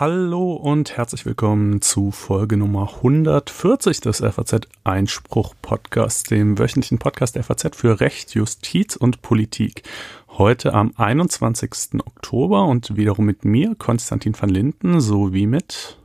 Hallo und herzlich willkommen zu Folge Nummer 140 des FAZ Einspruch Podcasts, dem wöchentlichen Podcast der FAZ für Recht, Justiz und Politik. Heute am 21. Oktober und wiederum mit mir, Konstantin van Linden, sowie mit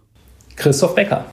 Christoph Becker.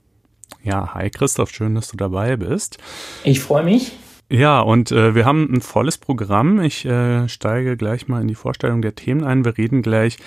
Ja, hi Christoph, schön, dass du dabei bist. Ich freue mich. Ja, und äh, wir haben ein volles Programm. Ich äh, steige gleich mal in die Vorstellung der Themen ein. Wir reden gleich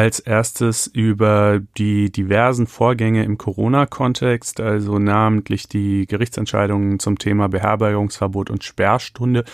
als erstes über die diversen Vorgänge im Corona-Kontext, also namentlich die Gerichtsentscheidungen zum Thema Beherbergungsverbot und Sperrstunde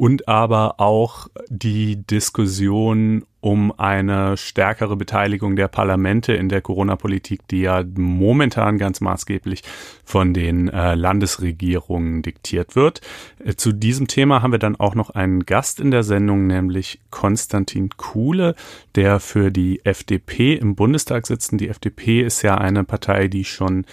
und aber auch die Diskussion um eine stärkere Beteiligung der Parlamente in der Corona-Politik, die ja momentan ganz maßgeblich von den äh, Landesregierungen diktiert wird. Äh, zu diesem Thema haben wir dann auch noch einen Gast in der Sendung, nämlich Konstantin Kuhle, der für die FDP im Bundestag sitzt. Und die FDP ist ja eine Partei, die schon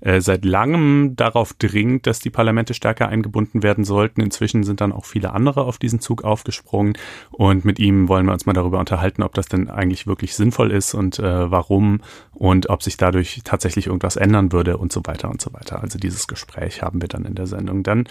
äh, seit langem darauf dringt, dass die Parlamente stärker eingebunden werden sollten. Inzwischen sind dann auch viele andere auf diesen Zug aufgesprungen und mit ihm wollen wir uns mal darüber unterhalten, ob das denn eigentlich wirklich sinnvoll ist und äh, warum und ob sich dadurch tatsächlich irgendwas ändern würde und so weiter und so weiter. Also dieses Gespräch haben wir dann in der Sendung. Dann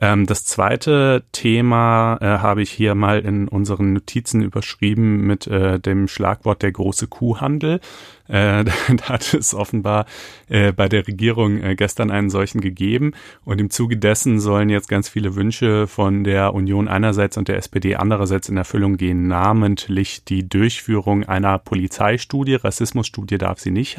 ähm, das zweite Thema äh, habe ich hier mal in unseren Notizen überschrieben mit äh, dem Schlagwort der große Kuhhandel. Äh, da hat es offenbar äh, bei der Regierung äh, gestern einen solchen gegeben. Und im Zuge dessen sollen jetzt ganz viele Wünsche von der Union einerseits und der SPD andererseits in Erfüllung gehen, namentlich die Durchführung einer Polizeistudie. Rassismusstudie darf sie nicht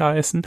heißen.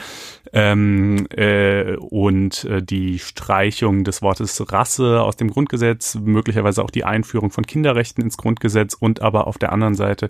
Ähm, äh, und äh, die Streichung des Wortes Rasse aus dem Grundgesetz, möglicherweise auch die Einführung von Kinderrechten ins Grundgesetz und aber auf der anderen Seite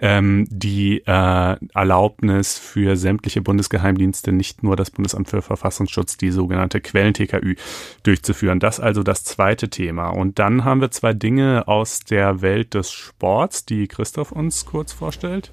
ähm, die äh, Erlaubnis für sämtliche Bundesgeheimdienste, nicht nur das Bundesamt für Verfassungsschutz, die sogenannte Quellen-TKÜ durchzuführen. Das also das zweite Thema. Und dann haben wir zwei Dinge aus der Welt des Sports, die Christoph uns kurz vorstellt.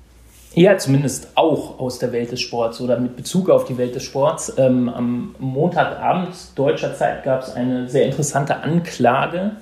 Ja, zumindest auch aus der Welt des Sports oder mit Bezug auf die Welt des Sports. Ähm, am Montagabend deutscher Zeit gab es eine sehr interessante Anklage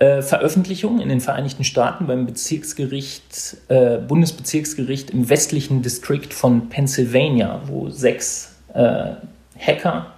äh, Veröffentlichung in den Vereinigten Staaten beim Bezirksgericht, äh, Bundesbezirksgericht im westlichen Distrikt von Pennsylvania, wo sechs äh, Hacker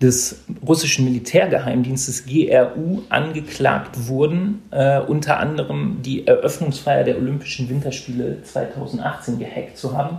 des russischen Militärgeheimdienstes GRU angeklagt wurden, äh, unter anderem die Eröffnungsfeier der Olympischen Winterspiele 2018 gehackt zu haben.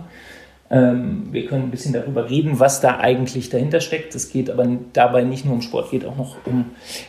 Ähm, wir können ein bisschen darüber reden, was da eigentlich dahinter steckt. Es geht aber dabei nicht nur um Sport, geht auch noch um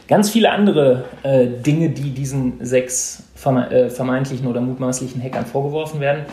ganz viele andere äh, Dinge, die diesen sechs verme äh, vermeintlichen oder mutmaßlichen Hackern vorgeworfen werden.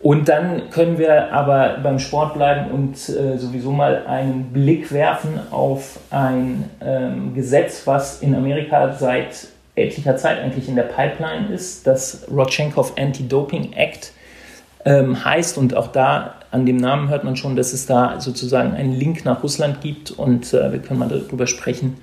Und dann können wir aber beim Sport bleiben und äh, sowieso mal einen Blick werfen auf ein ähm, Gesetz, was in Amerika seit etlicher Zeit eigentlich in der Pipeline ist, das Rodchenkov Anti-Doping Act ähm, heißt. Und auch da an dem Namen hört man schon, dass es da sozusagen einen Link nach Russland gibt. Und äh, wir können mal darüber sprechen,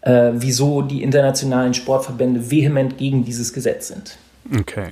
äh, wieso die internationalen Sportverbände vehement gegen dieses Gesetz sind. Okay.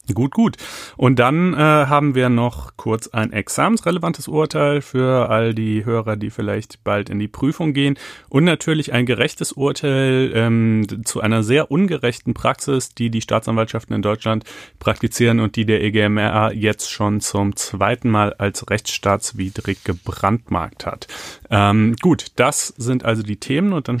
Gut, gut. Und dann äh, haben wir noch kurz ein examensrelevantes Urteil für all die Hörer, die vielleicht bald in die Prüfung gehen. Und natürlich ein gerechtes Urteil ähm, zu einer sehr ungerechten Praxis, die die Staatsanwaltschaften in Deutschland praktizieren und die der EGMR jetzt schon zum zweiten Mal als rechtsstaatswidrig gebrandmarkt hat. Ähm, gut, das sind also die Themen und dann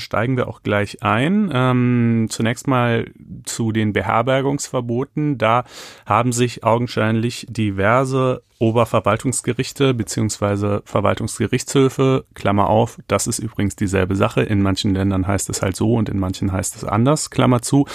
steigen wir auch gleich ein. Ähm, zunächst mal zu den Beherbergungsverboten. Da haben sich augenscheinlich diverse Oberverwaltungsgerichte beziehungsweise Verwaltungsgerichtshöfe, Klammer auf, das ist übrigens dieselbe Sache. In manchen Ländern heißt es halt so und in manchen heißt es anders, Klammer zu.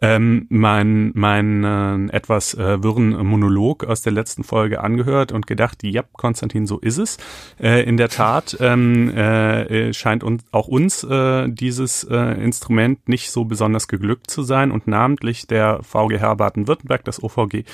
Ähm, mein mein äh, etwas äh, wirren Monolog aus der letzten Folge angehört und gedacht, ja, Konstantin, so ist es. Äh, in der Tat ähm, äh, scheint uns auch uns äh, dieses äh, Instrument nicht so besonders geglückt zu sein und namentlich der VGH Baden-Württemberg, das OVG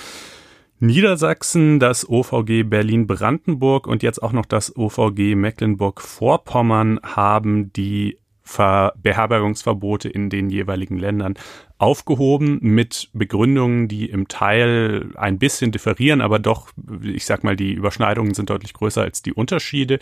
Niedersachsen, das OVG Berlin-Brandenburg und jetzt auch noch das OVG Mecklenburg-Vorpommern haben die Ver Beherbergungsverbote in den jeweiligen Ländern aufgehoben mit Begründungen, die im Teil ein bisschen differieren, aber doch, ich sag mal, die Überschneidungen sind deutlich größer als die Unterschiede.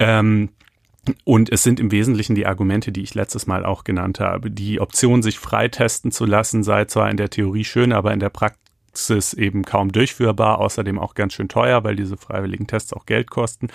Ähm, und es sind im Wesentlichen die Argumente, die ich letztes Mal auch genannt habe. Die Option, sich freitesten zu lassen, sei zwar in der Theorie schön, aber in der Praxis eben kaum durchführbar, außerdem auch ganz schön teuer, weil diese freiwilligen Tests auch Geld kosten.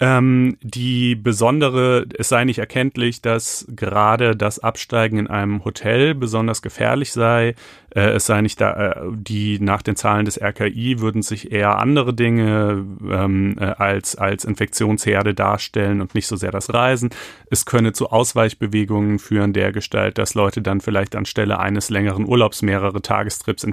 Ähm, die besondere, es sei nicht erkenntlich, dass gerade das Absteigen in einem Hotel besonders gefährlich sei. Äh, es sei nicht da, äh, die nach den Zahlen des RKI würden sich eher andere Dinge ähm, äh, als, als Infektionsherde darstellen und nicht so sehr das Reisen. Es könne zu Ausweichbewegungen führen, der Gestalt, dass Leute dann vielleicht anstelle eines längeren Urlaubs mehrere Tagestrips in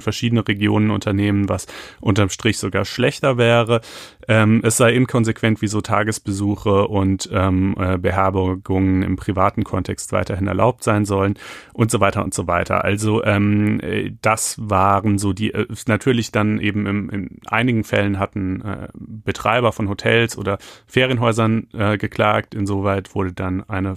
verschiedene Regionen unternehmen, was unterm Strich sogar schlechter wäre. Ähm, es sei inkonsequent, wieso Tagesbesuche und ähm, äh, Beherbergungen im privaten Kontext weiterhin erlaubt sein sollen und so weiter und so weiter. Also ähm, äh, das waren so die, äh, natürlich dann eben im, in einigen Fällen hatten äh, Betreiber von Hotels oder Ferienhäusern äh, geklagt. Insoweit wurde dann eine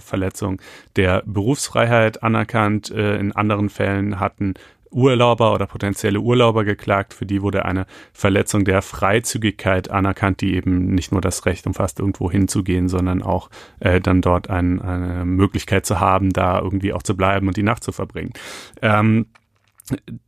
Verletzung der Berufsfreiheit anerkannt. Äh, in anderen Fällen hatten Urlauber oder potenzielle Urlauber geklagt. Für die wurde eine Verletzung der Freizügigkeit anerkannt, die eben nicht nur das Recht umfasst, irgendwo hinzugehen, sondern auch äh, dann dort ein, eine Möglichkeit zu haben, da irgendwie auch zu bleiben und die Nacht zu verbringen. Ähm,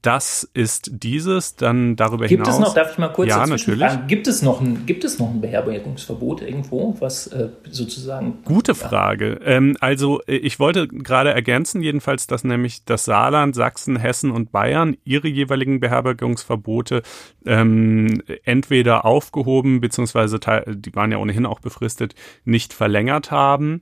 das ist dieses, dann darüber gibt hinaus. Gibt es noch, darf ich mal kurz ja, natürlich. fragen, gibt es noch ein, gibt es noch ein Beherbergungsverbot irgendwo, was äh, sozusagen. Gute Frage. Ähm, also, äh, ich wollte gerade ergänzen, jedenfalls, dass nämlich das Saarland, Sachsen, Hessen und Bayern ihre jeweiligen Beherbergungsverbote ähm, entweder aufgehoben, beziehungsweise die waren ja ohnehin auch befristet, nicht verlängert haben.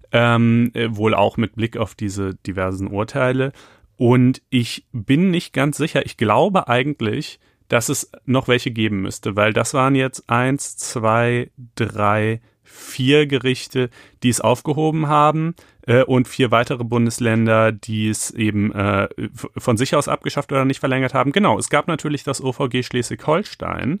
Ähm, äh, wohl auch mit Blick auf diese diversen Urteile. Und ich bin nicht ganz sicher. Ich glaube eigentlich, dass es noch welche geben müsste, weil das waren jetzt eins, zwei, drei, vier Gerichte, die es aufgehoben haben äh, und vier weitere Bundesländer, die es eben äh, von sich aus abgeschafft oder nicht verlängert haben. Genau, es gab natürlich das OVG Schleswig-Holstein,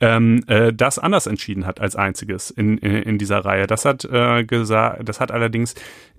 ähm, äh, das anders entschieden hat als einziges in, in, in dieser Reihe. Das hat äh, gesagt, das hat allerdings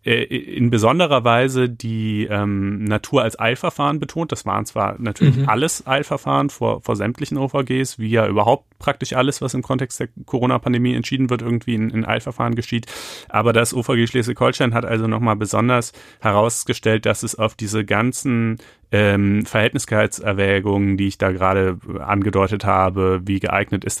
äh, in besonderer Weise die ähm, Natur als Eilverfahren betont. Das waren zwar natürlich mhm. alles Eilverfahren vor, vor sämtlichen OVGs, wie ja überhaupt praktisch alles, was im Kontext der Corona-Pandemie entschieden wird, irgendwie in, in Eilverfahren geschieht. Aber das OVG Schleswig-Holstein hat also nochmal besonders herausgestellt, dass es auf diese ganzen ähm, Verhältniskeitserwägungen, die ich da gerade angedeutet habe, wie geeignet ist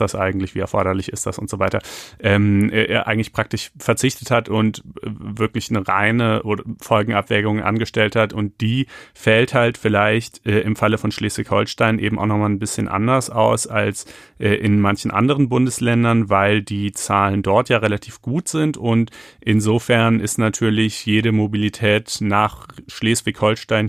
das eigentlich, wie erforderlich ist das und so weiter, ähm, er eigentlich praktisch verzichtet hat und wirklich eine reine Folgenabwägung angestellt hat. Und die fällt halt vielleicht äh, im Falle von Schleswig-Holstein eben auch nochmal ein bisschen anders aus als äh, in manchen anderen Bundesländern, weil die Zahlen dort ja relativ gut sind. Und insofern ist natürlich jede Mobilität nach Schleswig-Holstein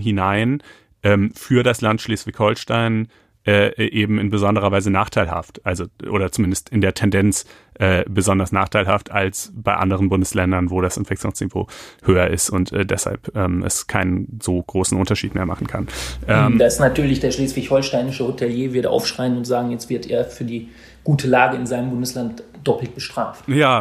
hinein ähm, für das Land Schleswig-Holstein äh, eben in besonderer Weise nachteilhaft, also oder zumindest in der Tendenz äh, besonders nachteilhaft als bei anderen Bundesländern, wo das Infektionsniveau höher ist und äh, deshalb ähm, es keinen so großen Unterschied mehr machen kann. Ähm, das ist natürlich der schleswig-holsteinische Hotelier wird aufschreien und sagen, jetzt wird er für die gute Lage in seinem Bundesland doppelt bestraft. Ja,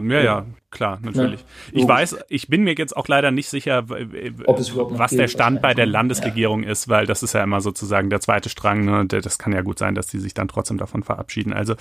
ja, ja, klar, natürlich. Ja, ich weiß, ich bin mir jetzt auch leider nicht sicher, was der Stand bei der Landesregierung ja. ist, weil das ist ja immer sozusagen der zweite Strang. Ne? Das kann ja gut sein, dass die sich dann trotzdem davon verabschieden. Also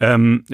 ähm,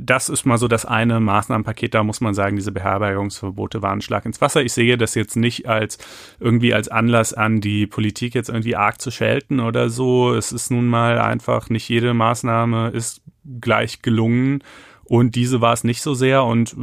das ist mal so das eine Maßnahmenpaket. Da muss man sagen, diese Beherbergungsverbote waren ein Schlag ins Wasser. Ich sehe das jetzt nicht als irgendwie als Anlass an, die Politik jetzt irgendwie arg zu schelten oder so. Es ist nun mal einfach nicht jede Maßnahme ist gleich gelungen. Und diese war es nicht so sehr und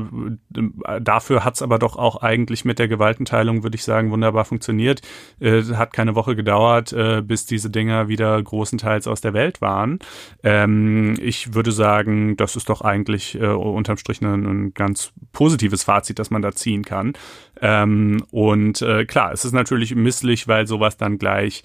äh, dafür hat es aber doch auch eigentlich mit der Gewaltenteilung, würde ich sagen, wunderbar funktioniert. Äh, hat keine Woche gedauert, äh, bis diese Dinger wieder großenteils aus der Welt waren. Ähm, ich würde sagen, das ist doch eigentlich äh, unterm Strich ein, ein ganz positives Fazit, das man da ziehen kann. Ähm, und äh, klar, es ist natürlich misslich, weil sowas dann gleich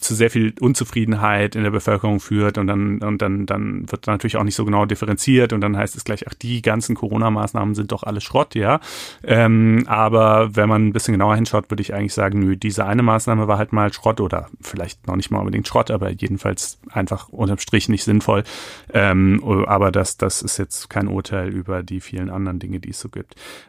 zu sehr viel Unzufriedenheit in der Bevölkerung führt und dann und dann dann wird natürlich auch nicht so genau differenziert und dann heißt es gleich, ach die ganzen Corona-Maßnahmen sind doch alles Schrott, ja. Ähm, aber wenn man ein bisschen genauer hinschaut, würde ich eigentlich sagen, nö, diese eine Maßnahme war halt mal Schrott oder vielleicht noch nicht mal unbedingt Schrott, aber jedenfalls einfach unterm Strich nicht sinnvoll. Ähm, aber das das ist jetzt kein Urteil über die vielen anderen Dinge, die es so gibt.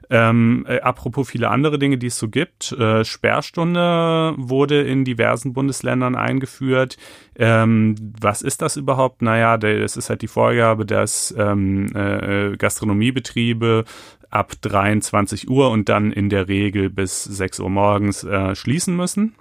Ähm, äh, apropos viele andere Dinge, die es so gibt. Äh, Sperrstunde wurde in diversen Bundesländern eingeführt. Ähm, was ist das überhaupt? Naja, das ist halt die Vorgabe, dass ähm, äh, Gastronomiebetriebe ab 23 Uhr und dann in der Regel bis 6 Uhr morgens äh, schließen müssen.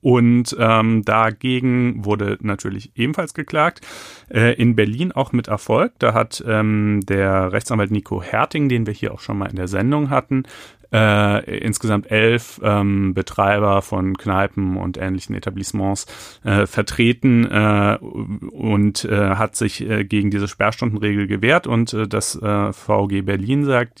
Und ähm, dagegen wurde natürlich ebenfalls geklagt. Äh, in Berlin auch mit Erfolg. Da hat ähm, der Rechtsanwalt Nico Herting, den wir hier auch schon mal in der Sendung hatten, äh, insgesamt elf ähm, Betreiber von Kneipen und ähnlichen Etablissements äh, vertreten äh, und äh, hat sich äh, gegen diese Sperrstundenregel gewehrt und äh, das äh, VG Berlin sagt,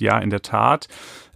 ja, in der Tat,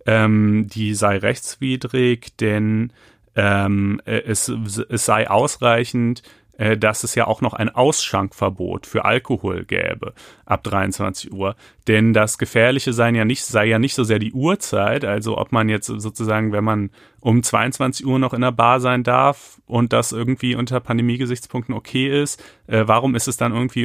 ähm, die sei rechtswidrig, denn ähm, äh, es, es sei ausreichend, äh, dass es ja auch noch ein Ausschankverbot für Alkohol gäbe ab 23 Uhr. Denn das Gefährliche sei ja nicht, sei ja nicht so sehr die Uhrzeit, also ob man jetzt sozusagen, wenn man um 22 Uhr noch in der Bar sein darf und das irgendwie unter Pandemie-Gesichtspunkten okay ist, äh, warum ist es dann irgendwie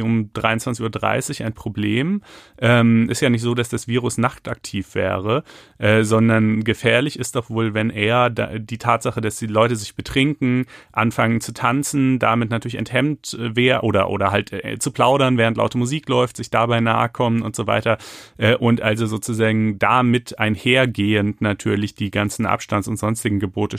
um 23.30 Uhr ein Problem? Ähm, ist ja nicht so, dass das Virus nachtaktiv wäre, äh, sondern gefährlich ist doch wohl, wenn eher da, die Tatsache, dass die Leute sich betrinken, anfangen zu tanzen, damit natürlich enthemmt äh, wer oder, oder halt äh, zu plaudern, während laute Musik läuft, sich dabei nahe kommen und so weiter. Äh, und also sozusagen damit einhergehend natürlich die ganzen Abstands- und sonstigen Gebote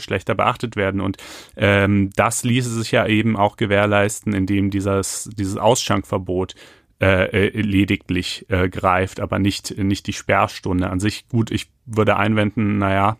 schlechter beachtet werden. Und ähm, das ließe sich ja eben auch gewährleisten, indem dieses, dieses Ausschankverbot äh, äh, lediglich äh, greift, aber nicht, nicht die Sperrstunde an sich. Gut, ich würde einwenden, naja,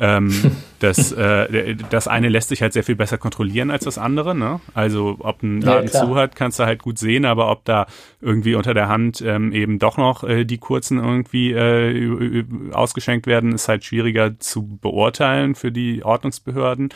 ähm, das, äh, das eine lässt sich halt sehr viel besser kontrollieren als das andere. Ne? Also ob ein Laden ja, zu hat, kannst du halt gut sehen, aber ob da irgendwie unter der Hand ähm, eben doch noch äh, die kurzen irgendwie äh, ausgeschenkt werden, ist halt schwieriger zu beurteilen für die Ordnungsbehörden.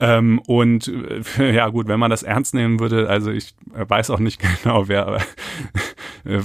Ähm, und äh, ja gut, wenn man das ernst nehmen würde, also ich weiß auch nicht genau, wer, äh,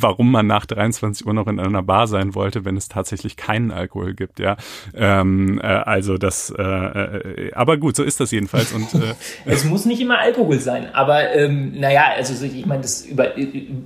warum man nach 23 Uhr noch in einer Bar sein wollte, wenn es tatsächlich keinen Alkohol gibt, ja. Ähm, äh, also das, äh, äh, aber gut, so ist das jedenfalls. Und äh, es muss nicht immer Alkohol sein, aber ähm, naja, also ich meine, das über,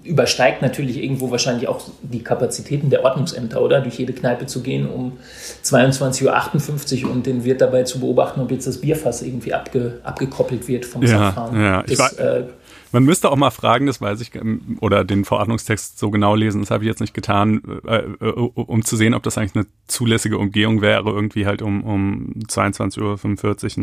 übersteigt natürlich irgendwo wahrscheinlich auch die Kapazitäten der Ordnungsämter, oder? Durch jede Kneipe zu gehen um 22.58 Uhr und den Wirt dabei zu beobachten, ob jetzt das Bier Fass irgendwie abge, abgekoppelt wird vom ja, Verfahren. Ja, ich das, war, äh, man müsste auch mal fragen, das weiß ich, ähm, oder den Verordnungstext so genau lesen, das habe ich jetzt nicht getan, äh, äh, um zu sehen, ob das eigentlich eine zulässige Umgehung wäre, irgendwie halt um, um 22.45 Uhr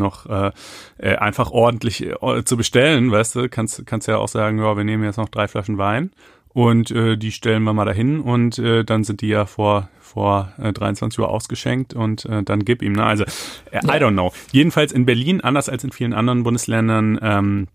noch äh, äh, einfach ordentlich äh, zu bestellen, weißt du, kannst, kannst ja auch sagen, ja, wir nehmen jetzt noch drei Flaschen Wein und äh, die stellen wir mal dahin und äh, dann sind die ja vor vor äh, 23 Uhr ausgeschenkt und äh, dann gib ihm. Ne? Also äh, I don't know. Jedenfalls in Berlin, anders als in vielen anderen Bundesländern, ähm,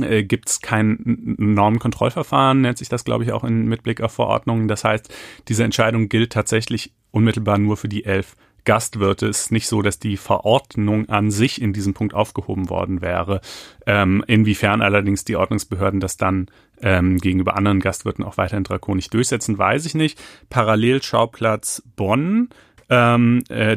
äh, gibt es kein Normenkontrollverfahren, nennt sich das, glaube ich, auch in, mit Blick auf Verordnungen. Das heißt, diese Entscheidung gilt tatsächlich unmittelbar nur für die elf Gastwirte ist nicht so, dass die Verordnung an sich in diesem Punkt aufgehoben worden wäre. Ähm, inwiefern allerdings die Ordnungsbehörden das dann ähm, gegenüber anderen Gastwirten auch weiterhin drakonisch durchsetzen, weiß ich nicht. Parallelschauplatz Bonn. Ähm, äh,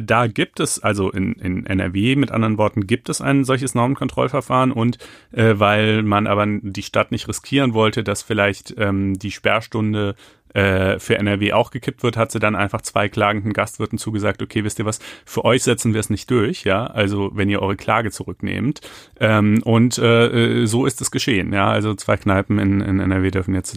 da gibt es, also in, in NRW mit anderen Worten, gibt es ein solches Normenkontrollverfahren und äh, weil man aber die Stadt nicht riskieren wollte, dass vielleicht ähm, die Sperrstunde äh, für NRW auch gekippt wird, hat sie dann einfach zwei klagenden Gastwirten zugesagt, okay, wisst ihr was, für euch setzen wir es nicht durch, ja, also wenn ihr eure Klage zurücknehmt. Ähm, und äh, so ist es geschehen, ja, also zwei Kneipen in, in NRW dürfen jetzt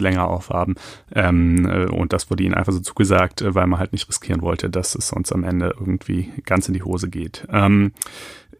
länger aufhaben. Ähm, äh, und das wurde ihnen einfach so zugesagt, äh, weil man halt nicht riskieren wollte, dass es sonst am Ende irgendwie ganz in die Hose geht. Ähm,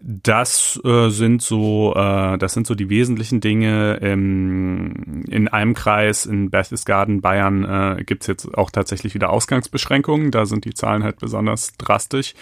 das äh, sind so, äh, das sind so die wesentlichen Dinge. Ähm, in einem Kreis in Berchtesgaden, Bayern, äh, gibt jetzt auch tatsächlich wieder Ausgangsbeschränkungen. Da sind die Zahlen halt besonders drastisch.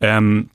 Ähm,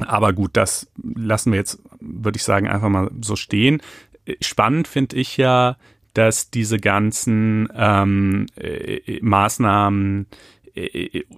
aber gut, das lassen wir jetzt, würde ich sagen, einfach mal so stehen. Spannend finde ich ja, dass diese ganzen ähm, äh, Maßnahmen äh,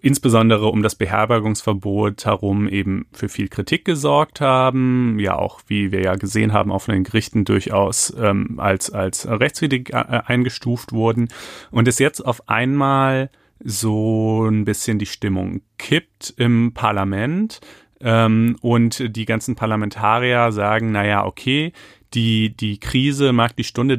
insbesondere um das Beherbergungsverbot herum eben für viel Kritik gesorgt haben, ja auch, wie wir ja gesehen haben, auf den Gerichten durchaus ähm, als, als rechtswidrig äh, eingestuft wurden. Und es jetzt auf einmal so ein bisschen die Stimmung kippt im Parlament ähm, und die ganzen Parlamentarier sagen, naja, okay, die, die Krise mag die Stunde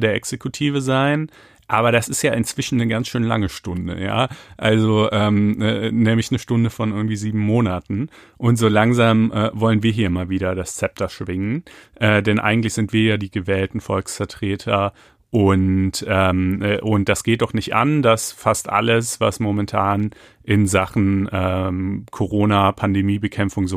der Exekutive sein, aber das ist ja inzwischen eine ganz schön lange Stunde, ja. Also ähm, äh, nämlich eine Stunde von irgendwie sieben Monaten. Und so langsam äh, wollen wir hier mal wieder das Zepter schwingen. Äh, denn eigentlich sind wir ja die gewählten Volksvertreter Und, ähm, äh, und das geht doch nicht an, dass fast alles, was momentan in Sachen ähm, Corona-Pandemiebekämpfung so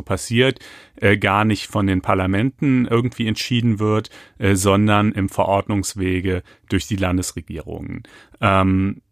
passiert, äh, gar nicht von den Parlamenten irgendwie entschieden wird, äh, sondern im Verordnungswege durch die Landesregierungen. Ähm,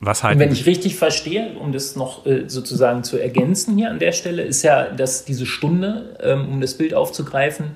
was halt wenn ich richtig verstehe, um das noch äh, sozusagen zu ergänzen hier an der Stelle, ist ja, dass diese Stunde, ähm, um das Bild aufzugreifen,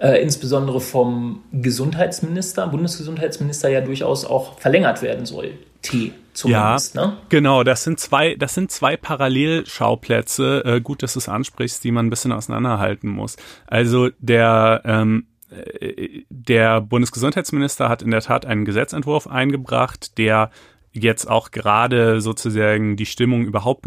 äh, insbesondere vom Gesundheitsminister, Bundesgesundheitsminister ja durchaus auch verlängert werden soll. T zumindest, ja, ne? Genau, das sind zwei, das sind zwei Parallelschauplätze, äh, gut, dass du es ansprichst, die man ein bisschen auseinanderhalten muss. Also der ähm, äh, der Bundesgesundheitsminister hat in der Tat einen Gesetzentwurf eingebracht, der jetzt auch gerade sozusagen die Stimmung überhaupt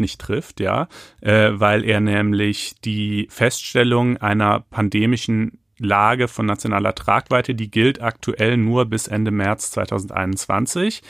nicht trifft, ja, äh, weil er nämlich die Feststellung einer pandemischen Lage von nationaler Tragweite, die gilt aktuell nur bis Ende März 2021.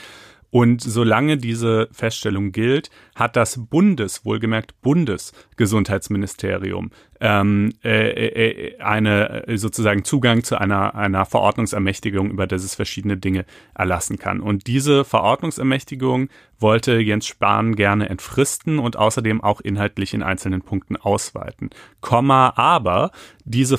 Und solange diese Feststellung gilt, hat das Bundes, wohlgemerkt Bundesgesundheitsministerium, ähm, äh, äh, eine äh, sozusagen Zugang zu einer, einer Verordnungsermächtigung, über das es verschiedene Dinge erlassen kann. Und diese Verordnungsermächtigung wollte Jens Spahn gerne entfristen und außerdem auch inhaltlich in einzelnen Punkten ausweiten. Komma, aber diese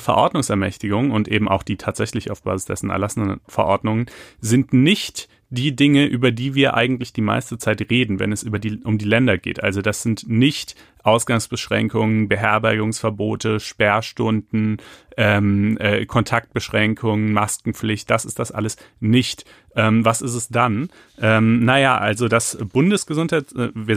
Verordnungsermächtigung und eben auch die tatsächlich auf Basis dessen erlassenen Verordnungen sind nicht die Dinge, über die wir eigentlich die meiste Zeit reden, wenn es über die, um die Länder geht. Also das sind nicht Ausgangsbeschränkungen, Beherbergungsverbote, Sperrstunden, ähm, äh, Kontaktbeschränkungen, Maskenpflicht, das ist das alles nicht. Ähm, was ist es dann? Ähm, naja, also das Bundesgesundheit, äh, wir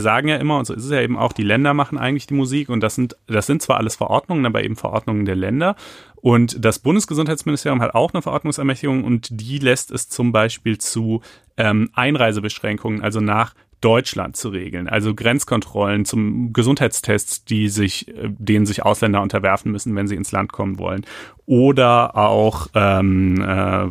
sagen ja immer, und so ist es ja eben auch, die Länder machen eigentlich die Musik und das sind, das sind zwar alles Verordnungen, aber eben Verordnungen der Länder. Und das Bundesgesundheitsministerium hat auch eine Verordnungsermächtigung und die lässt es zum Beispiel zu ähm, Einreisebeschränkungen, also nach Deutschland zu regeln. Also Grenzkontrollen zum Gesundheitstests, die sich, äh, denen sich Ausländer unterwerfen müssen, wenn sie ins Land kommen wollen. Oder auch, ähm, äh,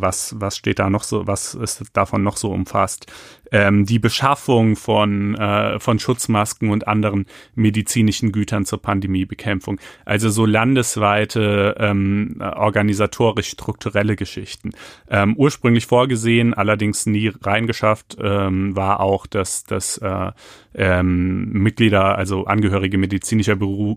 was, was steht da noch so, was ist davon noch so umfasst? ähm, die Beschaffung von, äh, von Schutzmasken und anderen medizinischen Gütern zur Pandemiebekämpfung. Also so landesweite ähm, organisatorisch-strukturelle Geschichten. Ähm, ursprünglich vorgesehen, allerdings nie reingeschafft, ähm, war auch, dass, dass äh, ähm, Mitglieder, also Angehörige medizinischer Beru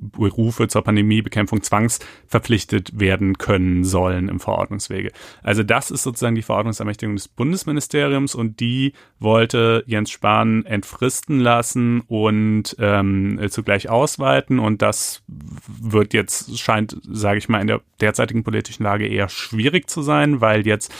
Berufe zur Pandemiebekämpfung zwangsverpflichtet werden können sollen im Verordnungswege. Also das ist sozusagen die Verordnungsermächtigung des Bundesministeriums und die wollte Jens Spahn entfristen lassen und ähm, zugleich ausweiten und das wird jetzt, scheint, sage ich mal, in der derzeitigen politischen Lage eher schwierig zu sein, weil jetzt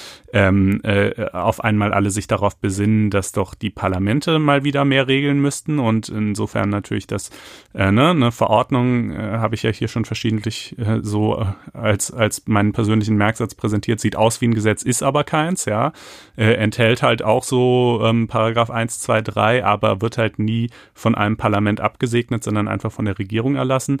ähm, äh, auf einmal alle sich darauf besinnen, dass doch die Parlamente mal wieder mehr regeln müssten. Und insofern natürlich das äh, ne, eine Verordnung äh, habe ich ja hier schon verschiedentlich äh, so äh, als als meinen persönlichen Merksatz präsentiert, sieht aus wie ein Gesetz, ist aber keins, ja, äh, enthält halt auch so ähm, Paragraph 1, 2, 3, aber wird halt nie von einem Parlament abgesegnet, sondern einfach von der Regierung erlassen.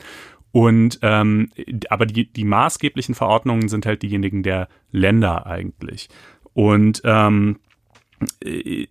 Und ähm, aber die, die maßgeblichen Verordnungen sind halt diejenigen der Länder eigentlich. Und ähm,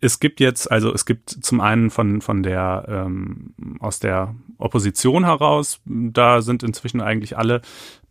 es gibt jetzt, also es gibt zum einen von, von der, ähm, aus der Opposition heraus, da sind inzwischen eigentlich alle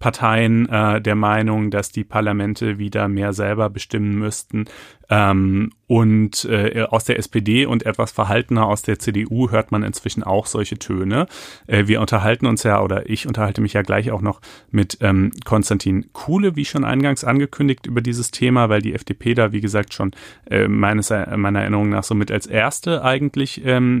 Parteien äh, der Meinung, dass die Parlamente wieder mehr selber bestimmen müssten. Ähm, und äh, aus der SPD und etwas verhaltener aus der CDU hört man inzwischen auch solche Töne. Äh, wir unterhalten uns ja, oder ich unterhalte mich ja gleich auch noch mit ähm, Konstantin Kuhle, wie schon eingangs angekündigt, über dieses Thema, weil die FDP da, wie gesagt, schon äh, meines, meiner Erinnerung nach so mit als erste eigentlich ähm,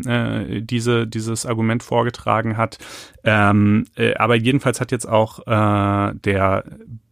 äh, diese, dieses Argument vorgetragen hat. Ähm, äh, aber jedenfalls hat jetzt auch äh, der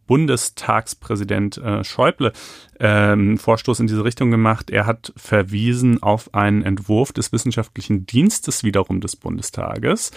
Bundestagspräsident äh, Schäuble ähm, Vorstoß in diese Richtung gemacht. Er hat verwiesen auf einen Entwurf des wissenschaftlichen Dienstes wiederum des Bundestages,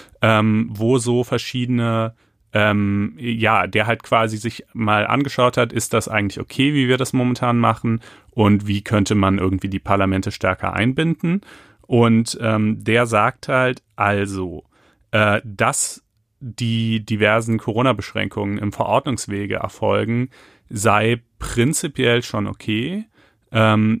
ähm, wo so verschiedene ähm, ja, der halt quasi sich mal angeschaut hat, ist das eigentlich okay, wie wir das momentan machen und wie könnte man irgendwie die Parlamente stärker einbinden. Und ähm, der sagt halt, also, äh, dass die diversen Corona-Beschränkungen im Verordnungswege erfolgen, sei prinzipiell schon okay. Ähm,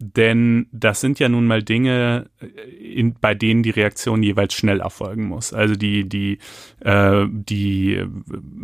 denn das sind ja nun mal Dinge, äh, in, bei denen die Reaktion jeweils schnell erfolgen muss. Also die, die, äh, die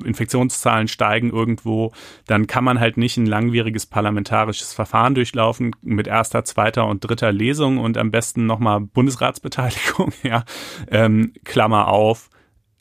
Infektionszahlen steigen irgendwo, dann kann man halt nicht ein langwieriges parlamentarisches Verfahren durchlaufen mit erster, zweiter und dritter Lesung und am besten nochmal Bundesratsbeteiligung, ja. Ähm, Klammer auf,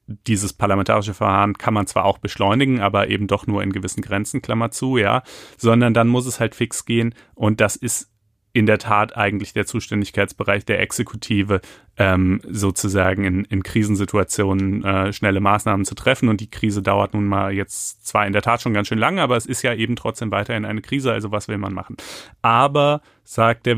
dieses parlamentarische Verfahren kann man zwar auch beschleunigen, aber eben doch nur in gewissen Grenzen, Klammer zu, ja, sondern dann muss es halt fix gehen und das ist in der Tat eigentlich der Zuständigkeitsbereich der Exekutive, ähm, sozusagen in, in Krisensituationen äh, schnelle Maßnahmen zu treffen. Und die Krise dauert nun mal jetzt zwar in der Tat schon ganz schön lange, aber es ist ja eben trotzdem weiterhin eine Krise, also was will man machen? Aber, sagt der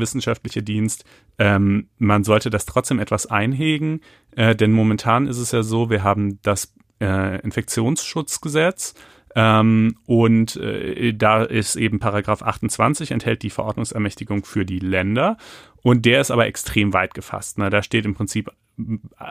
wissenschaftliche Dienst, ähm, man sollte das trotzdem etwas einhegen, äh, denn momentan ist es ja so, wir haben das äh, Infektionsschutzgesetz, ähm, und äh, da ist eben Paragraph 28 enthält die Verordnungsermächtigung für die Länder und der ist aber extrem weit gefasst. Ne? Da steht im Prinzip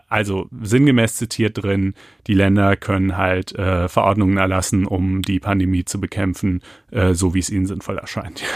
also sinngemäß zitiert drin, die Länder können halt äh, Verordnungen erlassen, um die Pandemie zu bekämpfen, äh, so wie es ihnen sinnvoll erscheint.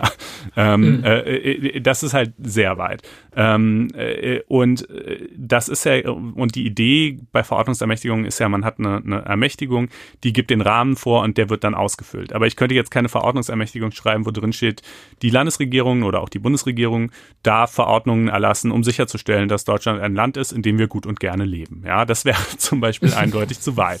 Ja. Ähm, mhm. äh, äh, das ist halt sehr weit. Ähm, äh, und äh, das ist ja, und die Idee bei Verordnungsermächtigungen ist ja, man hat eine, eine Ermächtigung, die gibt den Rahmen vor und der wird dann ausgefüllt. Aber ich könnte jetzt keine Verordnungsermächtigung schreiben, wo drin steht, die Landesregierung oder auch die Bundesregierung darf Verordnungen erlassen, um sicherzustellen, dass Deutschland ein Land ist, in dem dem wir gut und gerne leben. Ja, das wäre zum Beispiel eindeutig zu weit.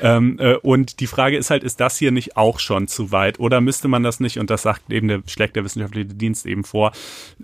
Ähm, äh, und die Frage ist halt, ist das hier nicht auch schon zu weit oder müsste man das nicht, und das sagt eben der, schlägt der wissenschaftliche Dienst eben vor,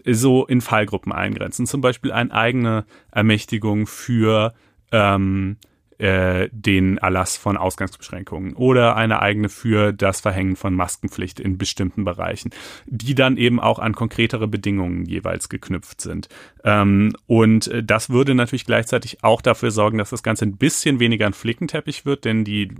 so in Fallgruppen eingrenzen? Zum Beispiel eine eigene Ermächtigung für ähm, äh, den Erlass von Ausgangsbeschränkungen oder eine eigene für das Verhängen von Maskenpflicht in bestimmten Bereichen, die dann eben auch an konkretere Bedingungen jeweils geknüpft sind. Ähm, und äh, das würde natürlich gleichzeitig auch dafür sorgen, dass das Ganze ein bisschen weniger ein Flickenteppich wird, denn die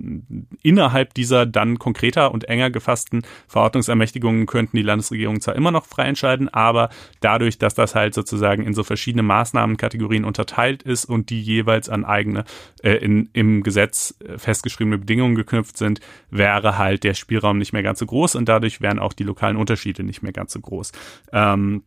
innerhalb dieser dann konkreter und enger gefassten Verordnungsermächtigungen könnten die Landesregierungen zwar immer noch frei entscheiden, aber dadurch, dass das halt sozusagen in so verschiedene Maßnahmenkategorien unterteilt ist und die jeweils an eigene äh, in, im Gesetz äh, festgeschriebene Bedingungen geknüpft sind, wäre halt der Spielraum nicht mehr ganz so groß und dadurch wären auch die lokalen Unterschiede nicht mehr ganz so groß. Ähm,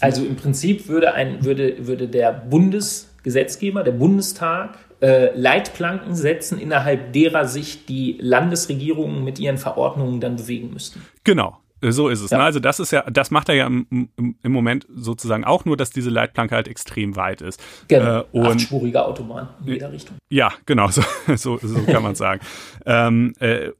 also im Prinzip würde, ein, würde, würde der Bundesgesetzgeber, der Bundestag, äh, Leitplanken setzen, innerhalb derer sich die Landesregierungen mit ihren Verordnungen dann bewegen müssten. Genau, so ist es. Ja. Ne? Also das ist ja, das macht er ja im, im, im, Moment sozusagen auch nur, dass diese Leitplanke halt extrem weit ist. Genau. Äh, und Achtspurige Autobahn in jeder Richtung. Ja, genau, so, so, so kann man sagen. ähm, äh,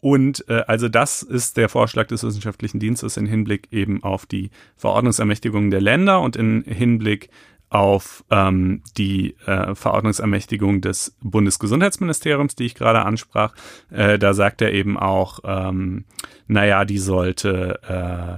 und äh, also das ist der Vorschlag des wissenschaftlichen Dienstes in Hinblick eben auf die Verordnungsermächtigungen der Länder und in Hinblick auf ähm, die äh, Verordnungsermächtigung des Bundesgesundheitsministeriums, die ich gerade ansprach. Äh, da sagt er eben auch, ähm, naja, die sollte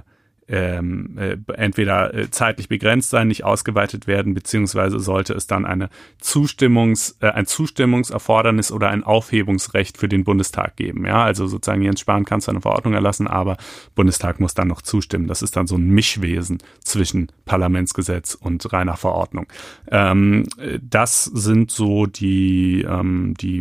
äh, ähm, äh, entweder äh, zeitlich begrenzt sein, nicht ausgeweitet werden, beziehungsweise sollte es dann eine Zustimmungs, äh, ein Zustimmungserfordernis oder ein Aufhebungsrecht für den Bundestag geben. Ja, also sozusagen Jens Spahn kann zwar eine Verordnung erlassen, aber Bundestag muss dann noch zustimmen. Das ist dann so ein Mischwesen zwischen Parlamentsgesetz und reiner Verordnung. Ähm, das sind so die, ähm, die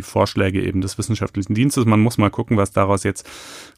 Vorschläge eben des wissenschaftlichen Dienstes. Man muss mal gucken, was daraus jetzt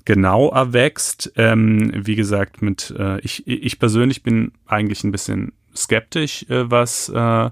genau erwächst. Ähm, wie gesagt, mit äh, ich, ich persönlich bin eigentlich ein bisschen skeptisch, äh, was äh,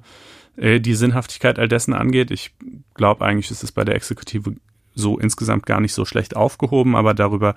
äh die Sinnhaftigkeit all dessen angeht. Ich glaube eigentlich, ist es bei der Exekutive so insgesamt gar nicht so schlecht aufgehoben, aber darüber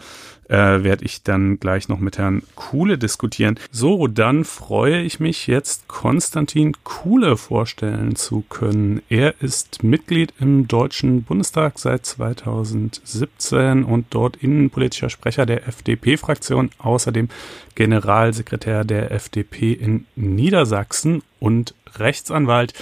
äh, werde ich dann gleich noch mit Herrn Kuhle diskutieren. So, dann freue ich mich jetzt, Konstantin Kuhle vorstellen zu können. Er ist Mitglied im Deutschen Bundestag seit 2017 und dort innenpolitischer Sprecher der FDP-Fraktion, außerdem Generalsekretär der FDP in Niedersachsen und Rechtsanwalt.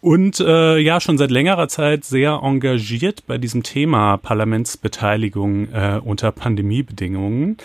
Und äh, ja, schon seit längerer Zeit sehr engagiert bei diesem Thema Parlamentsbeteiligung äh, unter Pandemiebedingungen.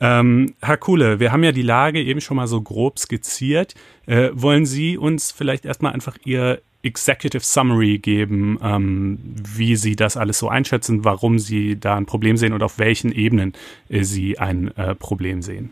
Ähm, Herr Kuhle, wir haben ja die Lage eben schon mal so grob skizziert. Äh, wollen Sie uns vielleicht erstmal einfach Ihr Executive Summary geben, ähm, wie Sie das alles so einschätzen, warum Sie da ein Problem sehen und auf welchen Ebenen äh, Sie ein äh, Problem sehen?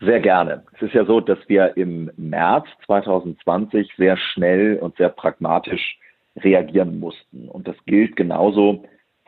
Sehr gerne. Es ist ja so, dass wir im März 2020 sehr schnell und sehr pragmatisch reagieren mussten. Und das gilt genauso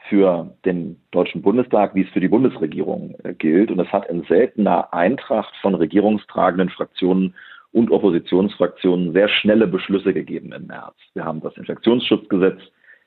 für den Deutschen Bundestag, wie es für die Bundesregierung äh, gilt. Und es hat in seltener Eintracht von regierungstragenden Fraktionen und Oppositionsfraktionen sehr schnelle Beschlüsse gegeben im März. Wir haben das Infektionsschutzgesetz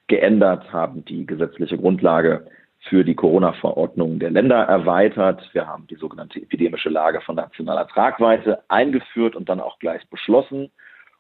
geändert, haben die gesetzliche Grundlage für die Corona-Verordnung der Länder erweitert. Wir haben die sogenannte epidemische Lage von nationaler Tragweite eingeführt und dann auch gleich beschlossen.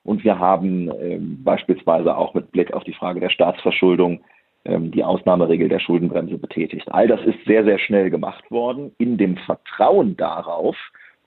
Und wir haben äh, beispielsweise auch mit Blick auf die Frage der Staatsverschuldung ähm, die Ausnahmeregel der Schuldenbremse betätigt. All das ist sehr, sehr schnell gemacht worden, in dem Vertrauen darauf,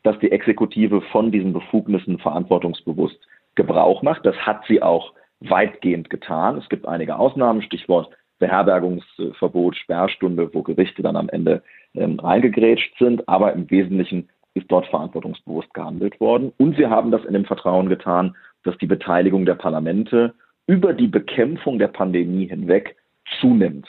dass die Exekutive von diesen Befugnissen verantwortungsbewusst Gebrauch macht. Das hat sie auch weitgehend getan. Es gibt einige Ausnahmen, Stichwort Beherbergungsverbot, Sperrstunde, wo Gerichte dann am Ende ähm, reingegrätscht sind. Aber im Wesentlichen ist dort verantwortungsbewusst gehandelt worden. Und wir haben das in dem Vertrauen getan, dass die Beteiligung der Parlamente über die Bekämpfung der Pandemie hinweg zunimmt.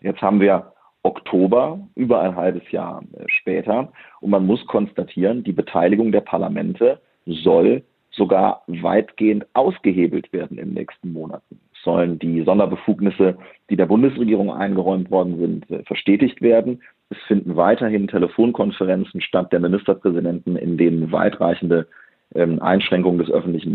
Jetzt haben wir Oktober, über ein halbes Jahr äh, später. Und man muss konstatieren, die Beteiligung der Parlamente soll sogar weitgehend ausgehebelt werden in den nächsten Monaten. Sollen die Sonderbefugnisse, die der Bundesregierung eingeräumt worden sind, äh, verstetigt werden. Es finden weiterhin Telefonkonferenzen statt der Ministerpräsidenten, in denen weitreichende ähm, Einschränkungen des öffentlichen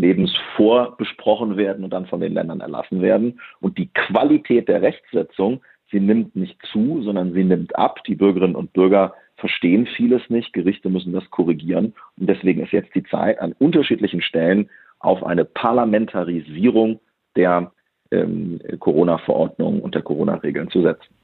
Lebens vorbesprochen werden und dann von den Ländern erlassen werden. Und die Qualität der Rechtsetzung, sie nimmt nicht zu, sondern sie nimmt ab. Die Bürgerinnen und Bürger verstehen vieles nicht. Gerichte müssen das korrigieren. Und deswegen ist jetzt die Zeit, an unterschiedlichen Stellen auf eine Parlamentarisierung der ähm, Corona-Verordnung und der Corona-Regeln zu setzen.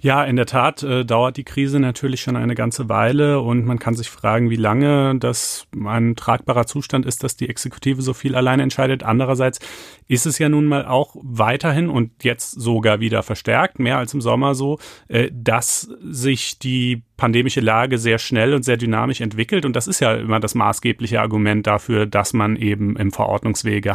Ja, in der Tat äh, dauert die Krise natürlich schon eine ganze Weile und man kann sich fragen, wie lange das ein tragbarer Zustand ist, dass die Exekutive so viel alleine entscheidet. Andererseits ist es ja nun mal auch weiterhin und jetzt sogar wieder verstärkt, mehr als im Sommer so, äh, dass sich die pandemische Lage sehr schnell und sehr dynamisch entwickelt. Und das ist ja immer das maßgebliche Argument dafür, dass man eben im Verordnungswege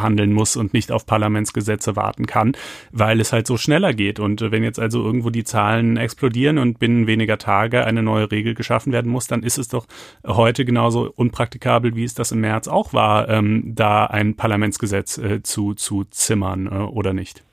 handeln muss und nicht auf Parlamentsgesetze warten kann, weil es halt so schneller geht. Und wenn jetzt also irgendwo die Zahlen explodieren und binnen weniger Tage eine neue Regel geschaffen werden muss, dann ist es doch heute genauso unpraktikabel, wie es das im März auch war, ähm, da ein Parlamentsgesetz äh, zu, zu zimmern, äh, oder nicht?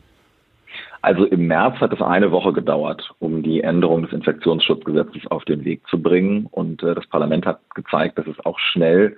Also im März hat es eine Woche gedauert, um die Änderung des Infektionsschutzgesetzes auf den Weg zu bringen. Und äh, das Parlament hat gezeigt, dass es auch schnell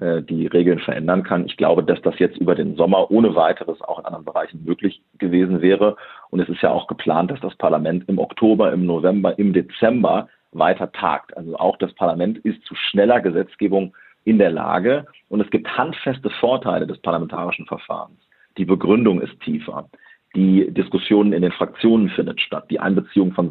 äh, die Regeln verändern kann. Ich glaube, dass das jetzt über den Sommer ohne weiteres auch in anderen Bereichen möglich gewesen wäre. Und es ist ja auch geplant, dass das Parlament im Oktober, im November, im Dezember weiter tagt. Also auch das Parlament ist zu schneller Gesetzgebung in der Lage. Und es gibt handfeste Vorteile des parlamentarischen Verfahrens. Die Begründung ist tiefer. Die Diskussion in den Fraktionen findet statt. Die Einbeziehung von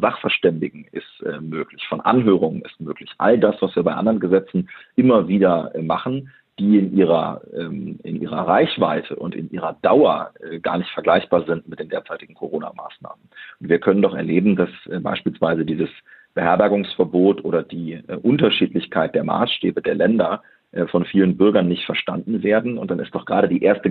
Sachverständigen ist äh, möglich, von Anhörungen ist möglich. All das, was wir bei anderen Gesetzen immer wieder äh, machen, die in ihrer, ähm, in ihrer Reichweite und in ihrer Dauer äh, gar nicht vergleichbar sind mit den derzeitigen Corona-Maßnahmen. Und wir können doch erleben, dass äh, beispielsweise dieses Beherbergungsverbot oder die äh, Unterschiedlichkeit der Maßstäbe der Länder äh, von vielen Bürgern nicht verstanden werden. Und dann ist doch gerade die erste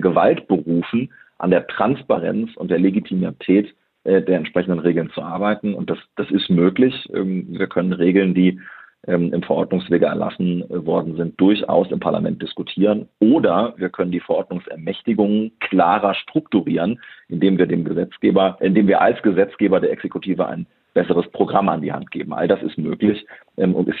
Gewalt berufen, an der Transparenz und der Legitimität äh, der entsprechenden Regeln zu arbeiten. Und das, das ist möglich. Ähm, wir können Regeln, die ähm, im Verordnungswege erlassen äh, worden sind, durchaus im Parlament diskutieren. Oder wir können die Verordnungsermächtigungen klarer strukturieren, indem wir dem Gesetzgeber, indem wir als Gesetzgeber der Exekutive ein besseres Programm an die Hand geben. All das ist möglich ähm, und ist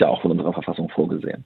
ja auch von unserer Verfassung vorgesehen.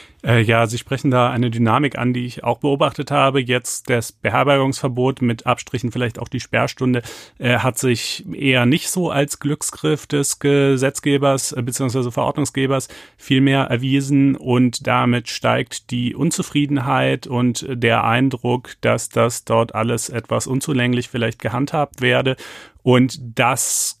Äh, ja, Sie sprechen da eine Dynamik an, die ich auch beobachtet habe. Jetzt das Beherbergungsverbot mit Abstrichen vielleicht auch die Sperrstunde äh, hat sich eher nicht so als Glücksgriff des Gesetzgebers äh, bzw. Verordnungsgebers vielmehr erwiesen und damit steigt die Unzufriedenheit und der Eindruck, dass das dort alles etwas unzulänglich vielleicht gehandhabt werde und das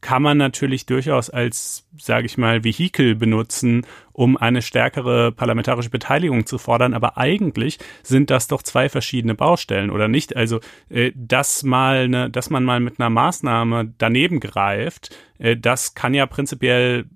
kann man natürlich durchaus als, sage ich mal, Vehikel benutzen, um eine stärkere parlamentarische Beteiligung zu fordern. Aber eigentlich sind das doch zwei verschiedene Baustellen, oder nicht? Also, äh, dass mal, ne, dass man mal mit einer Maßnahme daneben greift, äh, das kann ja prinzipiell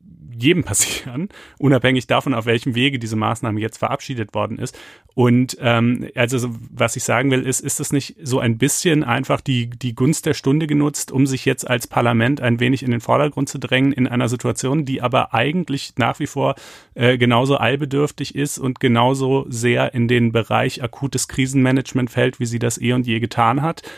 jedem passieren, unabhängig davon, auf welchem Wege diese Maßnahme jetzt verabschiedet worden ist. Und ähm, also was ich sagen will, ist, ist das nicht so ein bisschen einfach die, die Gunst der Stunde genutzt, um sich jetzt als Parlament ein wenig in den Vordergrund zu drängen in einer Situation, die aber eigentlich nach wie vor äh, genauso eilbedürftig ist und genauso sehr in den Bereich akutes Krisenmanagement fällt, wie sie das eh und je getan hat?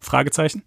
Fragezeichen?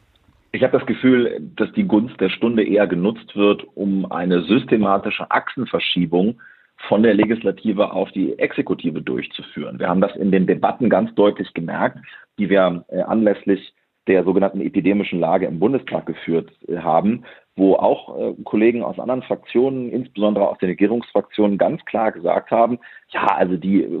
Ich habe das Gefühl, dass die Gunst der Stunde eher genutzt wird, um eine systematische Achsenverschiebung von der Legislative auf die Exekutive durchzuführen. Wir haben das in den Debatten ganz deutlich gemerkt, die wir äh, anlässlich der sogenannten epidemischen Lage im Bundestag geführt äh, haben, wo auch äh, Kollegen aus anderen Fraktionen, insbesondere aus den Regierungsfraktionen, ganz klar gesagt haben, ja, also die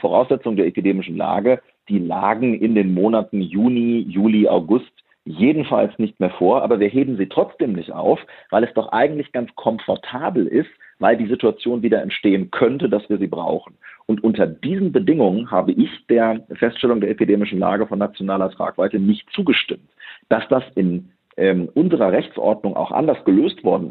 Voraussetzungen der epidemischen Lage, die lagen in den Monaten Juni, Juli, August jedenfalls nicht mehr vor, aber wir heben sie trotzdem nicht auf, weil es doch eigentlich ganz komfortabel ist, weil die Situation wieder entstehen könnte, dass wir sie brauchen. Und unter diesen Bedingungen habe ich der Feststellung der epidemischen Lage von nationaler Tragweite nicht zugestimmt. Dass das in ähm, unserer Rechtsordnung auch anders gelöst worden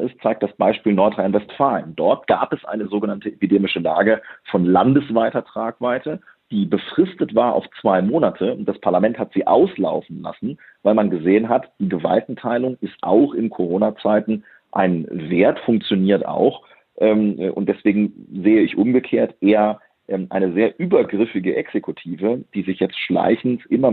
ist, zeigt das Beispiel Nordrhein-Westfalen. Dort gab es eine sogenannte epidemische Lage von landesweiter Tragweite die befristet war auf zwei Monate. Und das Parlament hat sie auslaufen lassen, weil man gesehen hat, die Gewaltenteilung ist auch in Corona-Zeiten ein Wert, funktioniert auch. Ähm, und deswegen sehe ich umgekehrt eher ähm, eine sehr übergriffige Exekutive, die sich jetzt schleichend immer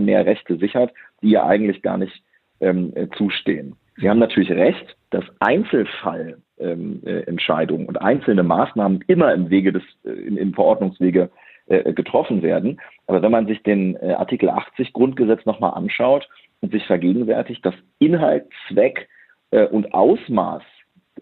mehr Rechte sichert, die ja eigentlich gar nicht ähm, äh, zustehen. Sie haben natürlich recht, dass Einzelfallentscheidungen und einzelne Maßnahmen immer im Wege des, äh, im Verordnungswege äh, getroffen werden. Aber wenn man sich den äh, Artikel 80 Grundgesetz nochmal anschaut und sich vergegenwärtigt, dass Inhalt, Zweck äh, und Ausmaß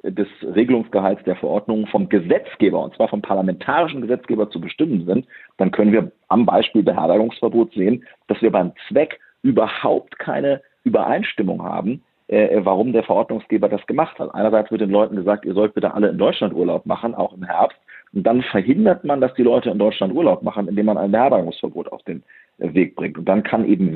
des Regelungsgehalts der Verordnungen vom Gesetzgeber, und zwar vom parlamentarischen Gesetzgeber zu bestimmen sind, dann können wir am Beispiel Beherbergungsverbot sehen, dass wir beim Zweck überhaupt keine Übereinstimmung haben, warum der Verordnungsgeber das gemacht hat. Einerseits wird den Leuten gesagt, ihr sollt bitte alle in Deutschland Urlaub machen, auch im Herbst. Und dann verhindert man, dass die Leute in Deutschland Urlaub machen, indem man ein Beherbergungsverbot auf den äh, Weg bringt. Und dann kann eben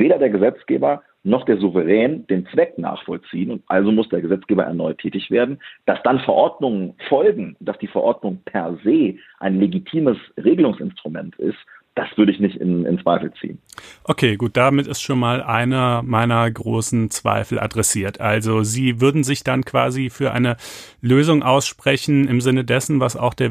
weder der Gesetzgeber noch der Souverän den Zweck nachvollziehen. Und also muss der Gesetzgeber erneut tätig werden. Dass dann Verordnungen folgen, dass die Verordnung per se ein legitimes Regelungsinstrument ist, das würde ich nicht in, in, Zweifel ziehen. Okay, gut, damit ist schon mal einer meiner großen Zweifel adressiert. Also Sie würden sich dann quasi für eine Lösung aussprechen im Sinne dessen, was auch der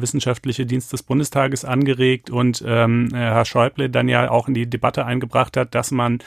wissenschaftliche Dienst des Bundestages angeregt und ähm, Herr Schäuble dann ja auch in die Debatte eingebracht hat, dass man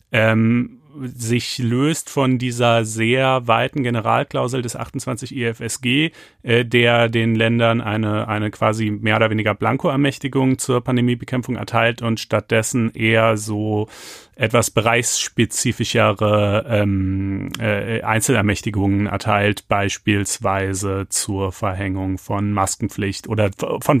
ähm, sich löst von dieser sehr weiten Generalklausel des 28 IFSG, äh, der den Ländern eine, eine quasi mehr oder weniger Blankoermächtigung zur Pandemiebekämpfung erteilt und stattdessen eher so etwas bereichsspezifischere ähm, äh, Einzelermächtigungen erteilt, beispielsweise zur Verhängung von Maskenpflicht oder von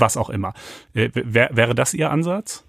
was auch immer. Äh, wär, wäre das Ihr Ansatz?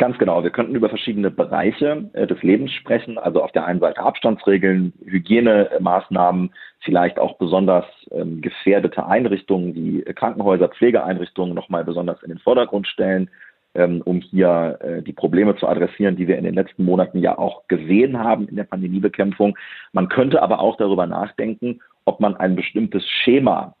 Ganz genau. Wir könnten über verschiedene Bereiche äh, des Lebens sprechen. Also auf der einen Seite Abstandsregeln, Hygienemaßnahmen, vielleicht auch besonders ähm, gefährdete Einrichtungen wie Krankenhäuser, Pflegeeinrichtungen nochmal besonders in den Vordergrund stellen, ähm, um hier äh, die Probleme zu adressieren, die wir in den letzten Monaten ja auch gesehen haben in der Pandemiebekämpfung. Man könnte aber auch darüber nachdenken, ob man ein bestimmtes Schema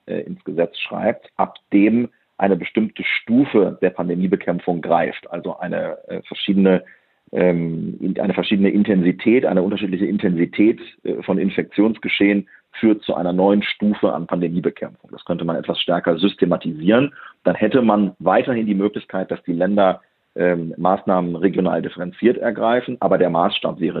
äh, ins Gesetz schreibt, ab dem eine bestimmte Stufe der Pandemiebekämpfung greift, also eine äh, verschiedene ähm, eine verschiedene Intensität, eine unterschiedliche Intensität äh, von Infektionsgeschehen führt zu einer neuen Stufe an Pandemiebekämpfung. Das könnte man etwas stärker systematisieren. Dann hätte man weiterhin die Möglichkeit, dass die Länder ähm, Maßnahmen regional differenziert ergreifen, aber der Maßstab wäre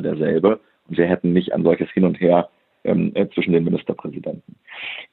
derselbe und wir hätten nicht ein solches Hin und Her ähm, äh, zwischen den Ministerpräsidenten.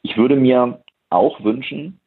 Ich würde mir auch wünschen,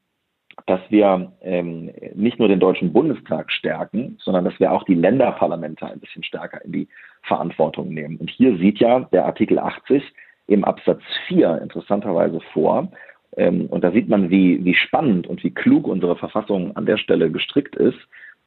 dass wir ähm, nicht nur den Deutschen Bundestag stärken, sondern dass wir auch die Länderparlamente ein bisschen stärker in die Verantwortung nehmen. Und hier sieht ja der Artikel 80 im Absatz 4 interessanterweise vor, ähm, und da sieht man, wie, wie spannend und wie klug unsere Verfassung an der Stelle gestrickt ist,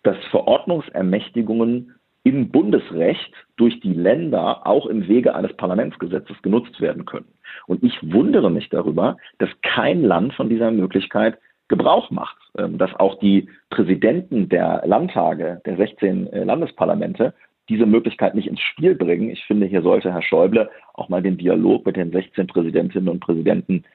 dass Verordnungsermächtigungen im Bundesrecht durch die Länder auch im Wege eines Parlamentsgesetzes genutzt werden können. Und ich wundere mich darüber, dass kein Land von dieser Möglichkeit Gebrauch macht, ähm, dass auch die Präsidenten der Landtage, der 16 äh, Landesparlamente, diese Möglichkeit nicht ins Spiel bringen. Ich finde, hier sollte Herr Schäuble auch mal den Dialog mit den 16 Präsidentinnen und Präsidenten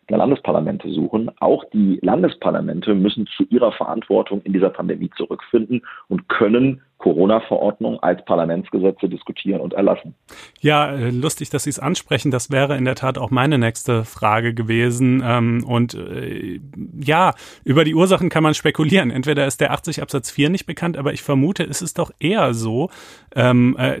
der Landesparlamente suchen. Auch die Landesparlamente müssen zu ihrer Verantwortung in dieser Pandemie zurückfinden und können Corona-Verordnung als Parlamentsgesetze diskutieren und erlassen. Ja, äh, lustig, dass Sie es ansprechen. Das wäre in der Tat auch meine nächste Frage gewesen. Ähm, und äh, ja, über die Ursachen kann man spekulieren. Entweder ist der 80 Absatz 4 nicht bekannt, aber ich vermute, es ist doch eher so, ähm, äh,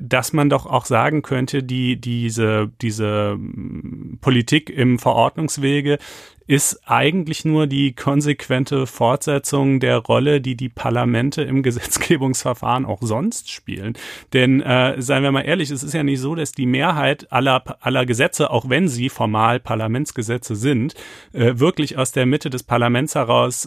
dass man doch auch sagen könnte, die, diese, diese mm, Politik im Verordnungswege ist eigentlich nur die konsequente Fortsetzung der Rolle, die die Parlamente im Gesetzgebungsverfahren auch sonst spielen. Denn äh, seien wir mal ehrlich, es ist ja nicht so, dass die Mehrheit aller, aller Gesetze, auch wenn sie formal Parlamentsgesetze sind, äh, wirklich aus der Mitte des Parlaments heraus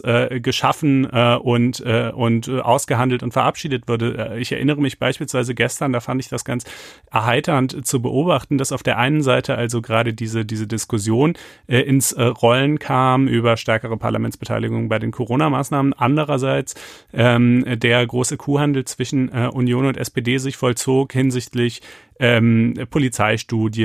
äh, geschaffen äh, und, äh, und äh, ausgehandelt und verabschiedet würde. Äh, ich erinnere mich beispielsweise gestern, da fand ich das ganz erheiternd zu beobachten, dass auf der einen Seite also gerade diese, diese Diskussion äh, ins äh, Rollen Wahlen kam, über stärkere Parlamentsbeteiligung bei den Corona-Maßnahmen. Andererseits ähm, der große Kuhhandel zwischen äh, Union und SPD sich vollzog hinsichtlich ähm, Polizeistudie,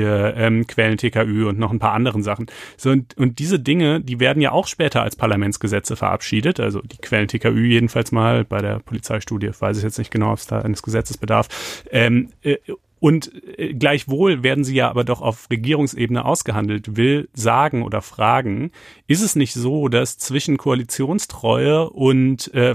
ähm, Quellen TKÜ und noch ein paar anderen Sachen. So, und, und diese Dinge, die werden ja auch später als Parlamentsgesetze verabschiedet. Also die Quellen TKÜ jedenfalls mal bei der Polizeistudie, weiß ich jetzt nicht genau, ob es da eines Gesetzes bedarf. Ähm, äh, und äh, gleichwohl werden sie ja aber doch auf Regierungsebene ausgehandelt. Will sagen oder fragen, ist es nicht so, dass zwischen Koalitionstreue und äh,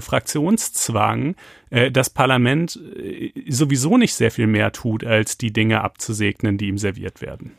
Fraktionszwang äh, das Parlament äh, sowieso nicht sehr viel mehr tut, als die Dinge abzusegnen, die ihm serviert werden?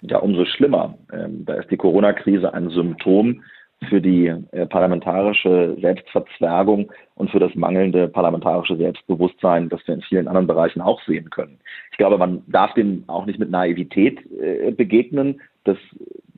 Ja, umso schlimmer. Ähm, da ist die Corona-Krise ein Symptom für die äh, parlamentarische Selbstverzwergung und für das mangelnde parlamentarische Selbstbewusstsein, das wir in vielen anderen Bereichen auch sehen können. Ich glaube, man darf dem auch nicht mit Naivität äh, begegnen. Das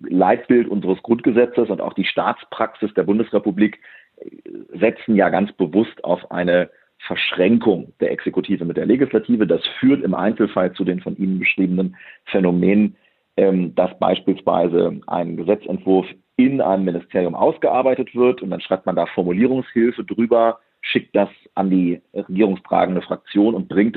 Leitbild unseres Grundgesetzes und auch die Staatspraxis der Bundesrepublik äh, setzen ja ganz bewusst auf eine Verschränkung der Exekutive mit der Legislative. Das führt im Einzelfall zu den von Ihnen beschriebenen Phänomenen, ähm, dass beispielsweise ein Gesetzentwurf in einem Ministerium ausgearbeitet wird und dann schreibt man da Formulierungshilfe drüber, schickt das an die regierungstragende Fraktion und bringt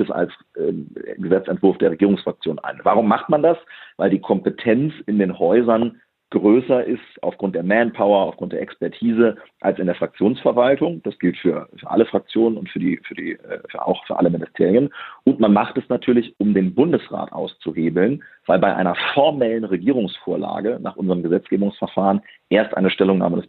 es als äh, Gesetzentwurf der Regierungsfraktion ein. Warum macht man das? Weil die Kompetenz in den Häusern größer ist aufgrund der Manpower, aufgrund der Expertise als in der Fraktionsverwaltung. Das gilt für, für alle Fraktionen und für die, für die, äh, für auch für alle Ministerien. Und man macht es natürlich, um den Bundesrat auszuhebeln, weil bei einer formellen Regierungsvorlage nach unserem Gesetzgebungsverfahren erst eine Stellungnahme des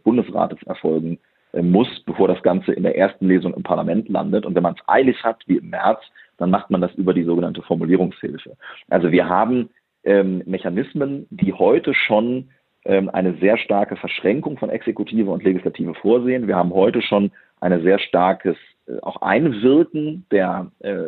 Bundesrates erfolgen äh, muss, bevor das Ganze in der ersten Lesung im Parlament landet. Und wenn man es eilig hat, wie im März, dann macht man das über die sogenannte Formulierungshilfe. Also wir haben ähm, Mechanismen, die heute schon eine sehr starke Verschränkung von Exekutive und Legislative vorsehen. Wir haben heute schon ein sehr starkes äh, auch Einwirken der äh,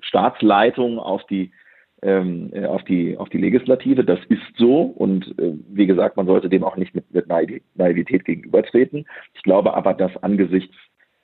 Staatsleitung auf die ähm, äh, auf die auf die Legislative. Das ist so und äh, wie gesagt, man sollte dem auch nicht mit, mit Naivität gegenübertreten. Ich glaube aber, dass angesichts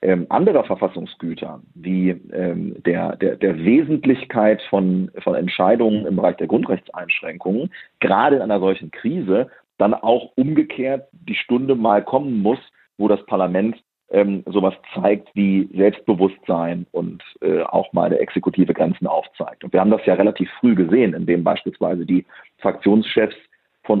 ähm, anderer Verfassungsgüter wie ähm, der, der, der Wesentlichkeit von, von Entscheidungen im Bereich der Grundrechtseinschränkungen, gerade in einer solchen Krise, dann auch umgekehrt die Stunde mal kommen muss, wo das Parlament ähm, sowas zeigt wie Selbstbewusstsein und äh, auch mal der Exekutive Grenzen aufzeigt. Und wir haben das ja relativ früh gesehen, indem beispielsweise die Fraktionschefs von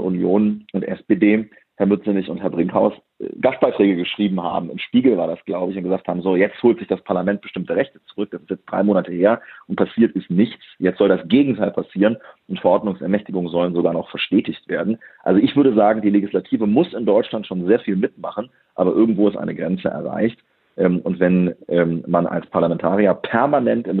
Union und SPD Herr Mützenich und Herr Brinkhaus äh, Gastbeiträge geschrieben haben. Im Spiegel war das, glaube ich, und gesagt haben, so, jetzt holt sich das Parlament bestimmte Rechte zurück. Das ist jetzt drei Monate her und passiert ist nichts. Jetzt soll das Gegenteil passieren und Verordnungsermächtigungen sollen sogar noch verstetigt werden. Also ich würde sagen, die Legislative muss in Deutschland schon sehr viel mitmachen, aber irgendwo ist eine Grenze erreicht. Ähm, und wenn ähm, man als Parlamentarier permanent im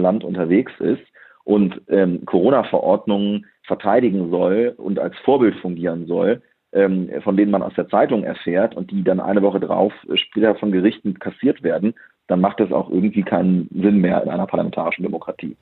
Land unterwegs ist und ähm, Corona-Verordnungen verteidigen soll und als Vorbild fungieren soll, ähm, von denen man aus der Zeitung erfährt und die dann eine Woche drauf später von Gerichten kassiert werden, dann macht das auch irgendwie keinen Sinn mehr in einer parlamentarischen Demokratie.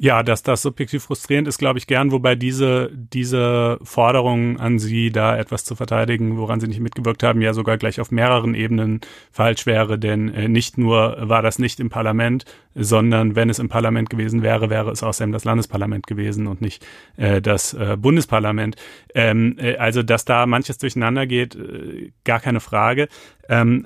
Ja, dass das subjektiv frustrierend ist, glaube ich gern, wobei diese, diese Forderung an Sie, da etwas zu verteidigen, woran Sie nicht mitgewirkt haben, ja sogar gleich auf mehreren Ebenen falsch wäre, denn äh, nicht nur war das nicht im Parlament, sondern wenn es im Parlament gewesen wäre, wäre es außerdem das Landesparlament gewesen und nicht äh, das äh, Bundesparlament. Ähm, äh, also, dass da manches durcheinander geht, äh, gar keine Frage. Ähm,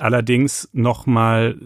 allerdings nochmal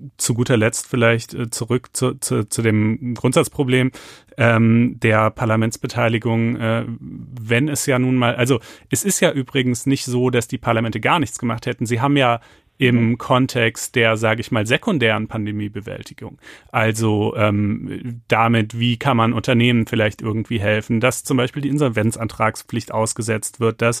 zu guter Letzt vielleicht äh, zurück zu, zu, zu dem Grundsatzproblem ähm, der Parlamentsbeteiligung, äh, wenn es ja nun mal, also es ist ja übrigens nicht so, dass die Parlamente gar nichts gemacht hätten. Sie haben ja im mhm. Kontext der, sage ich mal, sekundären Pandemiebewältigung. Also ähm, damit, wie kann man Unternehmen vielleicht irgendwie helfen, dass zum Beispiel die Insolvenzantragspflicht ausgesetzt wird, dass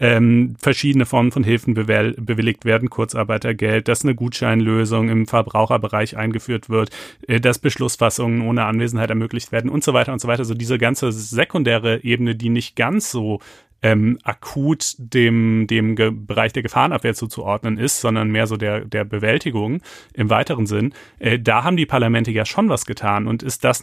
ähm, verschiedene Formen von Hilfen bewilligt werden, Kurzarbeitergeld, dass eine Gutscheinlösung im Verbraucherbereich eingeführt wird, äh, dass Beschlussfassungen ohne Anwesenheit ermöglicht werden und so weiter und so weiter. Also diese ganze sekundäre Ebene, die nicht ganz so ähm, akut dem, dem Ge Bereich der Gefahrenabwehr zuzuordnen ist, sondern mehr so der, der Bewältigung im weiteren Sinn, äh, da haben die Parlamente ja schon was getan. Und ist das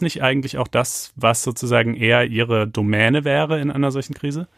nicht eigentlich auch das, was sozusagen eher ihre Domäne wäre in einer solchen Krise?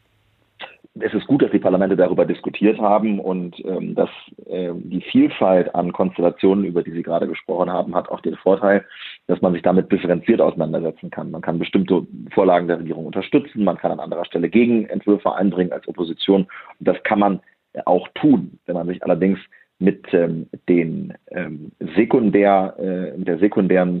es ist gut, dass die Parlamente darüber diskutiert haben und ähm, dass äh, die Vielfalt an Konstellationen, über die Sie gerade gesprochen haben, hat auch den Vorteil, dass man sich damit differenziert auseinandersetzen kann. Man kann bestimmte Vorlagen der Regierung unterstützen, man kann an anderer Stelle Gegenentwürfe einbringen als Opposition. Und das kann man auch tun. Wenn man sich allerdings mit ähm, den ähm, sekundär, äh, der sekundären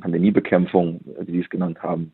Pandemiebekämpfung, wie Sie es genannt haben,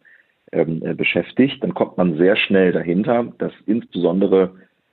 ähm, äh, beschäftigt, dann kommt man sehr schnell dahinter, dass insbesondere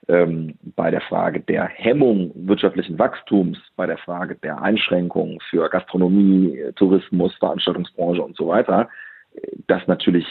ähm, bei der Frage der Hemmung wirtschaftlichen Wachstums, bei der Frage der Einschränkungen für Gastronomie, Tourismus, Veranstaltungsbranche und so weiter, das natürlich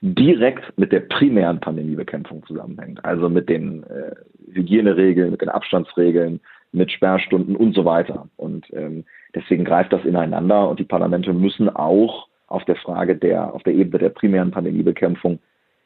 direkt mit der primären Pandemiebekämpfung zusammenhängt. Also mit den äh, Hygieneregeln, mit den Abstandsregeln, mit Sperrstunden und so weiter. Und ähm, deswegen greift das ineinander und die Parlamente müssen auch auf der Frage der, auf der Ebene der primären Pandemiebekämpfung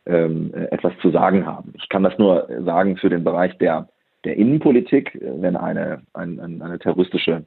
ähm, etwas zu sagen haben. Ich kann das nur sagen für den Bereich der, der Innenpolitik, wenn eine, ein, eine terroristische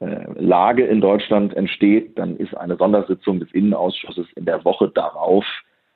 äh, Lage in Deutschland entsteht, dann ist eine Sondersitzung des Innenausschusses in der Woche darauf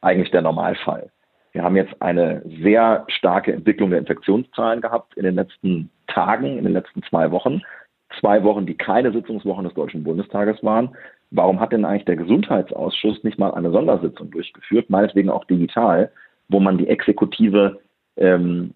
eigentlich der Normalfall. Wir haben jetzt eine sehr starke Entwicklung der Infektionszahlen gehabt in den letzten Tagen, in den letzten zwei Wochen. Zwei Wochen, die keine Sitzungswochen des Deutschen Bundestages waren. Warum hat denn eigentlich der Gesundheitsausschuss nicht mal eine Sondersitzung durchgeführt, meinetwegen auch digital, wo man die Exekutive ähm,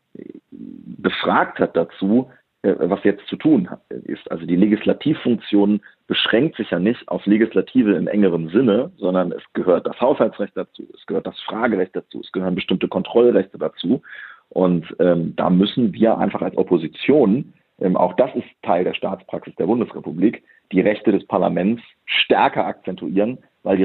befragt hat dazu, äh, was jetzt zu tun ist. Also die Legislativfunktion beschränkt sich ja nicht auf Legislative im engeren Sinne, sondern es gehört das Haushaltsrecht dazu, es gehört das Fragerecht dazu, es gehören bestimmte Kontrollrechte dazu. Und ähm, da müssen wir einfach als Opposition, ähm, auch das ist Teil der Staatspraxis der Bundesrepublik, die Rechte des Parlaments stärker akzentuieren, weil die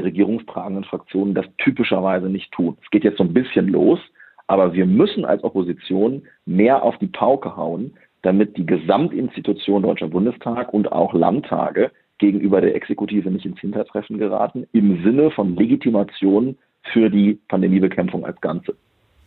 regierungstragenden Fraktionen das typischerweise nicht tun. Es geht jetzt so ein bisschen los, aber wir müssen als Opposition mehr auf die Pauke hauen, damit die Gesamtinstitution Deutscher Bundestag und auch Landtage gegenüber der Exekutive nicht ins Hintertreffen geraten, im Sinne von Legitimation für die Pandemiebekämpfung als Ganze.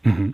Mhm.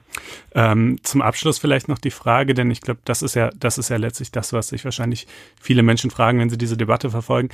Ähm, zum Abschluss vielleicht noch die Frage, denn ich glaube, das ist ja, das ist ja letztlich das, was sich wahrscheinlich viele Menschen fragen, wenn sie diese Debatte verfolgen.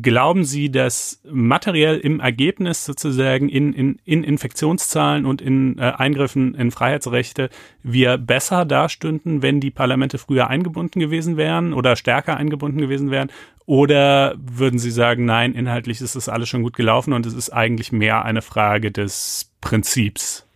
Glauben Sie, dass materiell im Ergebnis sozusagen in, in, in Infektionszahlen und in äh, Eingriffen in Freiheitsrechte wir besser dastünden, wenn die Parlamente früher eingebunden gewesen wären oder stärker eingebunden gewesen wären? Oder würden Sie sagen, nein, inhaltlich ist das alles schon gut gelaufen und es ist eigentlich mehr eine Frage des Prinzips?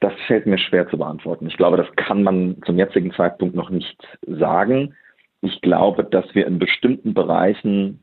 Das fällt mir schwer zu beantworten. Ich glaube, das kann man zum jetzigen Zeitpunkt noch nicht sagen. Ich glaube, dass wir in bestimmten Bereichen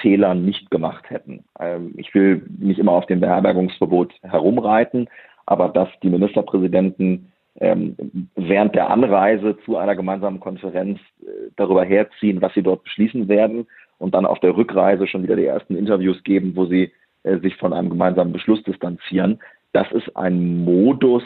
Fehler nicht gemacht hätten. Ähm, ich will nicht immer auf dem Beherbergungsverbot herumreiten, aber dass die Ministerpräsidenten ähm, während der Anreise zu einer gemeinsamen Konferenz äh, darüber herziehen, was sie dort beschließen werden und dann auf der Rückreise schon wieder die ersten Interviews geben, wo sie äh, sich von einem gemeinsamen Beschluss distanzieren. Das ist ein Modus,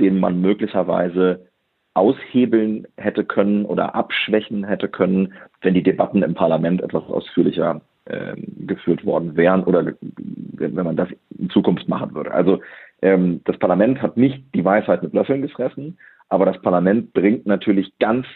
den man möglicherweise aushebeln hätte können oder abschwächen hätte können, wenn die Debatten im Parlament etwas ausführlicher äh, geführt worden wären oder wenn man das in Zukunft machen würde. Also ähm, das Parlament hat nicht die Weisheit mit Löffeln gefressen, aber das Parlament bringt natürlich ganz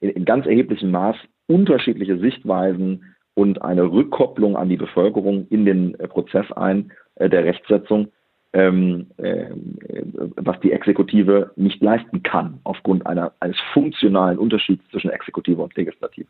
in, in ganz erheblichem Maß unterschiedliche Sichtweisen und eine Rückkopplung an die Bevölkerung in den äh, Prozess ein äh, der Rechtsetzung, ähm, äh, was die Exekutive nicht leisten kann, aufgrund einer, eines funktionalen Unterschieds zwischen Exekutive und Legislative.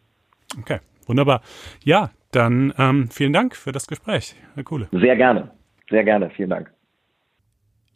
Okay, wunderbar. Ja, dann ähm, vielen Dank für das Gespräch, Herr Kuhle. Sehr gerne, sehr gerne, vielen Dank.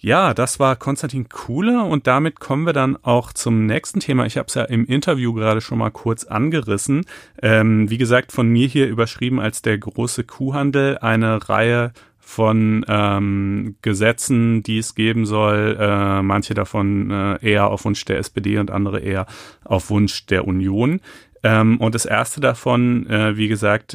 Ja, das war Konstantin Kuhle und damit kommen wir dann auch zum nächsten Thema. Ich habe es ja im Interview gerade schon mal kurz angerissen. Ähm, wie gesagt, von mir hier überschrieben als der große Kuhhandel, eine Reihe von ähm, Gesetzen, die es geben soll, äh, manche davon äh, eher auf Wunsch der SPD und andere eher auf Wunsch der Union. Ähm, und das erste davon, äh, wie gesagt,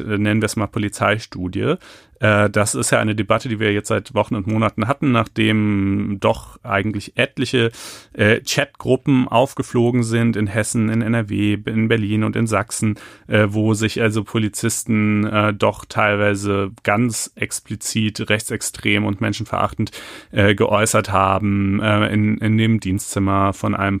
äh, nennen wir es mal Polizeistudie. Äh, das ist ja eine Debatte, die wir jetzt seit Wochen und Monaten hatten, nachdem doch eigentlich etliche äh, Chatgruppen aufgeflogen sind in Hessen, in NRW, in Berlin und in Sachsen, äh, wo sich also Polizisten äh, doch teilweise ganz explizit rechtsextrem und menschenverachtend äh, geäußert haben. Äh, in, in dem Dienstzimmer von einem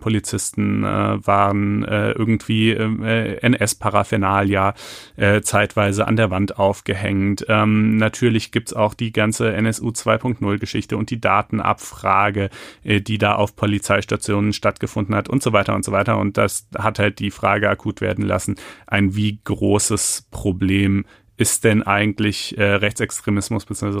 Polizisten äh, waren äh, irgendwie äh, NS-Paraphernalia äh, zeitweise an der Wand aufgehängt. Ähm, natürlich gibt's auch die ganze NSU 2.0 Geschichte und die Datenabfrage, äh, die da auf Polizeistationen stattgefunden hat und so weiter und so weiter. Und das hat halt die Frage akut werden lassen, ein wie großes Problem ist denn eigentlich äh, Rechtsextremismus bzw.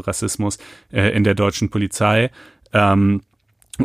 Rassismus äh, in der deutschen Polizei? Ähm,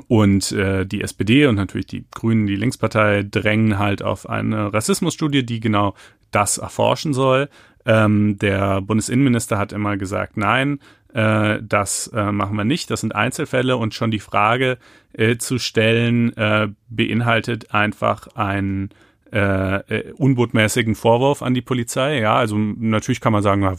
und äh, die SPD und natürlich die Grünen, die Linkspartei, drängen halt auf eine Rassismusstudie, die genau das erforschen soll. Ähm, der Bundesinnenminister hat immer gesagt, nein, äh, das äh, machen wir nicht, das sind Einzelfälle und schon die Frage äh, zu stellen, äh, beinhaltet einfach ein äh, äh, unbotmäßigen Vorwurf an die Polizei. Ja, also natürlich kann man sagen, na,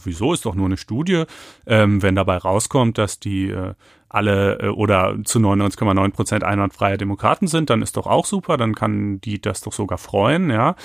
wieso ist doch nur eine Studie, ähm, wenn dabei rauskommt, dass die alle oder zu 99,9 Prozent einwandfreie Demokraten sind, dann ist doch auch super, dann kann die das doch sogar freuen, ja.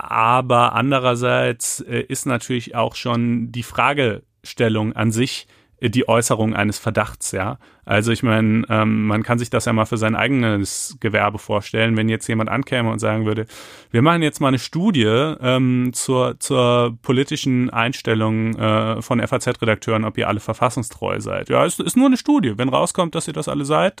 Aber andererseits äh, ist natürlich auch schon die Fragestellung an sich äh, die Äußerung eines Verdachts, ja. Also ich meine, ähm, man kann sich das ja mal für sein eigenes Gewerbe vorstellen, wenn jetzt jemand ankäme und sagen würde, wir machen jetzt mal eine Studie ähm, zur, zur politischen Einstellung äh, von FAZ-Redakteuren, ob ihr alle verfassungstreu seid. Ja, es ist nur eine Studie. Wenn rauskommt, dass ihr das alle seid,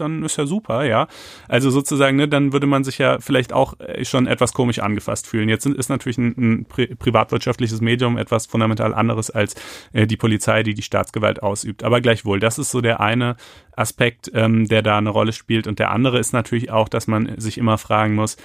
dann ist ja super, ja. Also sozusagen, ne, dann würde man sich ja vielleicht auch äh, schon etwas komisch angefasst fühlen. Jetzt ist natürlich ein, ein pri privatwirtschaftliches Medium etwas fundamental anderes als äh, die Polizei, die die Staatsgewalt ausübt. Aber gleichwohl, das ist so der eine Aspekt, ähm, der da eine Rolle spielt. Und der andere ist natürlich auch, dass man sich immer fragen muss,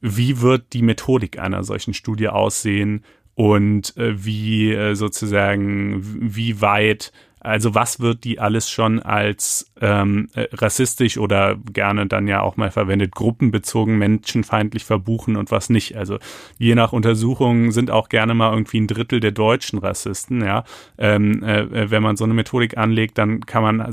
wie wird die Methodik einer solchen Studie aussehen und äh, wie äh, sozusagen, wie weit also was wird die alles schon als ähm, äh, rassistisch oder gerne dann ja auch mal verwendet, gruppenbezogen, menschenfeindlich verbuchen und was nicht. Also je nach Untersuchungen sind auch gerne mal irgendwie ein Drittel der deutschen Rassisten, ja. Ähm, äh, wenn man so eine Methodik anlegt, dann kann man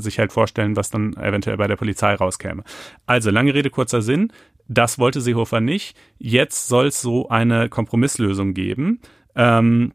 sich halt vorstellen, was dann eventuell bei der Polizei rauskäme. Also lange Rede, kurzer Sinn. Das wollte Seehofer nicht. Jetzt soll es so eine Kompromisslösung geben. Ähm,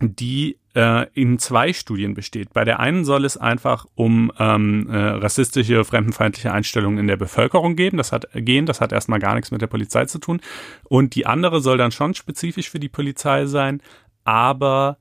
die äh, in zwei Studien besteht. Bei der einen soll es einfach um ähm, äh, rassistische, fremdenfeindliche Einstellungen in der Bevölkerung gehen. Das hat gehen, das hat erstmal gar nichts mit der Polizei zu tun. Und die andere soll dann schon spezifisch für die Polizei sein, aber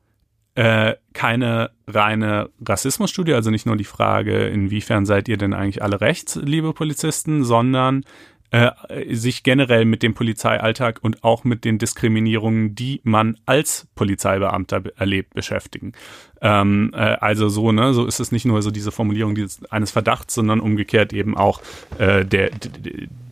äh, keine reine Rassismusstudie, also nicht nur die Frage, inwiefern seid ihr denn eigentlich alle rechts, liebe Polizisten, sondern äh, sich generell mit dem Polizeialltag und auch mit den Diskriminierungen, die man als Polizeibeamter erlebt, beschäftigen. Ähm, äh, also so, ne, so ist es nicht nur so diese Formulierung eines Verdachts, sondern umgekehrt eben auch äh, der,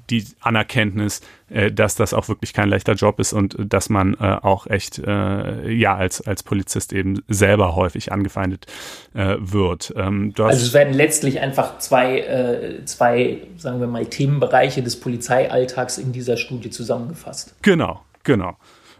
die Anerkenntnis, äh, dass das auch wirklich kein leichter Job ist und dass man äh, auch echt äh, ja als als Polizist eben selber häufig angefeindet äh, wird. Ähm, also es werden letztlich einfach zwei äh, zwei sagen wir mal Themenbereiche des Polizeialltags in dieser Studie zusammengefasst. Genau, genau.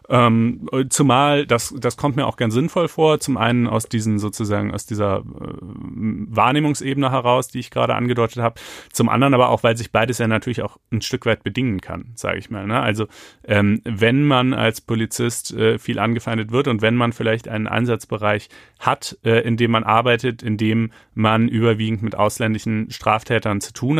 Ähm, zumal, das, das kommt mir auch ganz sinnvoll vor, zum einen aus diesen sozusagen, aus dieser äh, Wahrnehmungsebene heraus, die ich gerade angedeutet habe, zum anderen aber auch, weil sich beides ja natürlich auch ein Stück weit bedingen kann, sage ich mal. Ne? Also ähm, wenn man als Polizist äh, viel angefeindet wird und wenn man vielleicht einen Einsatzbereich hat, äh, in dem man arbeitet, in dem man überwiegend mit ausländischen Straftätern zu tun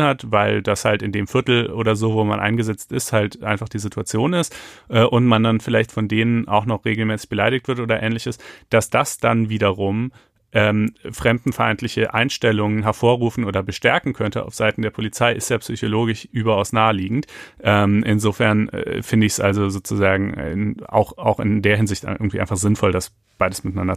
hat, weil das halt in dem Viertel oder so, wo man eingesetzt ist, halt einfach die Situation ist äh, und man dann vielleicht von denen auch noch regelmäßig beleidigt wird oder ähnliches, dass das dann wiederum ähm, fremdenfeindliche Einstellungen hervorrufen oder bestärken könnte auf Seiten der Polizei, ist ja psychologisch überaus naheliegend. Ähm, insofern äh, finde ich es also sozusagen in, auch, auch in der Hinsicht irgendwie einfach sinnvoll, das beides miteinander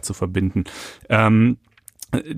zu verbinden. Ähm,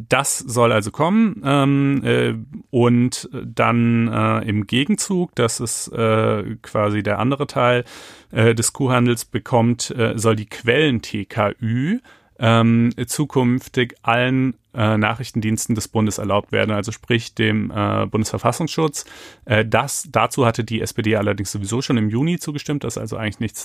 das soll also kommen ähm, äh, und dann äh, im Gegenzug, das ist äh, quasi der andere Teil äh, des Kuhhandels, bekommt, äh, soll die Quellen-TKÜ ähm, zukünftig allen äh, Nachrichtendiensten des Bundes erlaubt werden, also sprich dem äh, Bundesverfassungsschutz. Äh, das dazu hatte die SPD allerdings sowieso schon im Juni zugestimmt, das ist also eigentlich nichts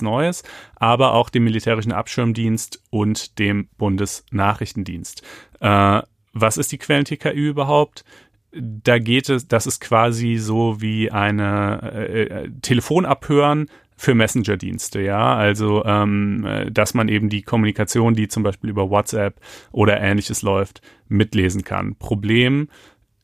Neues, aber auch dem militärischen Abschirmdienst und dem Bundesnachrichtendienst. Äh, was ist die Quellen-TKÜ überhaupt? Da geht es, das ist quasi so wie eine äh, äh Telefon abhören, für Messenger-Dienste, ja. Also, ähm, äh, dass man eben die Kommunikation, die zum Beispiel über WhatsApp oder ähnliches läuft, mitlesen kann. Problem,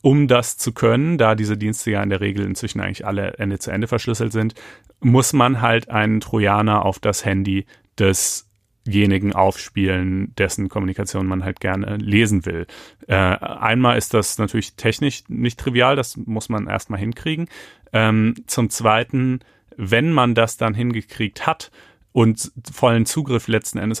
um das zu können, da diese Dienste ja in der Regel inzwischen eigentlich alle Ende zu Ende verschlüsselt sind, muss man halt einen Trojaner auf das Handy desjenigen aufspielen, dessen Kommunikation man halt gerne lesen will. Äh, einmal ist das natürlich technisch nicht trivial, das muss man erstmal hinkriegen. Ähm, zum Zweiten wenn man das dann hingekriegt hat und vollen Zugriff letzten Endes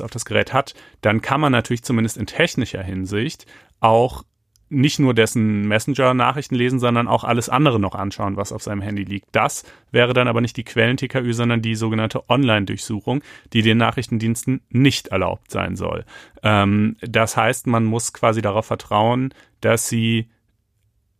auf das Gerät hat, dann kann man natürlich zumindest in technischer Hinsicht auch nicht nur dessen Messenger-Nachrichten lesen, sondern auch alles andere noch anschauen, was auf seinem Handy liegt. Das wäre dann aber nicht die Quellen-TKÜ, sondern die sogenannte Online-Durchsuchung, die den Nachrichtendiensten nicht erlaubt sein soll. Ähm, das heißt, man muss quasi darauf vertrauen, dass sie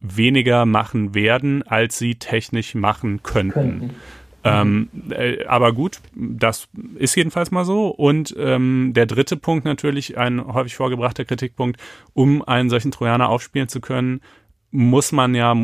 weniger machen werden, als sie technisch machen könnten. könnten. Ähm, äh, aber gut, das ist jedenfalls mal so. Und ähm, der dritte Punkt natürlich, ein häufig vorgebrachter Kritikpunkt, um einen solchen Trojaner aufspielen zu können, muss man ja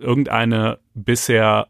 irgendeine bisher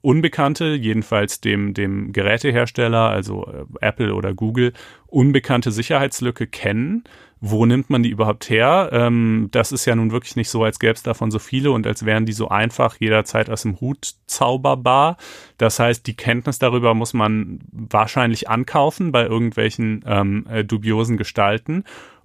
unbekannte, jedenfalls dem, dem Gerätehersteller, also äh, Apple oder Google, unbekannte Sicherheitslücke kennen wo nimmt man die überhaupt her? Ähm, das ist ja nun wirklich nicht so, als gäbe es davon so viele und als wären die so einfach jederzeit aus dem Hut zauberbar. Das heißt, die Kenntnis darüber muss man wahrscheinlich ankaufen bei irgendwelchen ähm, äh, dubiosen Gestalten.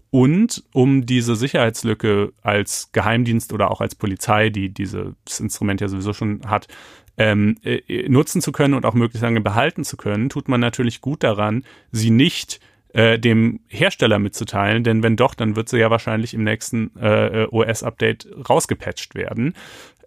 Und um diese Sicherheitslücke als Geheimdienst oder auch als Polizei, die dieses Instrument ja sowieso schon hat, ähm, äh, nutzen zu können und auch möglichst lange behalten zu können, tut man natürlich gut daran, sie nicht äh, dem Hersteller mitzuteilen, denn wenn doch, dann wird sie ja wahrscheinlich im nächsten äh, OS-Update rausgepatcht werden.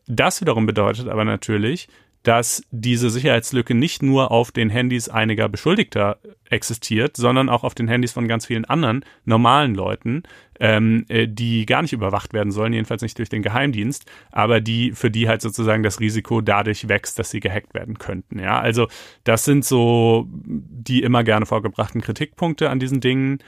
Das wiederum bedeutet aber natürlich, dass diese Sicherheitslücke nicht nur auf den Handys einiger Beschuldigter existiert, sondern auch auf den Handys von ganz vielen anderen normalen Leuten, ähm, äh, die gar nicht überwacht werden sollen, jedenfalls nicht durch den Geheimdienst, aber die, für die halt sozusagen das Risiko dadurch wächst, dass sie gehackt werden könnten. Ja, also das sind so die immer gerne vorgebrachten Kritikpunkte an diesen Dingen.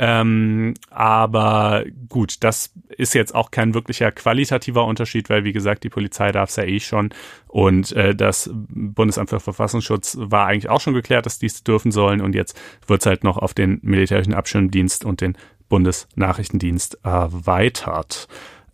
Ähm, aber gut, das ist jetzt auch kein wirklicher qualitativer Unterschied, weil wie gesagt, die Polizei darf es ja eh schon und äh, das Bundesamt für Verfassungsschutz war eigentlich auch schon geklärt, dass dies dürfen sollen und jetzt wird es halt noch auf den militärischen Abschirmdienst und den Bundesnachrichtendienst erweitert.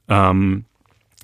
Ähm,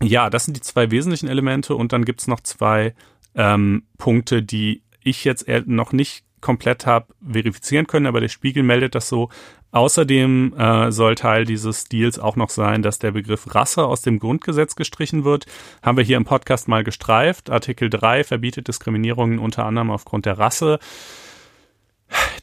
ja, das sind die zwei wesentlichen Elemente und dann gibt's noch zwei ähm, Punkte, die ich jetzt noch nicht komplett habe verifizieren können, aber der Spiegel meldet das so. Außerdem äh, soll Teil dieses Deals auch noch sein, dass der Begriff Rasse aus dem Grundgesetz gestrichen wird. Haben wir hier im Podcast mal gestreift. Artikel 3 verbietet Diskriminierungen unter anderem aufgrund der Rasse.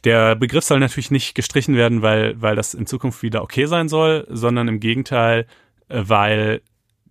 Der Begriff soll natürlich nicht gestrichen werden, weil, weil das in Zukunft wieder okay sein soll, sondern im Gegenteil, äh, weil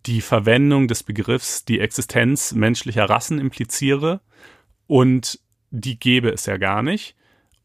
die Verwendung des Begriffs die Existenz menschlicher Rassen impliziere und die gäbe es ja gar nicht.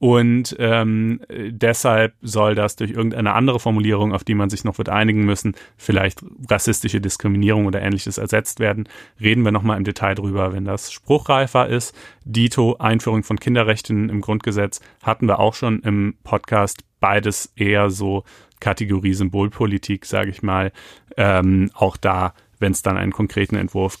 Und ähm, deshalb soll das durch irgendeine andere Formulierung, auf die man sich noch wird einigen müssen, vielleicht rassistische Diskriminierung oder ähnliches ersetzt werden. Reden wir nochmal im Detail drüber, wenn das spruchreifer ist. Dito, Einführung von Kinderrechten im Grundgesetz, hatten wir auch schon im Podcast. Beides eher so Kategorie Symbolpolitik, sage ich mal. Ähm, auch da wenn es dann einen konkreten Entwurf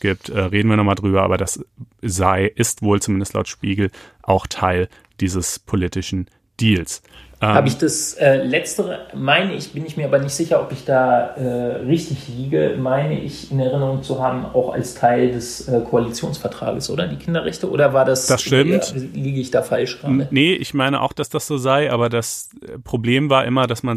gibt, äh, reden wir nochmal drüber, aber das sei, ist wohl zumindest laut Spiegel auch Teil dieses politischen Deals. Ähm, Habe ich das äh, letztere, meine ich, bin ich mir aber nicht sicher, ob ich da äh, richtig liege, meine ich in Erinnerung zu haben, auch als Teil des äh, Koalitionsvertrages, oder? Die Kinderrechte? Oder war das, das stimmt. liege ich da falsch gerade? Nee, ich meine auch, dass das so sei, aber das äh, Problem war immer, dass man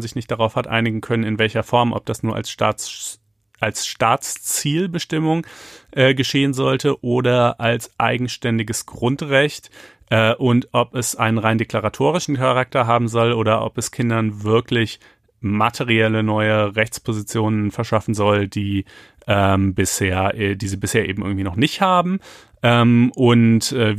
sich nicht darauf hat einigen können, in welcher Form, ob das nur als Staats als Staatszielbestimmung äh, geschehen sollte oder als eigenständiges Grundrecht äh, und ob es einen rein deklaratorischen Charakter haben soll oder ob es Kindern wirklich materielle neue Rechtspositionen verschaffen soll, die ähm, bisher, äh, die sie bisher eben irgendwie noch nicht haben ähm, und äh,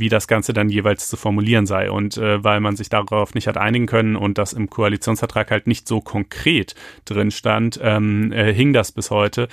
wie das Ganze dann jeweils zu formulieren sei. Und äh, weil man sich darauf nicht hat einigen können und das im Koalitionsvertrag halt nicht so konkret drin stand, ähm, äh, hing das bis heute.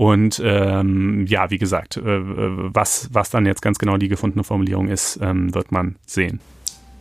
Und ähm, ja, wie gesagt, äh, was, was dann jetzt ganz genau die gefundene Formulierung ist, ähm, wird man sehen.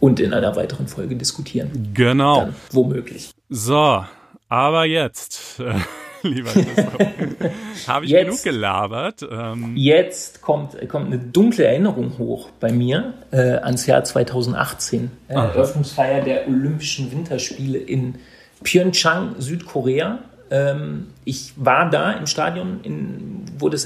Und in einer weiteren Folge diskutieren. Genau. Dann womöglich. So, aber jetzt. Äh, lieber Christoph. Habe ich jetzt, genug gelabert. Ähm. Jetzt kommt, kommt eine dunkle Erinnerung hoch bei mir äh, ans Jahr 2018. Äh, Eröffnungsfeier der Olympischen Winterspiele in Pyeongchang, Südkorea. Ähm, ich war da im Stadion, in, wo das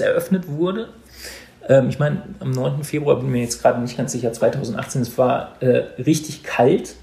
eröffnet wurde. Ähm, ich meine, am 9. Februar bin mir jetzt gerade nicht ganz sicher, 2018, es war äh, richtig kalt.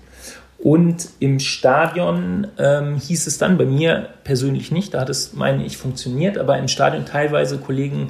Und im Stadion ähm, hieß es dann, bei mir persönlich nicht, da hat es, meine ich, funktioniert, aber im Stadion teilweise Kollegen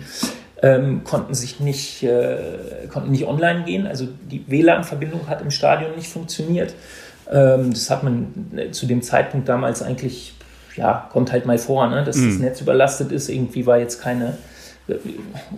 ähm, konnten sich nicht, äh, konnten nicht online gehen. Also die WLAN-Verbindung hat im Stadion nicht funktioniert. Ähm, das hat man äh, zu dem Zeitpunkt damals eigentlich, ja, kommt halt mal vor, ne, dass mhm. das Netz überlastet ist. Irgendwie war jetzt keine, äh,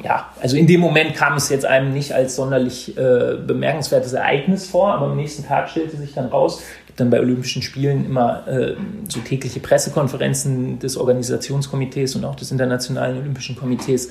ja, also in dem Moment kam es jetzt einem nicht als sonderlich äh, bemerkenswertes Ereignis vor, aber am nächsten Tag stellte sich dann raus, dann bei Olympischen Spielen immer äh, so tägliche Pressekonferenzen des Organisationskomitees und auch des Internationalen Olympischen Komitees,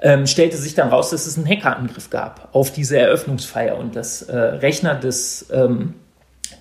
ähm, stellte sich dann raus, dass es einen Hackerangriff gab auf diese Eröffnungsfeier und dass äh, Rechner des, ähm,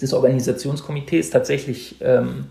des Organisationskomitees tatsächlich ähm,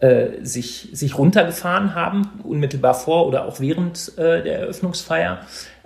äh, sich, sich runtergefahren haben, unmittelbar vor oder auch während äh, der Eröffnungsfeier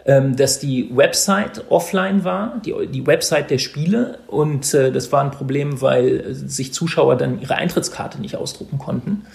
ähm, dass die Website offline war, die, die Website der Spiele. Und äh, das war ein Problem, weil sich Zuschauer dann ihre Eintrittskarte nicht ausdrucken konnten.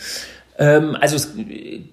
Ähm, also es,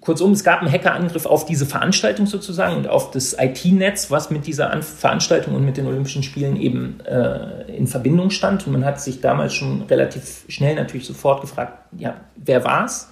kurzum, es gab einen Hackerangriff auf diese Veranstaltung sozusagen und auf das IT-Netz, was mit dieser An Veranstaltung und mit den Olympischen Spielen eben äh, in Verbindung stand. Und man hat sich damals schon relativ schnell natürlich sofort gefragt, ja, wer war's?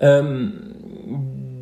Ähm,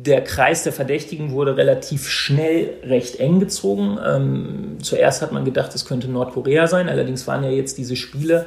der Kreis der Verdächtigen wurde relativ schnell recht eng gezogen. Ähm, zuerst hat man gedacht, es könnte Nordkorea sein, allerdings waren ja jetzt diese Spiele,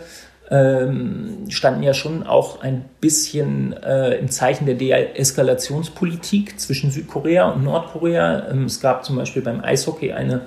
ähm, standen ja schon auch ein bisschen äh, im Zeichen der Deeskalationspolitik zwischen Südkorea und Nordkorea. Ähm, es gab zum Beispiel beim Eishockey eine,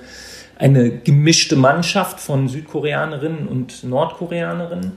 eine gemischte Mannschaft von Südkoreanerinnen und Nordkoreanerinnen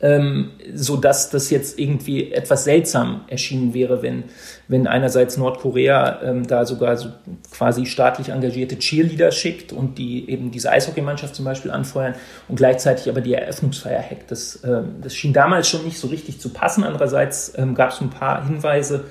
ähm, so dass das jetzt irgendwie etwas seltsam erschienen wäre, wenn, wenn einerseits Nordkorea ähm, da sogar so quasi staatlich engagierte Cheerleader schickt und die eben diese Eishockeymannschaft zum Beispiel anfeuern und gleichzeitig aber die Eröffnungsfeier hackt. Das, ähm, das schien damals schon nicht so richtig zu passen. Andererseits ähm, gab es ein paar Hinweise,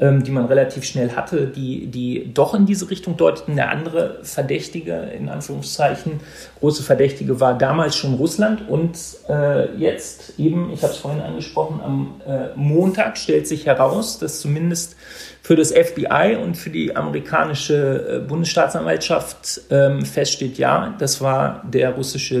die man relativ schnell hatte, die, die doch in diese Richtung deuteten. Der andere Verdächtige, in Anführungszeichen, große Verdächtige war damals schon Russland und äh, jetzt eben, ich habe es vorhin angesprochen, am äh, Montag stellt sich heraus, dass zumindest für das FBI und für die amerikanische äh, Bundesstaatsanwaltschaft ähm, feststeht, ja, das war der russische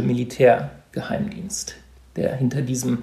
Militärgeheimdienst, der hinter diesem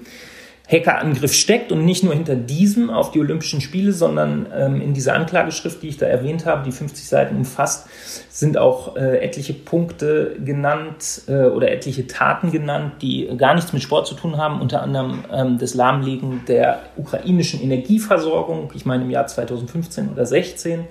Hackerangriff steckt und nicht nur hinter diesem auf die Olympischen Spiele, sondern ähm, in dieser Anklageschrift, die ich da erwähnt habe, die 50 Seiten umfasst, sind auch äh, etliche Punkte genannt äh, oder etliche Taten genannt, die gar nichts mit Sport zu tun haben, unter anderem ähm, das Lahmlegen der ukrainischen Energieversorgung, ich meine im Jahr 2015 oder 16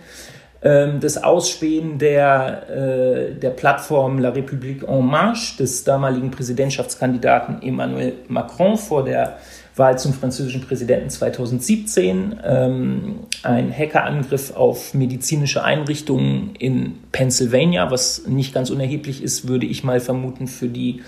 ähm, das Ausspähen der, äh, der Plattform La République en Marche des damaligen Präsidentschaftskandidaten Emmanuel Macron vor der Wahl zum französischen Präsidenten 2017, ähm, ein Hackerangriff auf medizinische Einrichtungen in Pennsylvania, was nicht ganz unerheblich ist, würde ich mal vermuten, für die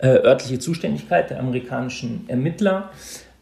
äh, örtliche Zuständigkeit der amerikanischen Ermittler.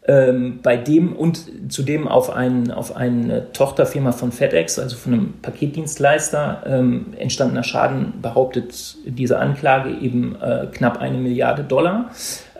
Ähm, bei dem und zudem auf, ein, auf eine Tochterfirma von FedEx, also von einem Paketdienstleister, ähm, entstandener Schaden behauptet diese Anklage eben äh, knapp eine Milliarde Dollar.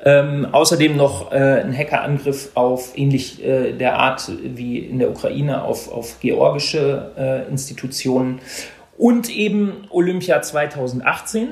Ähm, außerdem noch äh, ein Hackerangriff auf ähnlich äh, der Art wie in der Ukraine auf, auf georgische äh, Institutionen und eben Olympia 2018.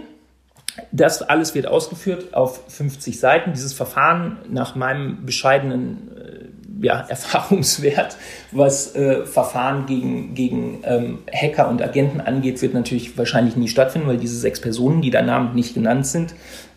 Das alles wird ausgeführt auf 50 Seiten. Dieses Verfahren nach meinem bescheidenen äh, ja, Erfahrungswert, was äh, Verfahren gegen, gegen ähm, Hacker und Agenten angeht, wird natürlich wahrscheinlich nie stattfinden, weil diese sechs Personen, die da Namen nicht genannt sind,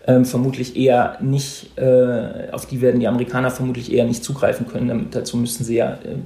ähm, vermutlich eher nicht, äh, auf die werden die Amerikaner vermutlich eher nicht zugreifen können. Damit, dazu müssten sie ja äh,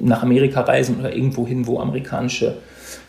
nach Amerika reisen oder irgendwo hin, wo amerikanische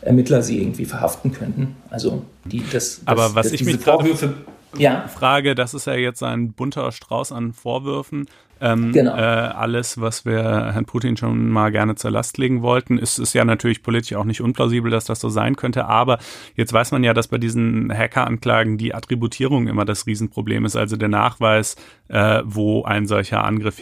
Ermittler sie irgendwie verhaften könnten. Also die, das, das Aber was ich mich Vorwürfe ja. Frage, das ist ja jetzt ein bunter Strauß an Vorwürfen. Ähm, genau. äh, alles, was wir Herrn Putin schon mal gerne zur Last legen wollten, ist, ist ja natürlich politisch auch nicht unplausibel, dass das so sein könnte. Aber jetzt weiß man ja, dass bei diesen Hackeranklagen die Attributierung immer das Riesenproblem ist, also der Nachweis, äh, wo ein solcher Angriff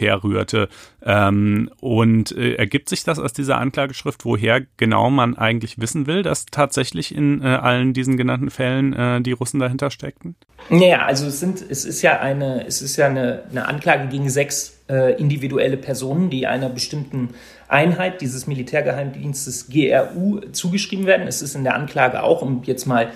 herrührte. Ähm, und äh, ergibt sich das aus dieser Anklageschrift, woher genau man eigentlich wissen will, dass tatsächlich in äh, allen diesen genannten Fällen äh, die Russen dahinter steckten? Ja, also es sind, es ist ja eine, es ist ja eine, eine Anklage gegen sechs äh, individuelle Personen, die einer bestimmten Einheit dieses Militärgeheimdienstes GRU zugeschrieben werden. Es ist in der Anklage auch, um jetzt mal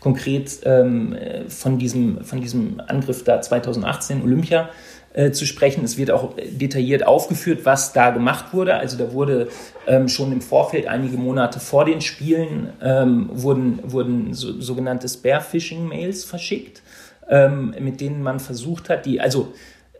konkret ähm, von, diesem, von diesem Angriff da 2018 Olympia äh, zu sprechen. Es wird auch detailliert aufgeführt, was da gemacht wurde. Also da wurde ähm, schon im Vorfeld, einige Monate vor den Spielen, ähm, wurden, wurden so, sogenannte Spare-Phishing-Mails verschickt, ähm, mit denen man versucht hat, die, also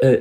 äh,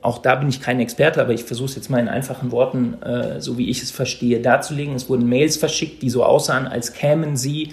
auch da bin ich kein Experte, aber ich versuche es jetzt mal in einfachen Worten, äh, so wie ich es verstehe, darzulegen. Es wurden Mails verschickt, die so aussahen, als kämen sie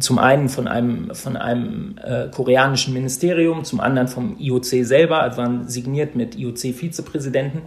zum einen von einem, von einem äh, koreanischen Ministerium, zum anderen vom IOC selber, also waren signiert mit IOC-Vizepräsidenten,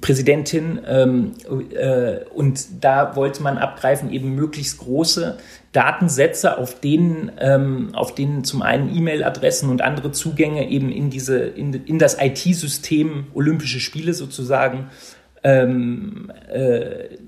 Präsidentin. Ähm, äh, und da wollte man abgreifen, eben möglichst große Datensätze, auf denen, ähm, auf denen zum einen E-Mail-Adressen und andere Zugänge eben in diese, in, in das IT-System Olympische Spiele sozusagen ähm, äh,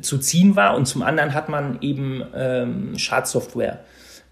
zu ziehen war und zum anderen hat man eben ähm, Schadsoftware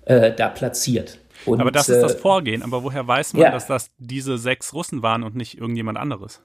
äh, da platziert. Und, aber das ist das äh, Vorgehen. Aber woher weiß man, ja. dass das diese sechs Russen waren und nicht irgendjemand anderes?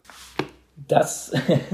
Das,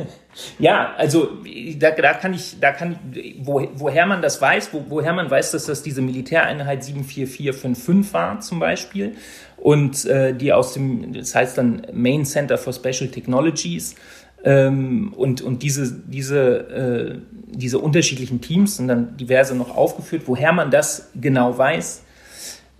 ja, also da, da kann ich, da kann wo, woher man das weiß, wo, woher man weiß, dass das diese Militäreinheit 74455 war zum Beispiel und äh, die aus dem, das heißt dann Main Center for Special Technologies, ähm, und, und diese, diese, äh, diese unterschiedlichen Teams sind dann diverse noch aufgeführt. Woher man das genau weiß,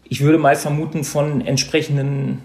ich würde mal vermuten von entsprechenden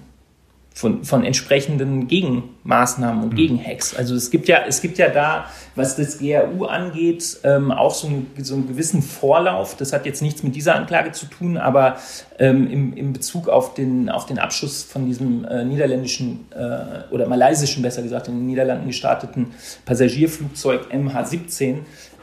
von, von entsprechenden Gegenmaßnahmen und mhm. Gegenhacks. Also es gibt ja, es gibt ja da, was das GRU angeht, ähm, auch so, ein, so einen gewissen Vorlauf. Das hat jetzt nichts mit dieser Anklage zu tun, aber ähm, im, im Bezug auf den, auf den Abschuss von diesem äh, niederländischen äh, oder malaysischen, besser gesagt, in den Niederlanden gestarteten Passagierflugzeug MH17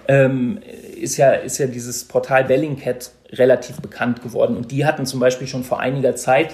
ähm, ist, ja, ist ja dieses Portal Bellingcat relativ bekannt geworden. Und die hatten zum Beispiel schon vor einiger Zeit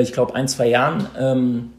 ich glaube, ein, zwei Jahren ähm,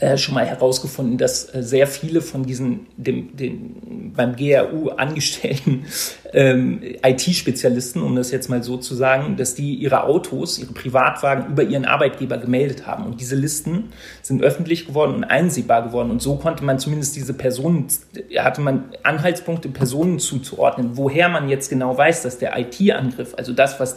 äh, schon mal herausgefunden, dass äh, sehr viele von diesen dem, dem, beim GRU angestellten ähm, IT-Spezialisten, um das jetzt mal so zu sagen, dass die ihre Autos, ihre Privatwagen über ihren Arbeitgeber gemeldet haben. Und diese Listen sind öffentlich geworden und einsehbar geworden. Und so konnte man zumindest diese Personen, hatte man Anhaltspunkte, Personen zuzuordnen, woher man jetzt genau weiß, dass der IT-Angriff, also das, was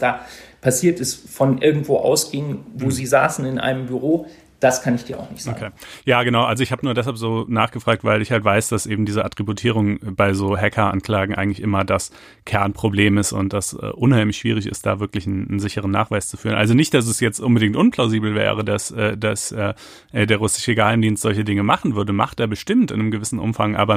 da passiert ist, von irgendwo ausging, wo mhm. sie saßen in einem Büro, das kann ich dir auch nicht sagen. Okay. Ja, genau. Also ich habe nur deshalb so nachgefragt, weil ich halt weiß, dass eben diese Attributierung bei so Hackeranklagen eigentlich immer das Kernproblem ist und das äh, unheimlich schwierig ist, da wirklich einen, einen, sicheren Nachweis zu führen. Also nicht, dass es jetzt unbedingt unplausibel wäre, dass, äh, dass äh, der russische Geheimdienst solche Dinge machen würde. Macht er bestimmt in einem gewissen Umfang, aber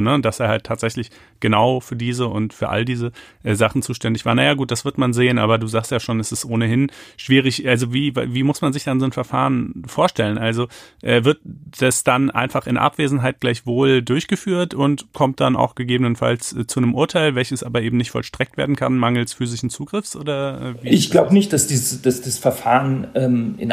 ne, dass er halt tatsächlich genau für diese und für all diese äh, Sachen zuständig war. Naja, gut, das wird man sehen, aber du sagst ja schon, es ist ohnehin schwierig. Also wie, wie muss man sich dann so ein Verfahren vorstellen? Also also äh, wird das dann einfach in Abwesenheit gleichwohl durchgeführt und kommt dann auch gegebenenfalls äh, zu einem Urteil, welches aber eben nicht vollstreckt werden kann, mangels physischen Zugriffs? Oder äh, ich glaube nicht, dass, dieses, dass das Verfahren ähm, in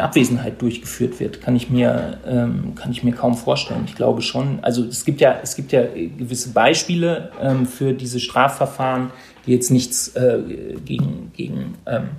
Abwesenheit durchgeführt wird. Kann ich, mir, ähm, kann ich mir kaum vorstellen. Ich glaube schon. Also es gibt ja, es gibt ja gewisse Beispiele ähm, für diese Strafverfahren, die jetzt nichts äh, gegen, gegen ähm,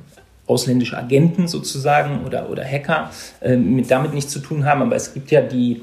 ausländische Agenten sozusagen oder, oder Hacker äh, mit damit nichts zu tun haben. Aber es gibt ja die,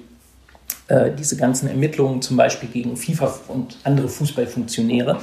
äh, diese ganzen Ermittlungen zum Beispiel gegen FIFA und andere Fußballfunktionäre.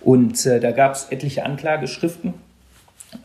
Und äh, da gab es etliche Anklageschriften.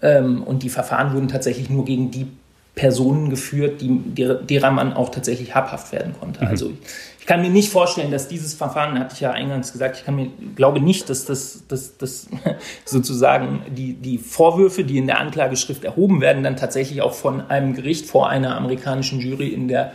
Ähm, und die Verfahren wurden tatsächlich nur gegen die Personen geführt, die, derer man auch tatsächlich habhaft werden konnte. Mhm. Also ich kann mir nicht vorstellen, dass dieses Verfahren, hatte ich ja eingangs gesagt, ich kann mir, glaube nicht, dass das, dass, dass sozusagen die, die Vorwürfe, die in der Anklageschrift erhoben werden, dann tatsächlich auch von einem Gericht vor einer amerikanischen Jury in der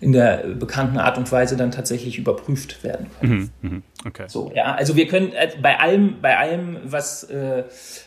in der bekannten Art und Weise dann tatsächlich überprüft werden können. Mhm, mhm, okay. So, ja, also wir können äh, bei allem, bei allem, was, äh,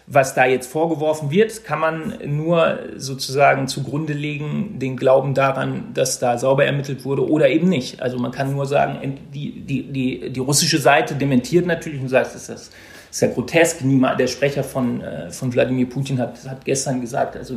was da jetzt vorgeworfen wird, kann man nur sozusagen zugrunde legen den Glauben daran, dass da sauber ermittelt wurde oder eben nicht. Also man kann nur sagen, die, die, die, die russische Seite dementiert natürlich und sagt, dass das ist ja grotesk. der Sprecher von, äh, von Wladimir Putin hat, hat gestern gesagt, also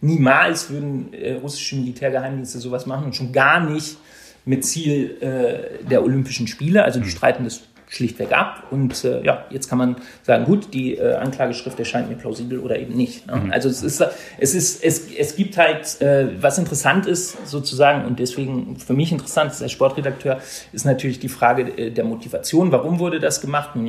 niemals würden äh, russische Militärgeheimdienste sowas machen und schon gar nicht mit Ziel äh, der Olympischen Spiele. Also die mhm. streiten das schlichtweg ab. Und äh, ja, jetzt kann man sagen, gut, die äh, Anklageschrift erscheint mir plausibel oder eben nicht. Ne? Mhm. Also es ist, es ist, es, es gibt halt, äh, was interessant ist sozusagen und deswegen für mich interessant als Sportredakteur ist natürlich die Frage äh, der Motivation. Warum wurde das gemacht? Nun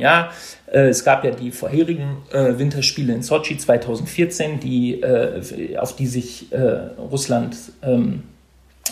ja, äh, es gab ja die vorherigen äh, Winterspiele in Sochi 2014, die, äh, auf die sich äh, Russland ähm,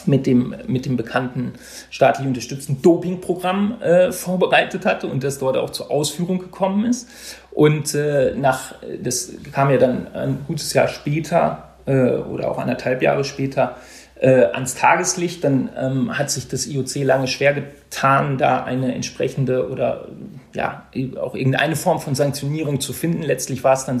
mit dem, mit dem bekannten staatlich unterstützten Dopingprogramm äh, vorbereitet hatte und das dort auch zur Ausführung gekommen ist. Und äh, nach, das kam ja dann ein gutes Jahr später äh, oder auch anderthalb Jahre später äh, ans Tageslicht. Dann ähm, hat sich das IOC lange schwer getan, da eine entsprechende oder ja, auch irgendeine Form von Sanktionierung zu finden. Letztlich war es dann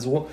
so,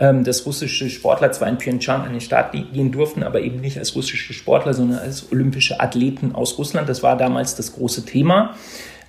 ähm, dass russische Sportler zwar in Pyeongchang an den Start gehen durften, aber eben nicht als russische Sportler, sondern als olympische Athleten aus Russland. Das war damals das große Thema.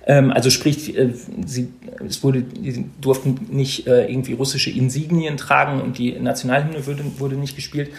Ähm, also sprich, äh, sie, es wurde, sie durften nicht äh, irgendwie russische Insignien tragen und die Nationalhymne wurde, wurde nicht gespielt.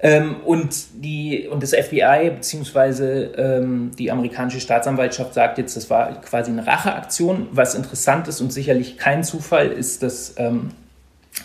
Ähm, und, die, und das FBI beziehungsweise ähm, die amerikanische Staatsanwaltschaft sagt jetzt, das war quasi eine Racheaktion. Was interessant ist und sicherlich kein Zufall ist, dass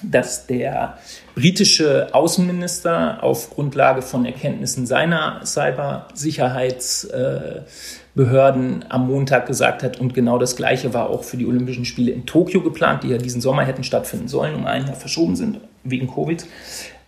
dass der britische Außenminister auf Grundlage von Erkenntnissen seiner Cybersicherheitsbehörden am Montag gesagt hat, und genau das Gleiche war auch für die Olympischen Spiele in Tokio geplant, die ja diesen Sommer hätten stattfinden sollen, um ein Jahr verschoben sind wegen Covid.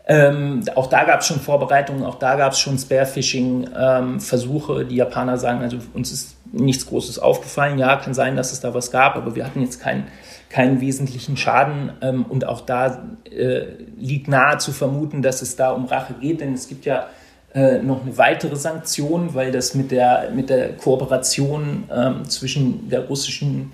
Ähm, auch da gab es schon Vorbereitungen, auch da gab es schon Spearfishing-Versuche. Ähm, die Japaner sagen, also uns ist nichts Großes aufgefallen. Ja, kann sein, dass es da was gab, aber wir hatten jetzt keinen keinen wesentlichen Schaden. Ähm, und auch da äh, liegt nahe zu vermuten, dass es da um Rache geht, denn es gibt ja äh, noch eine weitere Sanktion, weil das mit der, mit der Kooperation ähm, zwischen der russischen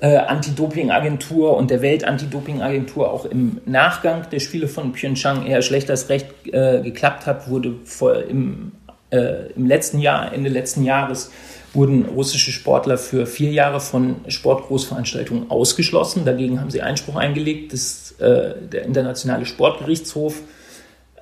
äh, Anti-Doping-Agentur und der Welt-Anti-Doping-Agentur auch im Nachgang der Spiele von Pyeongchang eher schlecht als recht äh, geklappt hat, wurde vor, im, äh, im letzten Jahr, Ende letzten Jahres, wurden russische Sportler für vier Jahre von Sportgroßveranstaltungen ausgeschlossen. Dagegen haben sie Einspruch eingelegt. Das, äh, der Internationale Sportgerichtshof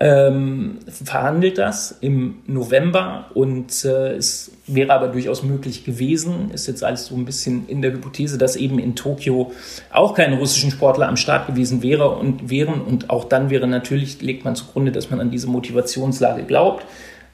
ähm, verhandelt das im November und äh, es wäre aber durchaus möglich gewesen, ist jetzt alles so ein bisschen in der Hypothese, dass eben in Tokio auch keine russischen Sportler am Start gewesen wäre und wären und auch dann wäre natürlich, legt man zugrunde, dass man an diese Motivationslage glaubt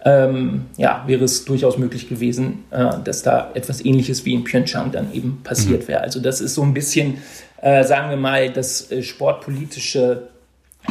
ähm, ja, wäre es durchaus möglich gewesen, äh, dass da etwas Ähnliches wie in Pyeongchang dann eben passiert mhm. wäre. Also das ist so ein bisschen, äh, sagen wir mal, das äh, sportpolitische,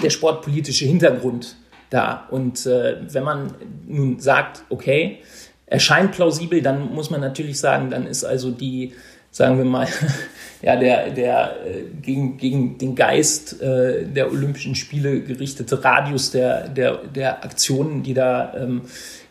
der sportpolitische Hintergrund da. Und äh, wenn man nun sagt, okay, erscheint plausibel, dann muss man natürlich sagen, dann ist also die sagen wir mal, ja, der, der äh, gegen, gegen den Geist äh, der Olympischen Spiele gerichtete Radius der, der, der Aktionen, die da ähm,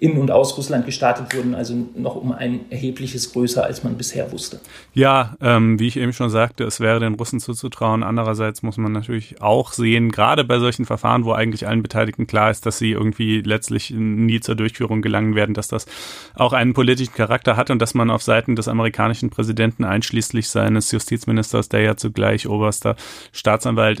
in und aus Russland gestartet wurden, also noch um ein erhebliches größer, als man bisher wusste. Ja, ähm, wie ich eben schon sagte, es wäre den Russen zuzutrauen. Andererseits muss man natürlich auch sehen, gerade bei solchen Verfahren, wo eigentlich allen Beteiligten klar ist, dass sie irgendwie letztlich nie zur Durchführung gelangen werden, dass das auch einen politischen Charakter hat und dass man auf Seiten des amerikanischen Präsidenten einschließlich seines Justizministers, der ja zugleich oberster Staatsanwalt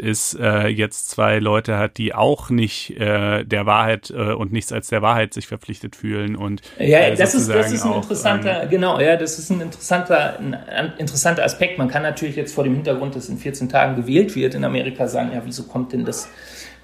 ist, äh, jetzt zwei Leute hat, die auch nicht äh, der Wahrheit äh, und nichts als der Wahrheit sich verpflichtet fühlen und ja, äh, das ist das ist ein interessanter ähm, genau ja das ist ein interessanter ein interessanter Aspekt. Man kann natürlich jetzt vor dem Hintergrund, dass in 14 Tagen gewählt wird in Amerika sagen, ja wieso kommt denn das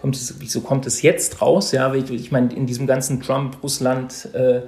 kommt es, wieso kommt es jetzt raus? Ja, ich, ich meine in diesem ganzen Trump Russland äh,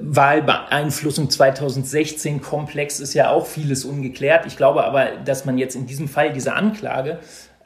Wahlbeeinflussung 2016 Komplex ist ja auch vieles ungeklärt. Ich glaube aber, dass man jetzt in diesem Fall diese Anklage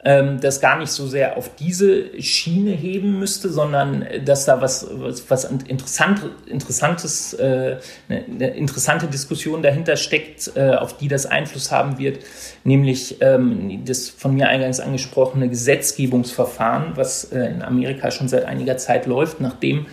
ähm, das gar nicht so sehr auf diese Schiene heben müsste, sondern äh, dass da was, was, was interessant, Interessantes, äh, eine, eine interessante Diskussion dahinter steckt, äh, auf die das Einfluss haben wird, nämlich ähm, das von mir eingangs angesprochene Gesetzgebungsverfahren, was äh, in Amerika schon seit einiger Zeit läuft, nachdem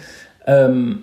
ähm,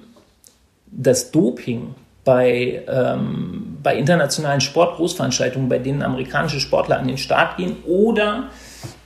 das Doping bei, ähm, bei internationalen Sportgroßveranstaltungen, bei denen amerikanische Sportler an den Start gehen oder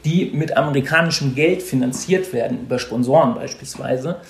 die mit amerikanischem Geld finanziert werden, über Sponsoren beispielsweise,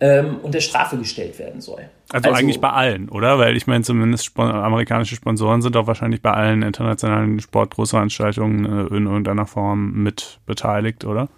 ähm, unter Strafe gestellt werden soll. Also, also, eigentlich bei allen, oder? Weil ich meine, zumindest Spon amerikanische Sponsoren sind auch wahrscheinlich bei allen internationalen Sportgroßveranstaltungen äh, in irgendeiner Form mit beteiligt, oder?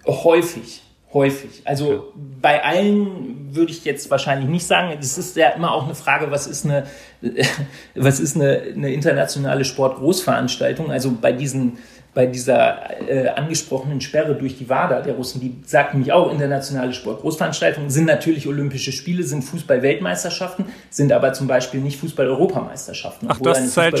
Häufig. Häufig. Also ja. bei allen würde ich jetzt wahrscheinlich nicht sagen. Das ist ja immer auch eine Frage, was ist eine, was ist eine, eine internationale Sportgroßveranstaltung? Also bei diesen bei dieser äh, angesprochenen Sperre durch die WADA der Russen, die sagt nämlich auch internationale Sportgroßveranstaltungen, sind natürlich Olympische Spiele, sind Fußball-Weltmeisterschaften, sind aber zum Beispiel nicht Fußball-Europameisterschaften. Ach, das zählt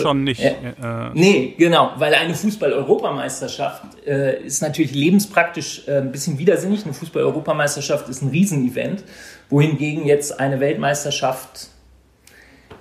schon nicht. Äh, äh, nee, genau, weil eine Fußball-Europameisterschaft äh, ist natürlich lebenspraktisch äh, ein bisschen widersinnig. Eine Fußball-Europameisterschaft ist ein Riesenevent, wohingegen jetzt eine Weltmeisterschaft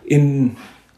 in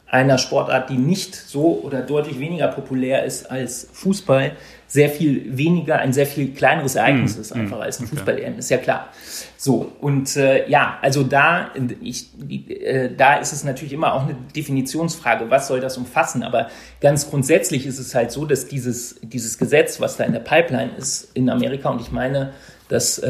einer Sportart, die nicht so oder deutlich weniger populär ist als Fußball, sehr viel weniger, ein sehr viel kleineres Ereignis mm, ist einfach mm, als ein Fußball-EM, ist ja klar. So, und äh, ja, also da, ich, äh, da ist es natürlich immer auch eine Definitionsfrage, was soll das umfassen, aber ganz grundsätzlich ist es halt so, dass dieses, dieses Gesetz, was da in der Pipeline ist in Amerika, und ich meine, das äh,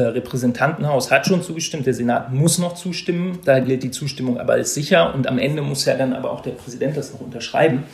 Repräsentantenhaus hat schon zugestimmt, der Senat muss noch zustimmen. Da gilt die Zustimmung aber als sicher und am Ende muss ja dann aber auch der Präsident das noch unterschreiben.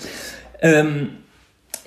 Ähm,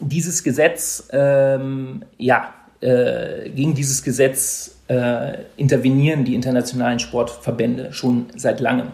dieses Gesetz, ähm, ja, äh, gegen dieses Gesetz äh, intervenieren die internationalen Sportverbände schon seit langem.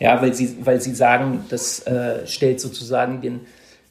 Ja, weil sie, weil sie sagen, das äh, stellt sozusagen den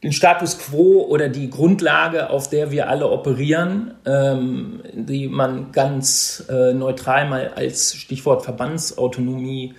den Status quo oder die Grundlage, auf der wir alle operieren, ähm, die man ganz äh, neutral mal als Stichwort Verbandsautonomie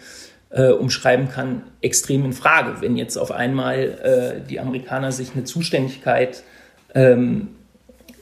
äh, umschreiben kann, extrem in Frage. Wenn jetzt auf einmal äh, die Amerikaner sich eine Zuständigkeit ähm,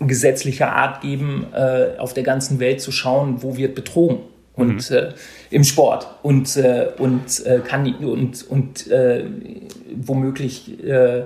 gesetzlicher Art geben, äh, auf der ganzen Welt zu schauen, wo wird betrogen und mhm. äh, im Sport und äh, und kann und und womöglich äh,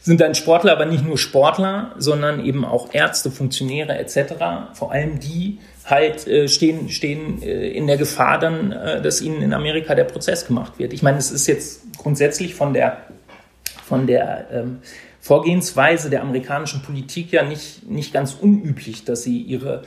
sind dann Sportler aber nicht nur Sportler, sondern eben auch Ärzte, Funktionäre etc. Vor allem die halt äh, stehen stehen äh, in der Gefahr dann, äh, dass ihnen in Amerika der Prozess gemacht wird. Ich meine, es ist jetzt grundsätzlich von der von der ähm, Vorgehensweise der amerikanischen Politik ja nicht nicht ganz unüblich, dass sie ihre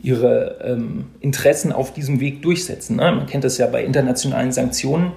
ihre ähm, Interessen auf diesem Weg durchsetzen. Ne? Man kennt das ja bei internationalen Sanktionen.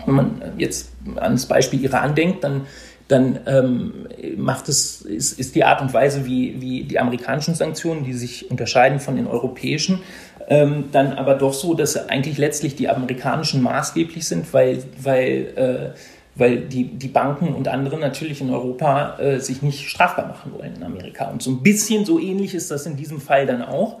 Wenn man jetzt an das Beispiel Iran denkt, dann, dann ähm, macht es, ist, ist die Art und Weise, wie, wie die amerikanischen Sanktionen, die sich unterscheiden von den europäischen, ähm, dann aber doch so, dass eigentlich letztlich die amerikanischen maßgeblich sind, weil, weil äh, weil die, die Banken und andere natürlich in Europa äh, sich nicht strafbar machen wollen in Amerika. Und so ein bisschen so ähnlich ist das in diesem Fall dann auch.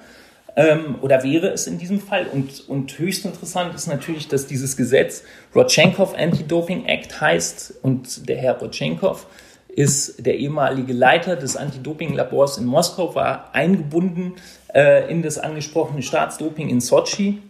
Ähm, oder wäre es in diesem Fall. Und, und höchst interessant ist natürlich, dass dieses Gesetz Rodchenkov Anti-Doping Act heißt. Und der Herr Rodchenkov ist der ehemalige Leiter des Anti-Doping-Labors in Moskau, war eingebunden äh, in das angesprochene Staatsdoping in Sochi.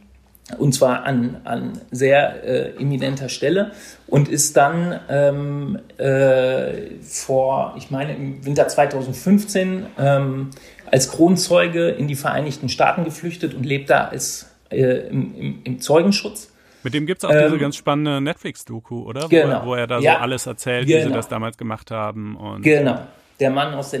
Und zwar an, an sehr äh, eminenter Stelle. Und ist dann ähm, äh, vor, ich meine, im Winter 2015 ähm, als Kronzeuge in die Vereinigten Staaten geflüchtet und lebt da als, äh, im, im, im Zeugenschutz. Mit dem gibt es auch ähm, diese ganz spannende Netflix-Doku, oder? Genau. Wo, wo, er da ja, so alles erzählt, genau. wie sie genau. das damals gemacht haben. Und genau. Der Mann aus der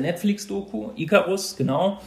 Netflix-Doku, Icarus, genau.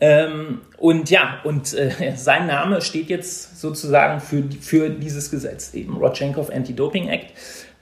Ähm, und ja, und äh, sein Name steht jetzt sozusagen für, für dieses Gesetz, eben Rodchenkov Anti-Doping Act.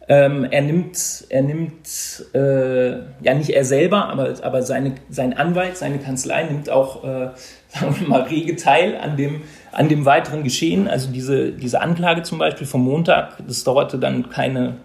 Ähm, er nimmt, er nimmt äh, ja nicht er selber, aber, aber seine, sein Anwalt, seine Kanzlei nimmt auch, äh, sagen wir mal, rege teil an dem, an dem weiteren Geschehen. Also diese, diese Anklage zum Beispiel vom Montag, das dauerte dann keine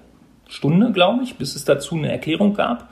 Stunde, glaube ich, bis es dazu eine Erklärung gab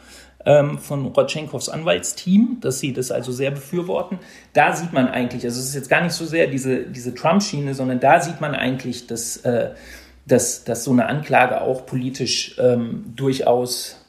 ähm, von Rodchenkovs Anwaltsteam, dass sie das also sehr befürworten. Da sieht man eigentlich, also es ist jetzt gar nicht so sehr diese, diese Trump-Schiene, sondern da sieht man eigentlich, dass, äh, dass, dass so eine Anklage auch politisch ähm, durchaus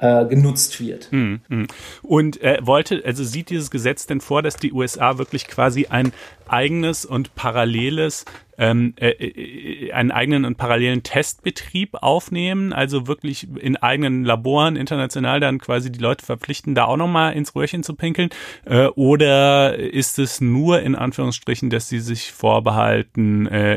äh, genutzt wird. Hm, hm. Und äh, wollte, also sieht dieses Gesetz denn vor, dass die USA wirklich quasi ein eigenes und paralleles ähm, äh, äh, einen eigenen und parallelen Testbetrieb aufnehmen, also wirklich in eigenen Laboren international dann quasi die Leute verpflichten, da auch nochmal ins Röhrchen zu pinkeln? Äh, oder ist es nur in Anführungsstrichen, dass sie sich vorbehalten äh,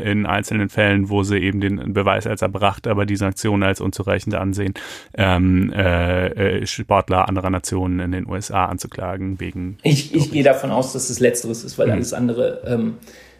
in einzelnen Fällen, wo sie eben den Beweis als erbracht, aber die Sanktionen als unzureichend ansehen, ähm, äh, äh Sportler anderer Nationen in den USA anzuklagen wegen. Ich, ich gehe davon aus, dass es letzteres ist, weil mhm. alles andere ähm,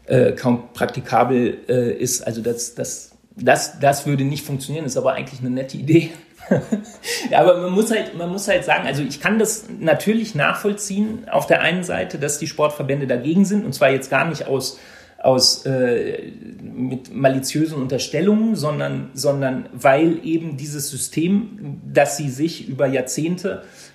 äh, kaum praktikabel äh, ist. Also das, das, das, das würde nicht funktionieren, ist aber eigentlich eine nette Idee. ja, aber man muss halt, man muss halt sagen, also ich kann das natürlich nachvollziehen auf der einen Seite, dass die Sportverbände dagegen sind und zwar jetzt gar nicht aus aus äh, mit maliziösen Unterstellungen, sondern, sondern weil eben dieses System, das sie sich über Jahrzehnte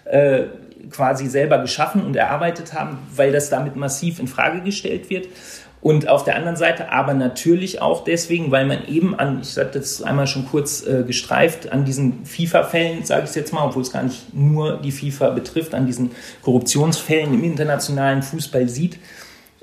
äh, quasi selber geschaffen und erarbeitet haben, weil das damit massiv in Frage gestellt wird. Und auf der anderen Seite aber natürlich auch deswegen, weil man eben an, ich hatte das einmal schon kurz äh, gestreift, an diesen FIFA-Fällen, sage ich es jetzt mal, obwohl es gar nicht nur die FIFA betrifft, an diesen Korruptionsfällen im internationalen Fußball sieht,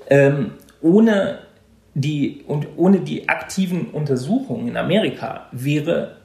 ähm, ohne die und ohne die aktiven Untersuchungen in Amerika wäre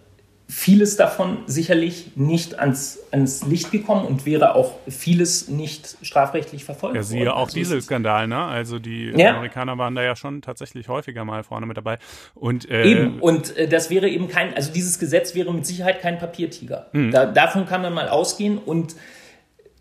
vieles davon sicherlich nicht ans, ans Licht gekommen und wäre auch vieles nicht strafrechtlich verfolgt ja, siehe worden. auch also Dieselskandal, ne? Also die ja. Amerikaner waren da ja schon tatsächlich häufiger mal vorne mit dabei. Und, äh, eben, und äh, das wäre eben kein, also dieses Gesetz wäre mit Sicherheit kein Papiertiger. Mhm. Da, davon kann man mal ausgehen und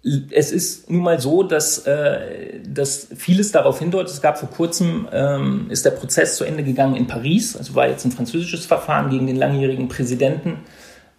es ist nun mal so, dass, äh, dass vieles darauf hindeutet. Es gab vor kurzem, ähm, ist der Prozess zu Ende gegangen in Paris. Also war jetzt ein französisches Verfahren gegen den langjährigen Präsidenten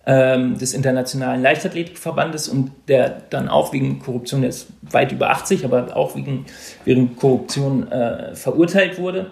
ähm, des Internationalen Leichtathletikverbandes und der dann auch wegen Korruption, der ist weit über 80, aber auch wegen, wegen Korruption äh, verurteilt wurde.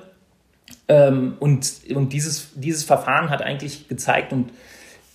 Ähm, und und dieses, dieses Verfahren hat eigentlich gezeigt und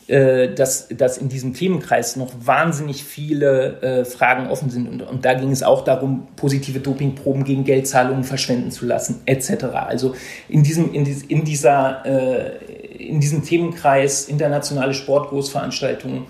äh, dass, dass in diesem Themenkreis noch wahnsinnig viele äh, Fragen offen sind. Und, und da ging es auch darum, positive Dopingproben gegen Geldzahlungen verschwenden zu lassen, etc. Also in diesem, in, dies, in dieser, äh, in diesem Themenkreis internationale Sportgroßveranstaltungen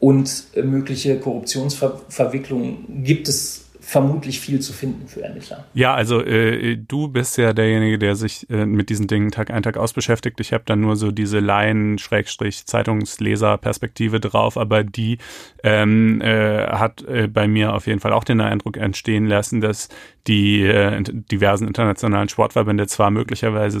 und äh, mögliche Korruptionsverwicklungen gibt es vermutlich viel zu finden für Ermittler. Ja, also äh, du bist ja derjenige, der sich äh, mit diesen Dingen Tag ein, Tag aus beschäftigt. Ich habe dann nur so diese Laien-Zeitungsleser-Perspektive drauf, aber die ähm, äh, hat äh, bei mir auf jeden Fall auch den Eindruck entstehen lassen, dass die äh, diversen internationalen Sportverbände zwar möglicherweise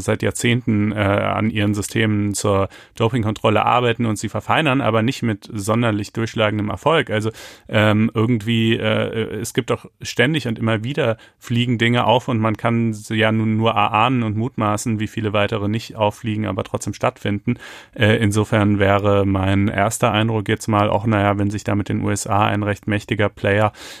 seit Jahrzehnten äh, an ihren Systemen zur Dopingkontrolle arbeiten und sie verfeinern, aber nicht mit sonderlich durchschlagendem Erfolg. Also ähm, irgendwie, äh, es gibt auch ständig und immer wieder fliegen Dinge auf und man kann ja nun nur erahnen und mutmaßen, wie viele weitere nicht auffliegen, aber trotzdem stattfinden. Äh, insofern wäre mein erster Eindruck jetzt mal auch, naja, wenn sich da mit den USA ein recht mächtiger Player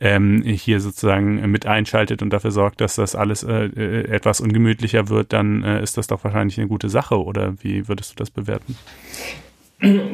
ähm, hier sozusagen mit einschaltet, arbeitet und dafür sorgt, dass das alles äh, äh, etwas ungemütlicher wird, dann äh, ist das doch wahrscheinlich eine gute Sache. Oder wie würdest du das bewerten?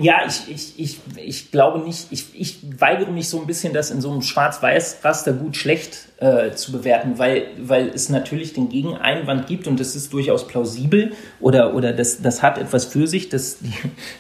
Ja, ich, ich, ich, ich glaube nicht, ich, ich weigere mich so ein bisschen, das in so einem Schwarz-Weiß-Raster gut-schlecht äh, zu bewerten, weil, weil es natürlich den Gegeneinwand gibt und das ist durchaus plausibel oder, oder das, das hat etwas für sich, dass,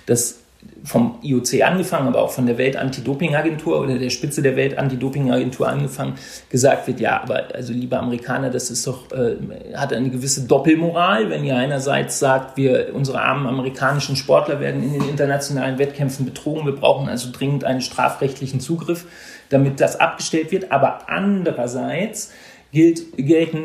dass vom IOC angefangen, aber auch von der Welt-Anti-Doping-Agentur oder der Spitze der Welt-Anti-Doping-Agentur angefangen, gesagt wird, ja, aber also liebe Amerikaner, das ist doch, äh, hat eine gewisse Doppelmoral, wenn ihr einerseits sagt, wir, unsere armen amerikanischen Sportler werden in den internationalen Wettkämpfen betrogen, wir brauchen also dringend einen strafrechtlichen Zugriff, damit das abgestellt wird, aber andererseits gilt, gelten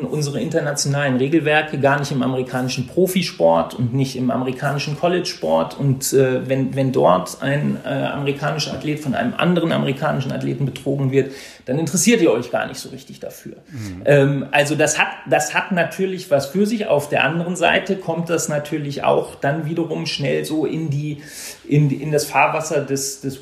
unsere internationalen Regelwerke gar nicht im amerikanischen Profisport und nicht im amerikanischen College-Sport. Und äh, wenn, wenn dort ein äh, amerikanischer Athlet von einem anderen amerikanischen Athleten betrogen wird, dann interessiert ihr euch gar nicht so richtig dafür. Mhm. Ähm, also das hat, das hat natürlich was für sich. Auf der anderen Seite kommt das natürlich auch dann wiederum schnell so in die, in, in das Fahrwasser des, des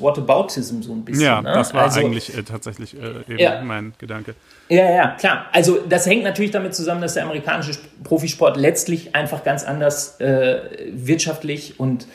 Whataboutism so ein bisschen. Ja, ne? das war also, eigentlich äh, tatsächlich äh, eben ja. mein Gedanke. Ja, ja, klar. Also das hängt natürlich damit zusammen, dass der amerikanische Profisport letztlich einfach ganz anders äh, wirtschaftlich und,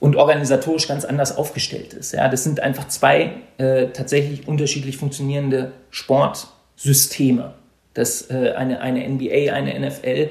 und organisatorisch ganz anders aufgestellt ist. Ja, das sind einfach zwei äh, tatsächlich unterschiedlich funktionierende Sportsysteme. Das äh, eine, eine NBA, eine NFL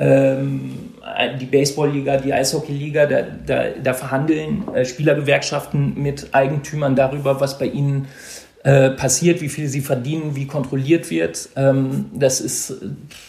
ähm, die Baseballliga, die Eishockeyliga, da, da, da verhandeln äh, Spielergewerkschaften mit Eigentümern darüber, was bei ihnen äh, passiert, wie viel sie verdienen, wie kontrolliert wird. Ähm, das ist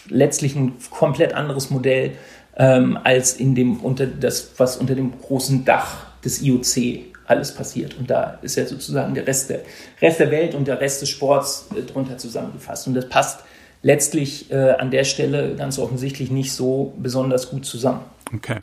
letztlich ein komplett anderes Modell ähm, als in dem unter das, was unter dem großen Dach des IOC alles passiert. Und da ist ja sozusagen der Rest der, Rest der Welt und der Rest des Sports äh, drunter zusammengefasst. Und das passt letztlich äh, an der Stelle ganz offensichtlich nicht so besonders gut zusammen. Okay.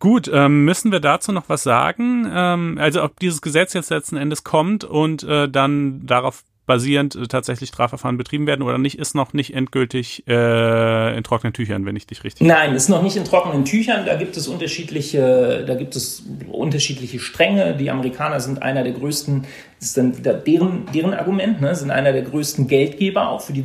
Gut, ähm, müssen wir dazu noch was sagen? Ähm, also ob dieses Gesetz jetzt letzten Endes kommt und äh, dann darauf basierend äh, tatsächlich Strafverfahren betrieben werden oder nicht, ist noch nicht endgültig äh, in trockenen Tüchern, wenn ich dich richtig. Nein, ist noch nicht in trockenen Tüchern. Da gibt es unterschiedliche, da gibt es unterschiedliche Stränge. Die Amerikaner sind einer der größten, das ist dann wieder deren, deren Argument, ne, sind einer der größten Geldgeber auch für die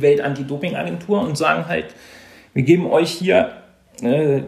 Welt-Anti-Doping-Agentur und sagen halt, wir geben euch hier äh,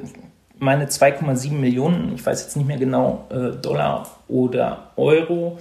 meine 2,7 Millionen, ich weiß jetzt nicht mehr genau, äh, Dollar oder Euro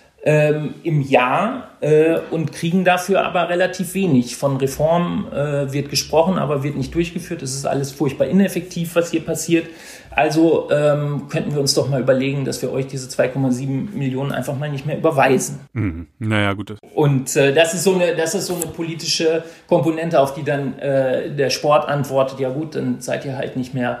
ähm, im Jahr äh, und kriegen dafür aber relativ wenig. Von Reformen äh, wird gesprochen, aber wird nicht durchgeführt. Es ist alles furchtbar ineffektiv, was hier passiert. Also ähm, könnten wir uns doch mal überlegen, dass wir euch diese 2,7 Millionen einfach mal nicht mehr überweisen. Mhm. Naja, gut. Und äh, das, ist so eine, das ist so eine politische Komponente, auf die dann äh, der Sport antwortet, ja gut, dann seid ihr halt nicht mehr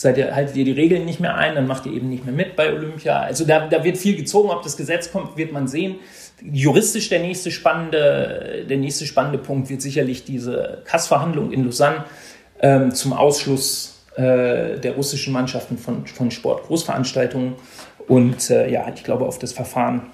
seid ihr, haltet ihr die Regeln nicht mehr ein, dann macht ihr eben nicht mehr mit bei Olympia. Also da, da wird viel gezogen. Ob das Gesetz kommt, wird man sehen. Juristisch der nächste spannende, der nächste spannende Punkt wird sicherlich diese Kassverhandlung in Lausanne ähm, zum Ausschluss äh, der russischen Mannschaften von, von Sportgroßveranstaltungen. Und äh, ja, ich glaube, auf das Verfahren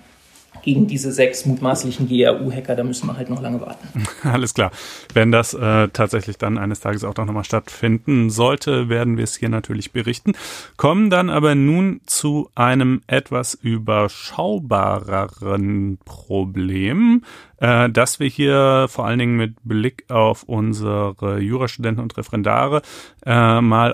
gegen diese sechs mutmaßlichen GRU-Hacker, da müssen wir halt noch lange warten. Alles klar. Wenn das äh, tatsächlich dann eines Tages auch noch mal stattfinden sollte, werden wir es hier natürlich berichten. Kommen dann aber nun zu einem etwas überschaubareren Problem äh, dass wir hier vor allen Dingen mit Blick auf unsere Jurastudenten und Referendare äh, mal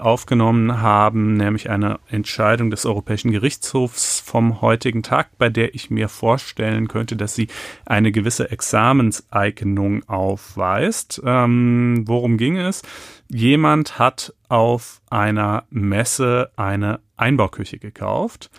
aufgenommen haben, nämlich eine Entscheidung des Europäischen Gerichtshofs vom heutigen Tag, bei der ich mir vorstellen könnte, dass sie eine gewisse Examenseignung aufweist. Ähm, worum ging es? Jemand hat auf einer Messe eine Einbauküche gekauft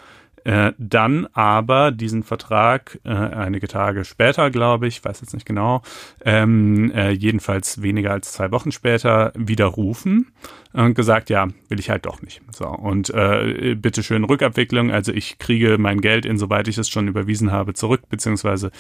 äh, dann aber diesen Vertrag äh, einige Tage später, glaube ich, weiß jetzt nicht genau, ähm, äh, jedenfalls weniger als zwei Wochen später widerrufen und gesagt, ja, will ich halt doch nicht. So und äh, bitteschön Rückabwicklung. Also ich kriege mein Geld, insoweit ich es schon überwiesen habe, zurück, beziehungsweise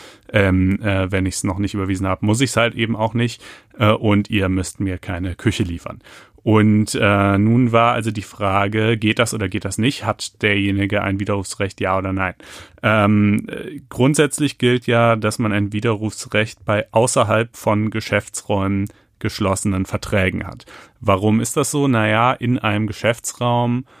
ähm, äh, wenn ich es noch nicht überwiesen habe, muss ich es halt eben auch nicht. Äh, und ihr müsst mir keine Küche liefern. Und äh, nun war also die Frage, geht das oder geht das nicht? Hat derjenige ein Widerrufsrecht, ja oder nein? Ähm, grundsätzlich gilt ja, dass man ein Widerrufsrecht bei außerhalb von Geschäftsräumen geschlossenen Verträgen hat. Warum ist das so? Naja, in einem Geschäftsraum äh,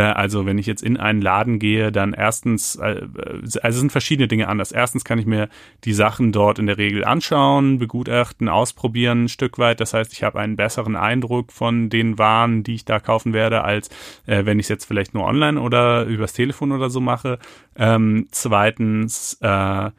also wenn ich jetzt in einen Laden gehe, dann erstens, äh, also es sind verschiedene Dinge anders. Erstens kann ich mir die Sachen dort in der Regel anschauen, begutachten, ausprobieren ein Stück weit. Das heißt, ich habe einen besseren Eindruck von den Waren, die ich da kaufen werde, als äh, wenn ich es jetzt vielleicht nur online oder übers Telefon oder so mache. Ähm, zweitens, äh,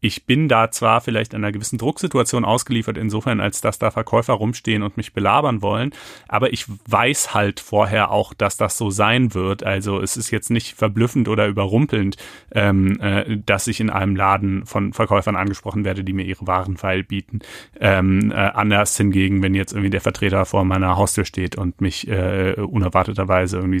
ich bin da zwar vielleicht einer gewissen Drucksituation ausgeliefert, insofern, als dass da Verkäufer rumstehen und mich belabern wollen, aber ich weiß halt vorher auch, dass das so sein wird. Also es ist jetzt nicht verblüffend oder überrumpelnd, ähm, äh, dass ich in einem Laden von Verkäufern angesprochen werde, die mir ihre Waren feilbieten. Ähm, äh, anders hingegen, wenn jetzt irgendwie der Vertreter vor meiner Haustür steht und mich äh, unerwarteterweise irgendwie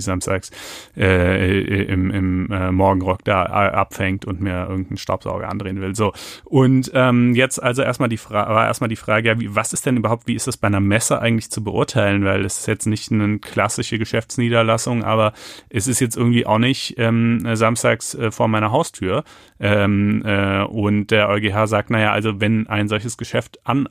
samstags äh, im, im äh, Morgenrock da äh, abfängt und mir irgendeinen Staubsauger andrehen will. So, und ähm, jetzt also erstmal die Frage, war erstmal die Frage, ja, wie, was ist denn überhaupt, wie ist das bei einer Messe eigentlich zu beurteilen? Weil es ist jetzt nicht eine klassische Geschäftsniederlassung, aber es ist jetzt irgendwie auch nicht ähm, samstags äh, vor meiner Haustür. Ähm, äh, und der EuGH sagt, naja, also wenn ein solches Geschäft an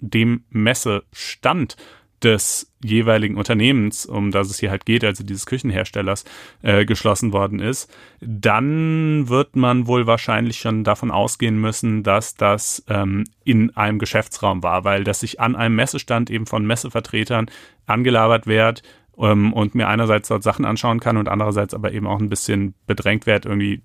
dem Messestand des jeweiligen Unternehmens, um das es hier halt geht, also dieses Küchenherstellers, äh, geschlossen worden ist, dann wird man wohl wahrscheinlich schon davon ausgehen müssen, dass das ähm, in einem Geschäftsraum war, weil das sich an einem Messestand eben von Messevertretern angelabert wird ähm, und mir einerseits dort Sachen anschauen kann und andererseits aber eben auch ein bisschen bedrängt wird, irgendwie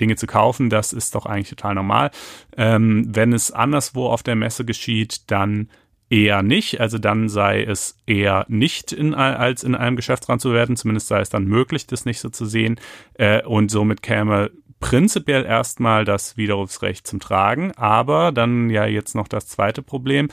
Dinge zu kaufen, das ist doch eigentlich total normal. Ähm, wenn es anderswo auf der Messe geschieht, dann eher nicht. Also dann sei es eher nicht in, als in einem Geschäftsraum zu werden. Zumindest sei es dann möglich, das nicht so zu sehen. Äh, und somit käme prinzipiell erstmal das Widerrufsrecht zum Tragen. Aber dann ja jetzt noch das zweite Problem.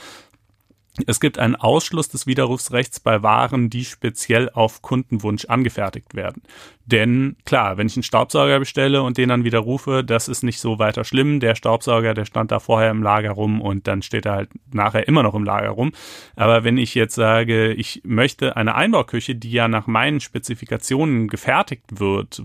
Es gibt einen Ausschluss des Widerrufsrechts bei Waren, die speziell auf Kundenwunsch angefertigt werden. Denn klar, wenn ich einen Staubsauger bestelle und den dann wieder rufe, das ist nicht so weiter schlimm. Der Staubsauger, der stand da vorher im Lager rum und dann steht er halt nachher immer noch im Lager rum. Aber wenn ich jetzt sage, ich möchte eine Einbauküche, die ja nach meinen Spezifikationen gefertigt wird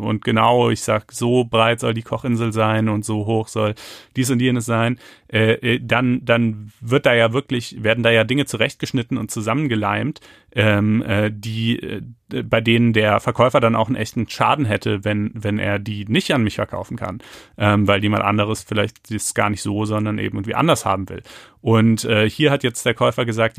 und genau, ich sag, so breit soll die Kochinsel sein und so hoch soll dies und jenes sein, äh, äh dann, dann wird da ja wirklich, werden da ja Dinge zurechtgeschnitten und zusammengeleimt, ähm, äh, die, äh, bei denen der Verkäufer dann auch einen echten Schaden hätte, wenn, wenn er die nicht an mich verkaufen kann, ähm, weil jemand anderes vielleicht das gar nicht so, sondern eben irgendwie anders haben will. Und äh, hier hat jetzt der Käufer gesagt,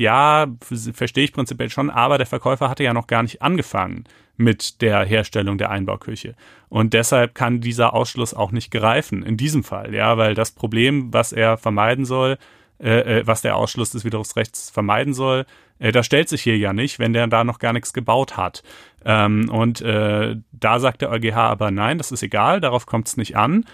ja, verstehe ich prinzipiell schon, aber der Verkäufer hatte ja noch gar nicht angefangen mit der Herstellung der Einbauküche. Und deshalb kann dieser Ausschluss auch nicht greifen, in diesem Fall, ja, weil das Problem, was er vermeiden soll, äh, äh was der Ausschluss des Widerrufsrechts vermeiden soll, äh, das stellt sich hier ja nicht, wenn der da noch gar nichts gebaut hat. Ähm, und äh, da sagt der EuGH aber nein, das ist egal, darauf kommt es nicht an,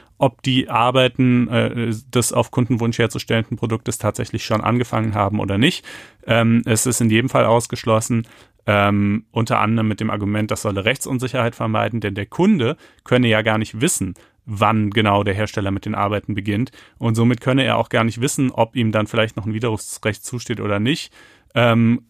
ob die Arbeiten äh, des auf Kundenwunsch herzustellenden Produktes tatsächlich schon angefangen haben oder nicht. Ähm, es ist in jedem Fall ausgeschlossen, ähm, unter anderem mit dem Argument, das solle Rechtsunsicherheit vermeiden, denn der Kunde könne ja gar nicht wissen, wann genau der Hersteller mit den Arbeiten beginnt. Und somit könne er auch gar nicht wissen, ob ihm dann vielleicht noch ein Widerrufsrecht zusteht oder nicht. Ähm,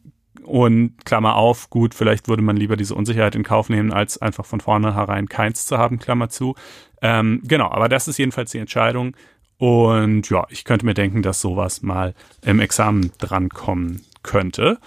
und Klammer auf, gut, vielleicht würde man lieber diese Unsicherheit in Kauf nehmen, als einfach von vornherein keins zu haben, Klammer zu. Ähm, genau, aber das ist jedenfalls die Entscheidung. Und ja, ich könnte mir denken, dass sowas mal im Examen drankommen könnte.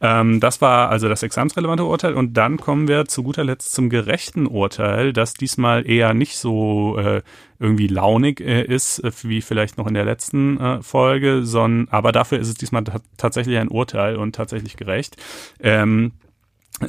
Ähm, das war also das examensrelevante Urteil und dann kommen wir zu guter Letzt zum gerechten Urteil, das diesmal eher nicht so äh, irgendwie launig äh, ist, äh, wie vielleicht noch in der letzten äh, Folge, sondern aber dafür ist es diesmal tatsächlich ein Urteil und tatsächlich gerecht. Ähm,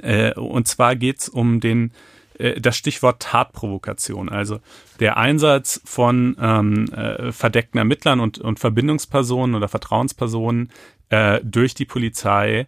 äh, und zwar geht's um den äh, das Stichwort Tatprovokation, also der Einsatz von ähm, äh, verdeckten Ermittlern und, und Verbindungspersonen oder Vertrauenspersonen äh, durch die Polizei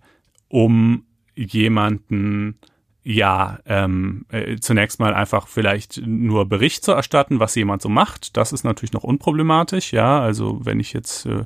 um jemanden ja, ähm, äh, zunächst mal einfach vielleicht nur Bericht zu erstatten, was jemand so macht. Das ist natürlich noch unproblematisch, ja. Also wenn ich jetzt äh,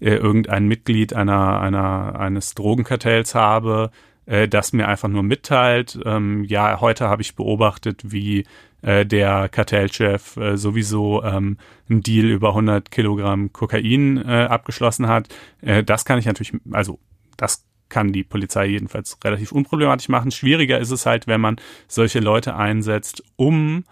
äh irgendein Mitglied einer, einer, eines Drogenkartells habe, äh, das mir einfach nur mitteilt, ähm, ja, heute habe ich beobachtet, wie äh, der Kartellchef äh, sowieso ähm, einen Deal über 100 Kilogramm Kokain äh, abgeschlossen hat. Äh, das kann ich natürlich, also das kann die Polizei jedenfalls relativ unproblematisch machen. Schwieriger ist es halt, wenn man solche Leute einsetzt, um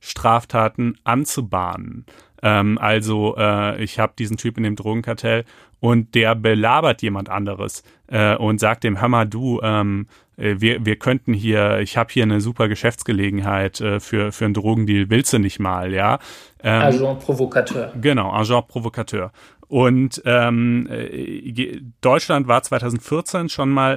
Straftaten anzubahnen. Ähm, also äh, ich habe diesen Typ in dem Drogenkartell und der belabert jemand anderes äh, und sagt dem, hör mal du, ähm, äh, wir, wir könnten hier, ich habe hier eine super Geschäftsgelegenheit äh, für, für einen Drogendeal, willst du nicht mal, ja? Ähm, Agent Provocateur. Genau, Agent Provocateur. Und ähm, äh, Deutschland war 2014 schon mal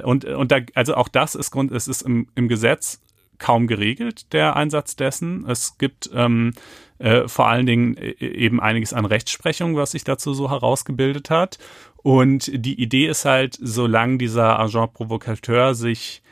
und und da, also auch das ist Grund, es ist im, im Gesetz kaum geregelt der Einsatz dessen. Es gibt ähm, äh, vor allen Dingen äh, eben einiges an Rechtsprechung, was sich dazu so herausgebildet hat. Und die Idee ist halt, solange dieser Agent Provocateur sich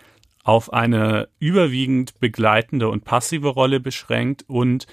auf eine überwiegend begleitende und passive Rolle beschränkt und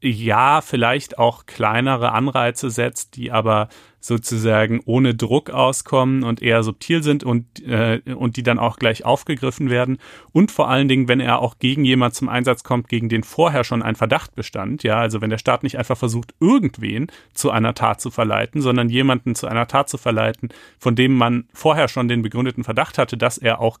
ja, vielleicht auch kleinere Anreize setzt, die aber sozusagen ohne Druck auskommen und eher subtil sind und, äh, und die dann auch gleich aufgegriffen werden. Und vor allen Dingen, wenn er auch gegen jemand zum Einsatz kommt, gegen den vorher schon ein Verdacht bestand. Ja, also wenn der Staat nicht einfach versucht, irgendwen zu einer Tat zu verleiten, sondern jemanden zu einer Tat zu verleiten, von dem man vorher schon den begründeten Verdacht hatte, dass er auch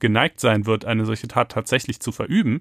geneigt sein wird, eine solche Tat tatsächlich zu verüben,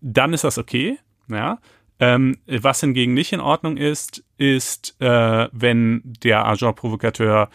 dann ist das okay. Ja, ähm, was hingegen nicht in Ordnung ist, ist, äh, wenn der Agent Provocateur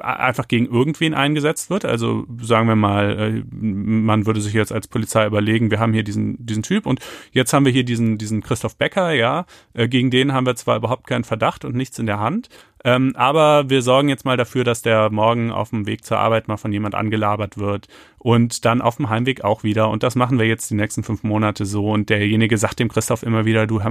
einfach gegen irgendwen eingesetzt wird. Also sagen wir mal, äh, man würde sich jetzt als Polizei überlegen, wir haben hier diesen, diesen Typ und jetzt haben wir hier diesen, diesen Christoph Becker, ja, äh, gegen den haben wir zwar überhaupt keinen Verdacht und nichts in der Hand, ähm, aber wir sorgen jetzt mal dafür, dass der morgen auf dem Weg zur Arbeit mal von jemand angelabert wird und dann auf dem Heimweg auch wieder. Und das machen wir jetzt die nächsten fünf Monate so. Und derjenige sagt dem Christoph immer wieder, du hör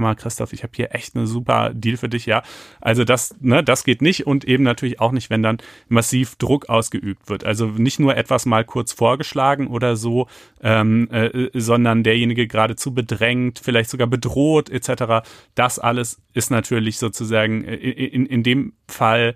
mal, Christoph, ich habe hier echt eine super Deal für dich, ja. Also das, ne, das geht nicht und eben natürlich auch nicht, wenn dann massiv Druck ausgeübt wird. Also nicht nur etwas mal kurz vorgeschlagen oder so, ähm, äh, sondern derjenige geradezu bedrängt, vielleicht sogar bedroht etc. Das alles ist natürlich sozusagen äh, in, in dem Fall,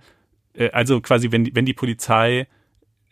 äh, also quasi, wenn, wenn die Polizei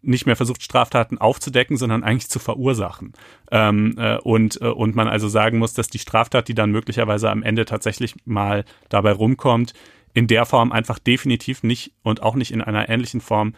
nicht mehr versucht, Straftaten aufzudecken, sondern eigentlich zu verursachen. Ähm, äh, und, äh, und man also sagen muss, dass die Straftat, die dann möglicherweise am Ende tatsächlich mal dabei rumkommt, in der Form einfach definitiv nicht und auch nicht in einer ähnlichen Form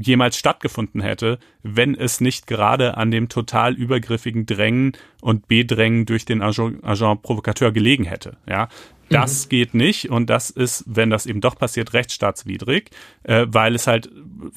jemals stattgefunden hätte, wenn es nicht gerade an dem total übergriffigen Drängen und Bedrängen durch den Agent, Agent Provokateur gelegen hätte. Ja, das mhm. geht nicht und das ist, wenn das eben doch passiert, rechtsstaatswidrig, äh, weil es halt,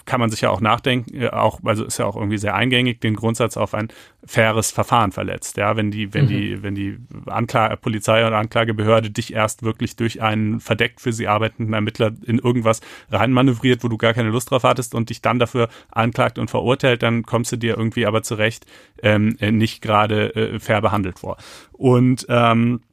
kann man sich ja auch nachdenken, äh, auch, also ist ja auch irgendwie sehr eingängig, den Grundsatz auf ein faires Verfahren verletzt. Ja, wenn die, wenn mhm. die, wenn die Anklage, Polizei oder Anklagebehörde dich erst wirklich durch einen verdeckt für sie arbeitenden Ermittler in irgendwas reinmanövriert, wo du gar keine Lust drauf hattest und dich dann dafür anklagt und verurteilt, dann kommst du dir irgendwie aber zurecht ähm, nicht gerade äh, fair behandelt vor. Und ähm, äh,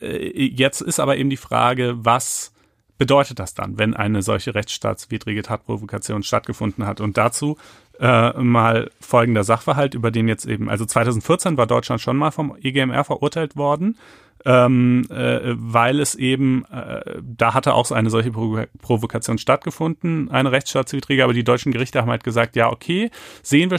jetzt ist aber eben die Frage, was bedeutet das dann, wenn eine solche rechtsstaatswidrige Tatprovokation stattgefunden hat? Und dazu äh, mal folgender Sachverhalt, über den jetzt eben, also 2014 war Deutschland schon mal vom EGMR verurteilt worden, ähm, äh, weil es eben, äh, da hatte auch so eine solche Provo Provokation stattgefunden, eine rechtsstaatswidrige, aber die deutschen Gerichte haben halt gesagt, ja, okay, sehen wir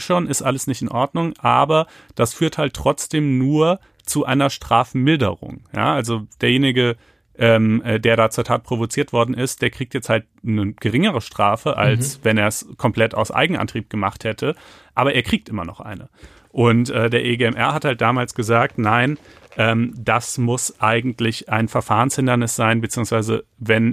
schon, ist alles nicht in Ordnung, aber das führt halt trotzdem nur zu einer Strafmilderung. Ja, also derjenige, ähm, äh, der da zur Tat provoziert worden ist, der kriegt jetzt halt eine geringere Strafe, als mhm. wenn er es komplett aus Eigenantrieb gemacht hätte. Aber er kriegt immer noch eine. Und äh, der EGMR hat halt damals gesagt, nein, ähm, das muss eigentlich ein Verfahrenshindernis sein, beziehungsweise wenn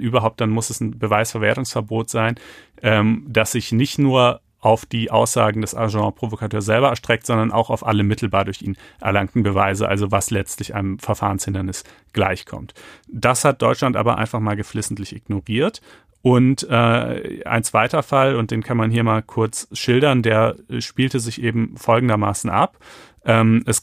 überhaupt, dann muss es ein Beweisverwertungsverbot sein, ähm, das sich nicht nur auf die Aussagen des Agent Provocateur selber erstreckt, sondern auch auf alle mittelbar durch ihn erlangten Beweise, also was letztlich einem Verfahrenshindernis gleichkommt. Das hat Deutschland aber einfach mal geflissentlich ignoriert. Und äh, ein zweiter Fall, und den kann man hier mal kurz schildern, der spielte sich eben folgendermaßen ab. Ähm, es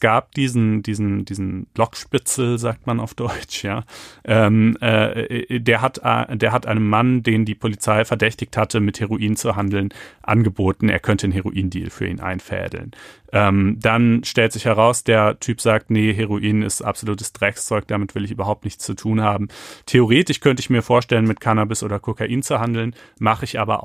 gab diesen, diesen, diesen Lockspitzel, sagt man auf Deutsch, ja. Ähm, äh, der hat, äh, der hat einem Mann, den die Polizei verdächtigt hatte, mit Heroin zu handeln, angeboten, er könnte einen Heroindeal für ihn einfädeln. Ähm, dann stellt sich heraus, der Typ sagt, nee, Heroin ist absolutes Dreckszeug, damit will ich überhaupt nichts zu tun haben. Theoretisch könnte ich mir vorstellen, mit Cannabis oder Kokain zu handeln, mache ich aber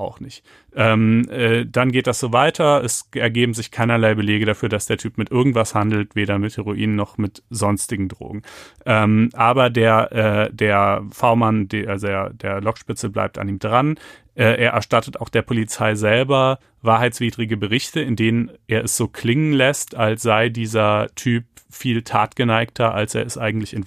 auch nicht. Ähm, äh, dann geht das so weiter, es ergeben sich keinerlei Belege dafür, dass der Typ mit irgendwas handelt, weder mit Heroin noch mit sonstigen Drogen. Ähm, aber der, äh, der V-Mann, also der, der Lockspitze bleibt an ihm dran. Äh, er erstattet auch der Polizei selber wahrheitswidrige Berichte, in denen er es so klingen lässt, als sei dieser Typ viel tatgeneigter, als er es eigentlich in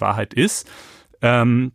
Wahrheit ist. Ähm,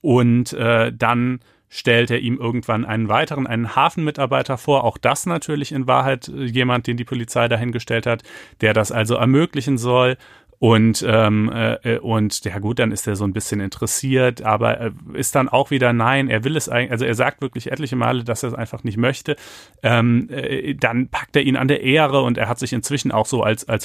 und äh, dann stellt er ihm irgendwann einen weiteren, einen Hafenmitarbeiter vor, auch das natürlich in Wahrheit äh, jemand, den die Polizei dahingestellt hat, der das also ermöglichen soll. Und, ähm, äh, und ja gut, dann ist er so ein bisschen interessiert, aber äh, ist dann auch wieder nein, er will es eigentlich, also er sagt wirklich etliche Male, dass er es einfach nicht möchte. Ähm, äh, dann packt er ihn an der Ehre und er hat sich inzwischen auch so als, als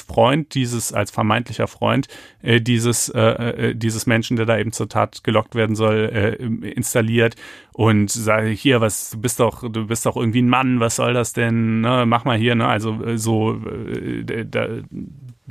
Freund dieses, als vermeintlicher Freund äh, dieses, äh, äh dieses Menschen, der da eben zur Tat gelockt werden soll, äh, installiert und sage hier, was, du bist doch, du bist doch irgendwie ein Mann, was soll das denn, ne? mach mal hier, ne? Also äh, so, äh, da,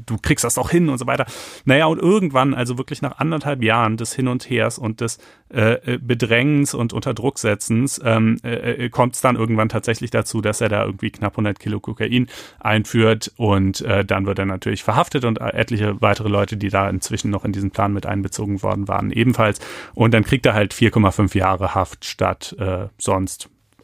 du kriegst das doch hin und so weiter. Naja, und irgendwann, also wirklich nach anderthalb Jahren des Hin und Hers und des äh, äh Bedrängens und Unterdrucksetzens, ähm, äh, äh kommt es dann irgendwann tatsächlich dazu, dass er da irgendwie knapp 100 Kilo Kokain einführt und äh, dann wird er natürlich verhaftet und etliche weitere Leute, die da inzwischen noch in diesen Plan mit einbezogen worden waren, ebenfalls. Und dann kriegt er halt 4,5 Jahre Haft statt äh, sonst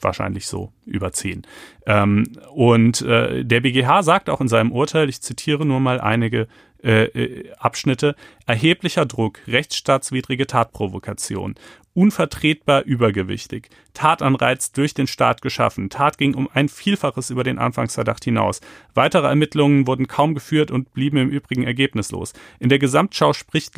wahrscheinlich so über zehn. Ähm, und äh, der BGH sagt auch in seinem Urteil, ich zitiere nur mal einige äh, äh, Abschnitte, erheblicher Druck, rechtsstaatswidrige Tatprovokation, unvertretbar übergewichtig. Tatanreiz durch den Staat geschaffen. Tat ging um ein Vielfaches über den Anfangsverdacht hinaus. Weitere Ermittlungen wurden kaum geführt und blieben im Übrigen ergebnislos. In der Gesamtschau spricht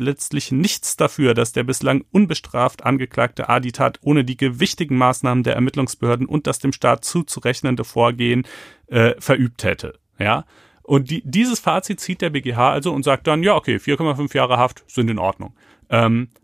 letztlich nichts dafür, dass der bislang unbestraft angeklagte Adi Tat ohne die gewichtigen Maßnahmen der Ermittlungsbehörden und das dem Staat zuzurechnende Vorgehen äh, verübt hätte. Ja, und die, dieses Fazit zieht der BGH also und sagt dann, ja, okay, 4,5 Jahre Haft sind in Ordnung. Ähm, äh,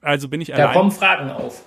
also bin ich da allein. Da kommen Fragen auf.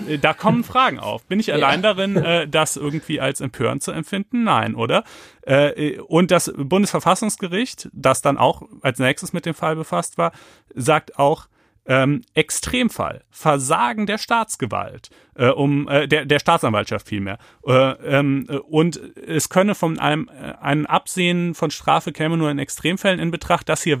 Äh, da kommen Fragen auf. Bin ich ja. allein darin, äh, das irgendwie als empörend zu empfinden? Nein, oder? Äh, und das Bundesverfassungsgericht, das dann auch als nächstes mit dem Fall befasst war, sagt auch, ähm, Extremfall, Versagen der Staatsgewalt, äh, um äh, der, der Staatsanwaltschaft vielmehr. Äh, ähm, und es könne von einem, äh, einem Absehen von Strafe käme nur in Extremfällen in Betracht. Das hier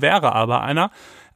wäre aber einer,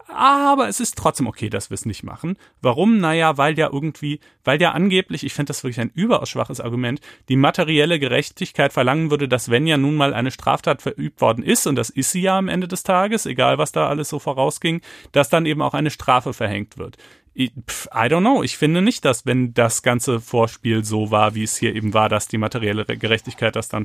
aber es ist trotzdem okay, dass wir es nicht machen. Warum? Naja, weil ja irgendwie, weil ja angeblich, ich finde das wirklich ein überaus schwaches Argument, die materielle Gerechtigkeit verlangen würde, dass wenn ja nun mal eine Straftat verübt worden ist, und das ist sie ja am Ende des Tages, egal was da alles so vorausging, dass dann eben auch eine Strafe verhängt wird. I don't know. Ich finde nicht, dass wenn das ganze Vorspiel so war, wie es hier eben war, dass die materielle Gerechtigkeit das dann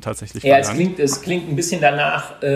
tatsächlich Ja, es klingt, es klingt ein bisschen danach, äh,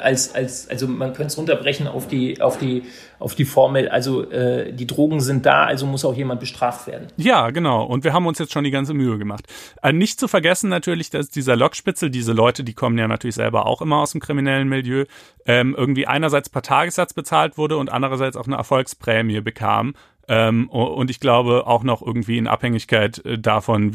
als, als, also man könnte es runterbrechen auf die, auf die, auf die Formel, also äh, die Drogen sind da, also muss auch jemand bestraft werden. Ja, genau. Und wir haben uns jetzt schon die ganze Mühe gemacht. Äh, nicht zu vergessen natürlich, dass dieser Lockspitzel, diese Leute, die kommen ja natürlich selber auch immer aus dem kriminellen Milieu, ähm, irgendwie einerseits per Tagessatz bezahlt wurde und andererseits auch eine Erfolgsprämie bekam ähm, und ich glaube auch noch irgendwie in Abhängigkeit äh, davon,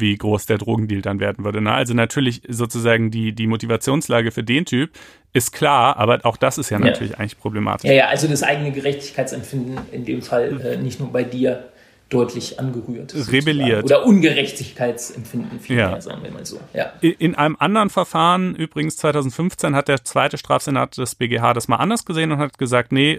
wie groß der Drogendeal dann werden würde. Ne? Also natürlich sozusagen die, die Motivationslage für den Typ ist klar, aber auch das ist ja, ja. natürlich eigentlich problematisch. Ja, ja, also das eigene Gerechtigkeitsempfinden in dem Fall äh, nicht nur bei dir deutlich angerührt. Rebelliert. Oder Ungerechtigkeitsempfinden vielmehr, ja. sagen wir mal so. Ja. In einem anderen Verfahren, übrigens 2015, hat der zweite Strafsenat des BGH das mal anders gesehen und hat gesagt, nee,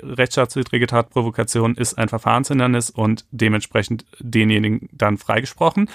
rechtsstaatswidrige Tatprovokation ist ein Verfahrenshindernis und dementsprechend denjenigen dann freigesprochen.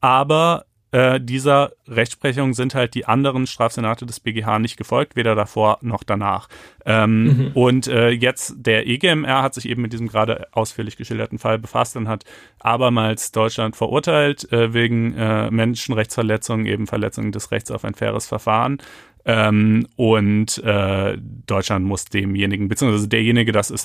Aber äh, dieser Rechtsprechung sind halt die anderen Strafsenate des BGH nicht gefolgt, weder davor noch danach. Ähm, mhm. Und äh, jetzt der EGMR hat sich eben mit diesem gerade ausführlich geschilderten Fall befasst und hat abermals Deutschland verurteilt äh, wegen äh, Menschenrechtsverletzungen, eben Verletzungen des Rechts auf ein faires Verfahren. Ähm, und äh, Deutschland muss demjenigen, beziehungsweise derjenige, das ist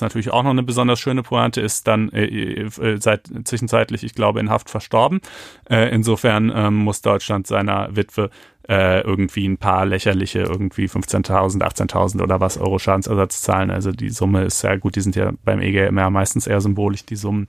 natürlich auch noch eine besonders schöne Pointe, ist dann äh, äh, seit zwischenzeitlich, ich glaube, in Haft verstorben. Äh, insofern ähm, muss Deutschland seiner Witwe äh, irgendwie ein paar lächerliche, irgendwie 15.000, 18.000 oder was Euro Schadensersatz zahlen. Also die Summe ist sehr gut, die sind ja beim EGMR meistens eher symbolisch, die Summen.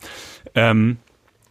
Ähm,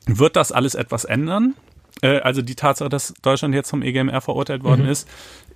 wird das alles etwas ändern? Äh, also die Tatsache, dass Deutschland jetzt vom EGMR verurteilt worden mhm. ist,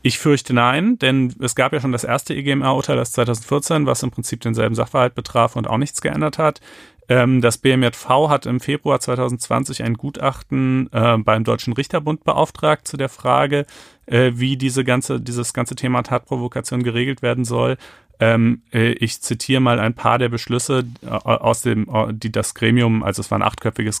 ich fürchte nein, denn es gab ja schon das erste EGMR-Urteil, das 2014, was im Prinzip denselben Sachverhalt betraf und auch nichts geändert hat. Ähm, das BMJV hat im Februar 2020 ein Gutachten äh, beim Deutschen Richterbund beauftragt zu der Frage, äh, wie diese ganze, dieses ganze Thema Tatprovokation geregelt werden soll. Ähm, äh, ich zitiere mal ein paar der Beschlüsse äh, aus dem, äh, die das Gremium, also es war ein achtköpfiges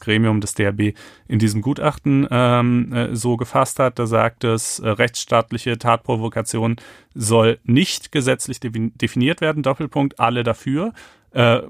Gremium des DRB, in diesem Gutachten ähm, äh, so gefasst hat. Da sagt es, rechtsstaatliche Tatprovokation soll nicht gesetzlich definiert werden. Doppelpunkt, alle dafür. Äh,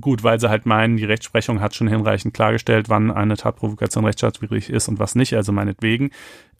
gut, weil sie halt meinen, die Rechtsprechung hat schon hinreichend klargestellt, wann eine Tatprovokation rechtsstaatswidrig ist und was nicht, also meinetwegen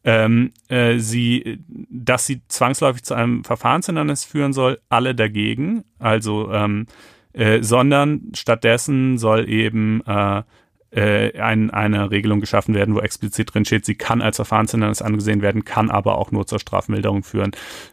ähm, äh, sie, dass sie zwangsläufig zu einem Verfahrenshindernis führen soll, alle dagegen. Also, ähm, äh, sondern stattdessen soll eben äh, äh, ein, eine Regelung geschaffen werden, wo explizit drin steht, sie kann als Verfahrenshindernis angesehen werden, kann aber auch nur zur Strafmilderung führen.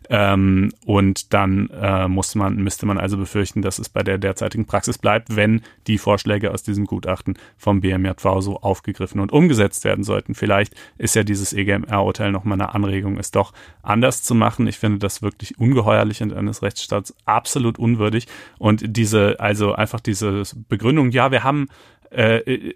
Ähm, und dann äh, muss man, müsste man also befürchten, dass es bei der derzeitigen Praxis bleibt, wenn die Vorschläge aus diesem Gutachten vom BMJV so aufgegriffen und umgesetzt werden sollten. Vielleicht ist ja dieses EGMR-Urteil nochmal eine Anregung, es doch anders zu machen. Ich finde das wirklich ungeheuerlich und eines Rechtsstaats absolut unwürdig. Und diese, also einfach diese Begründung, ja, wir haben äh, äh,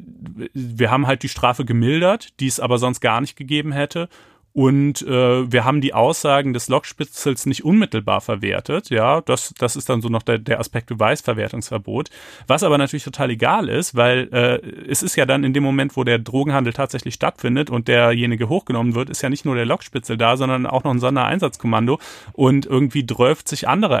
wir haben halt die Strafe gemildert, die es aber sonst gar nicht gegeben hätte. Und äh, wir haben die Aussagen des Lokspitzels nicht unmittelbar verwertet. Ja, das, das ist dann so noch der, der Aspekt Beweisverwertungsverbot. Was aber natürlich total egal ist, weil äh, es ist ja dann in dem Moment, wo der Drogenhandel tatsächlich stattfindet und derjenige hochgenommen wird, ist ja nicht nur der Lokspitzel da, sondern auch noch ein Sondereinsatzkommando und irgendwie dräuft sich andere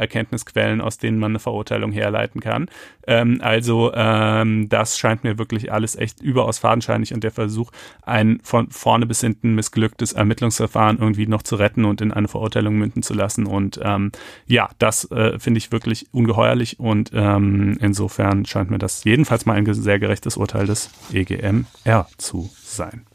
Erkenntnisquellen, aus denen man eine Verurteilung herleiten kann. Ähm, also ähm, das scheint mir wirklich alles echt überaus fadenscheinig und der Versuch, ein von vorne bis hinten missglücktes Ermittlungsverfahren Ermittlungsverfahren irgendwie noch zu retten und in eine Verurteilung münden zu lassen. Und ähm, ja, das äh, finde ich wirklich ungeheuerlich und ähm, insofern scheint mir das jedenfalls mal ein sehr gerechtes Urteil des EGMR zu sein.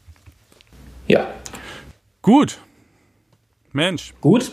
Ja. Gut. Mensch. Gut.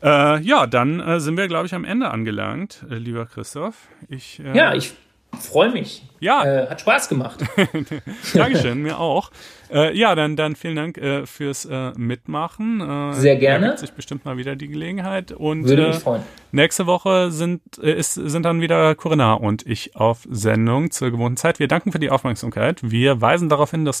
Äh, ja, dann äh, sind wir, glaube ich, am Ende angelangt, äh, lieber Christoph. Ich, äh, ja, ich freue mich. Ja. Äh, hat Spaß gemacht. Dankeschön, mir auch. Äh, ja, dann, dann vielen Dank äh, fürs äh, Mitmachen. Äh, Sehr gerne. Da sich bestimmt mal wieder die Gelegenheit. Und, Würde mich äh, freuen. Nächste Woche sind, ist, sind dann wieder Corinna und ich auf Sendung zur gewohnten Zeit. Wir danken für die Aufmerksamkeit. Wir weisen darauf hin, dass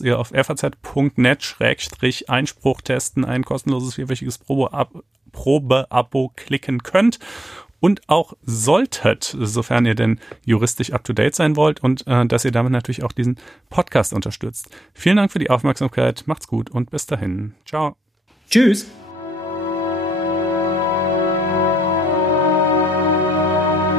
ihr auf faz.net-einspruch testen ein kostenloses vierwöchiges Probe-Abo Probe klicken könnt und auch solltet, sofern ihr denn juristisch up-to-date sein wollt und äh, dass ihr damit natürlich auch diesen Podcast unterstützt. Vielen Dank für die Aufmerksamkeit, macht's gut und bis dahin. Ciao. Tschüss.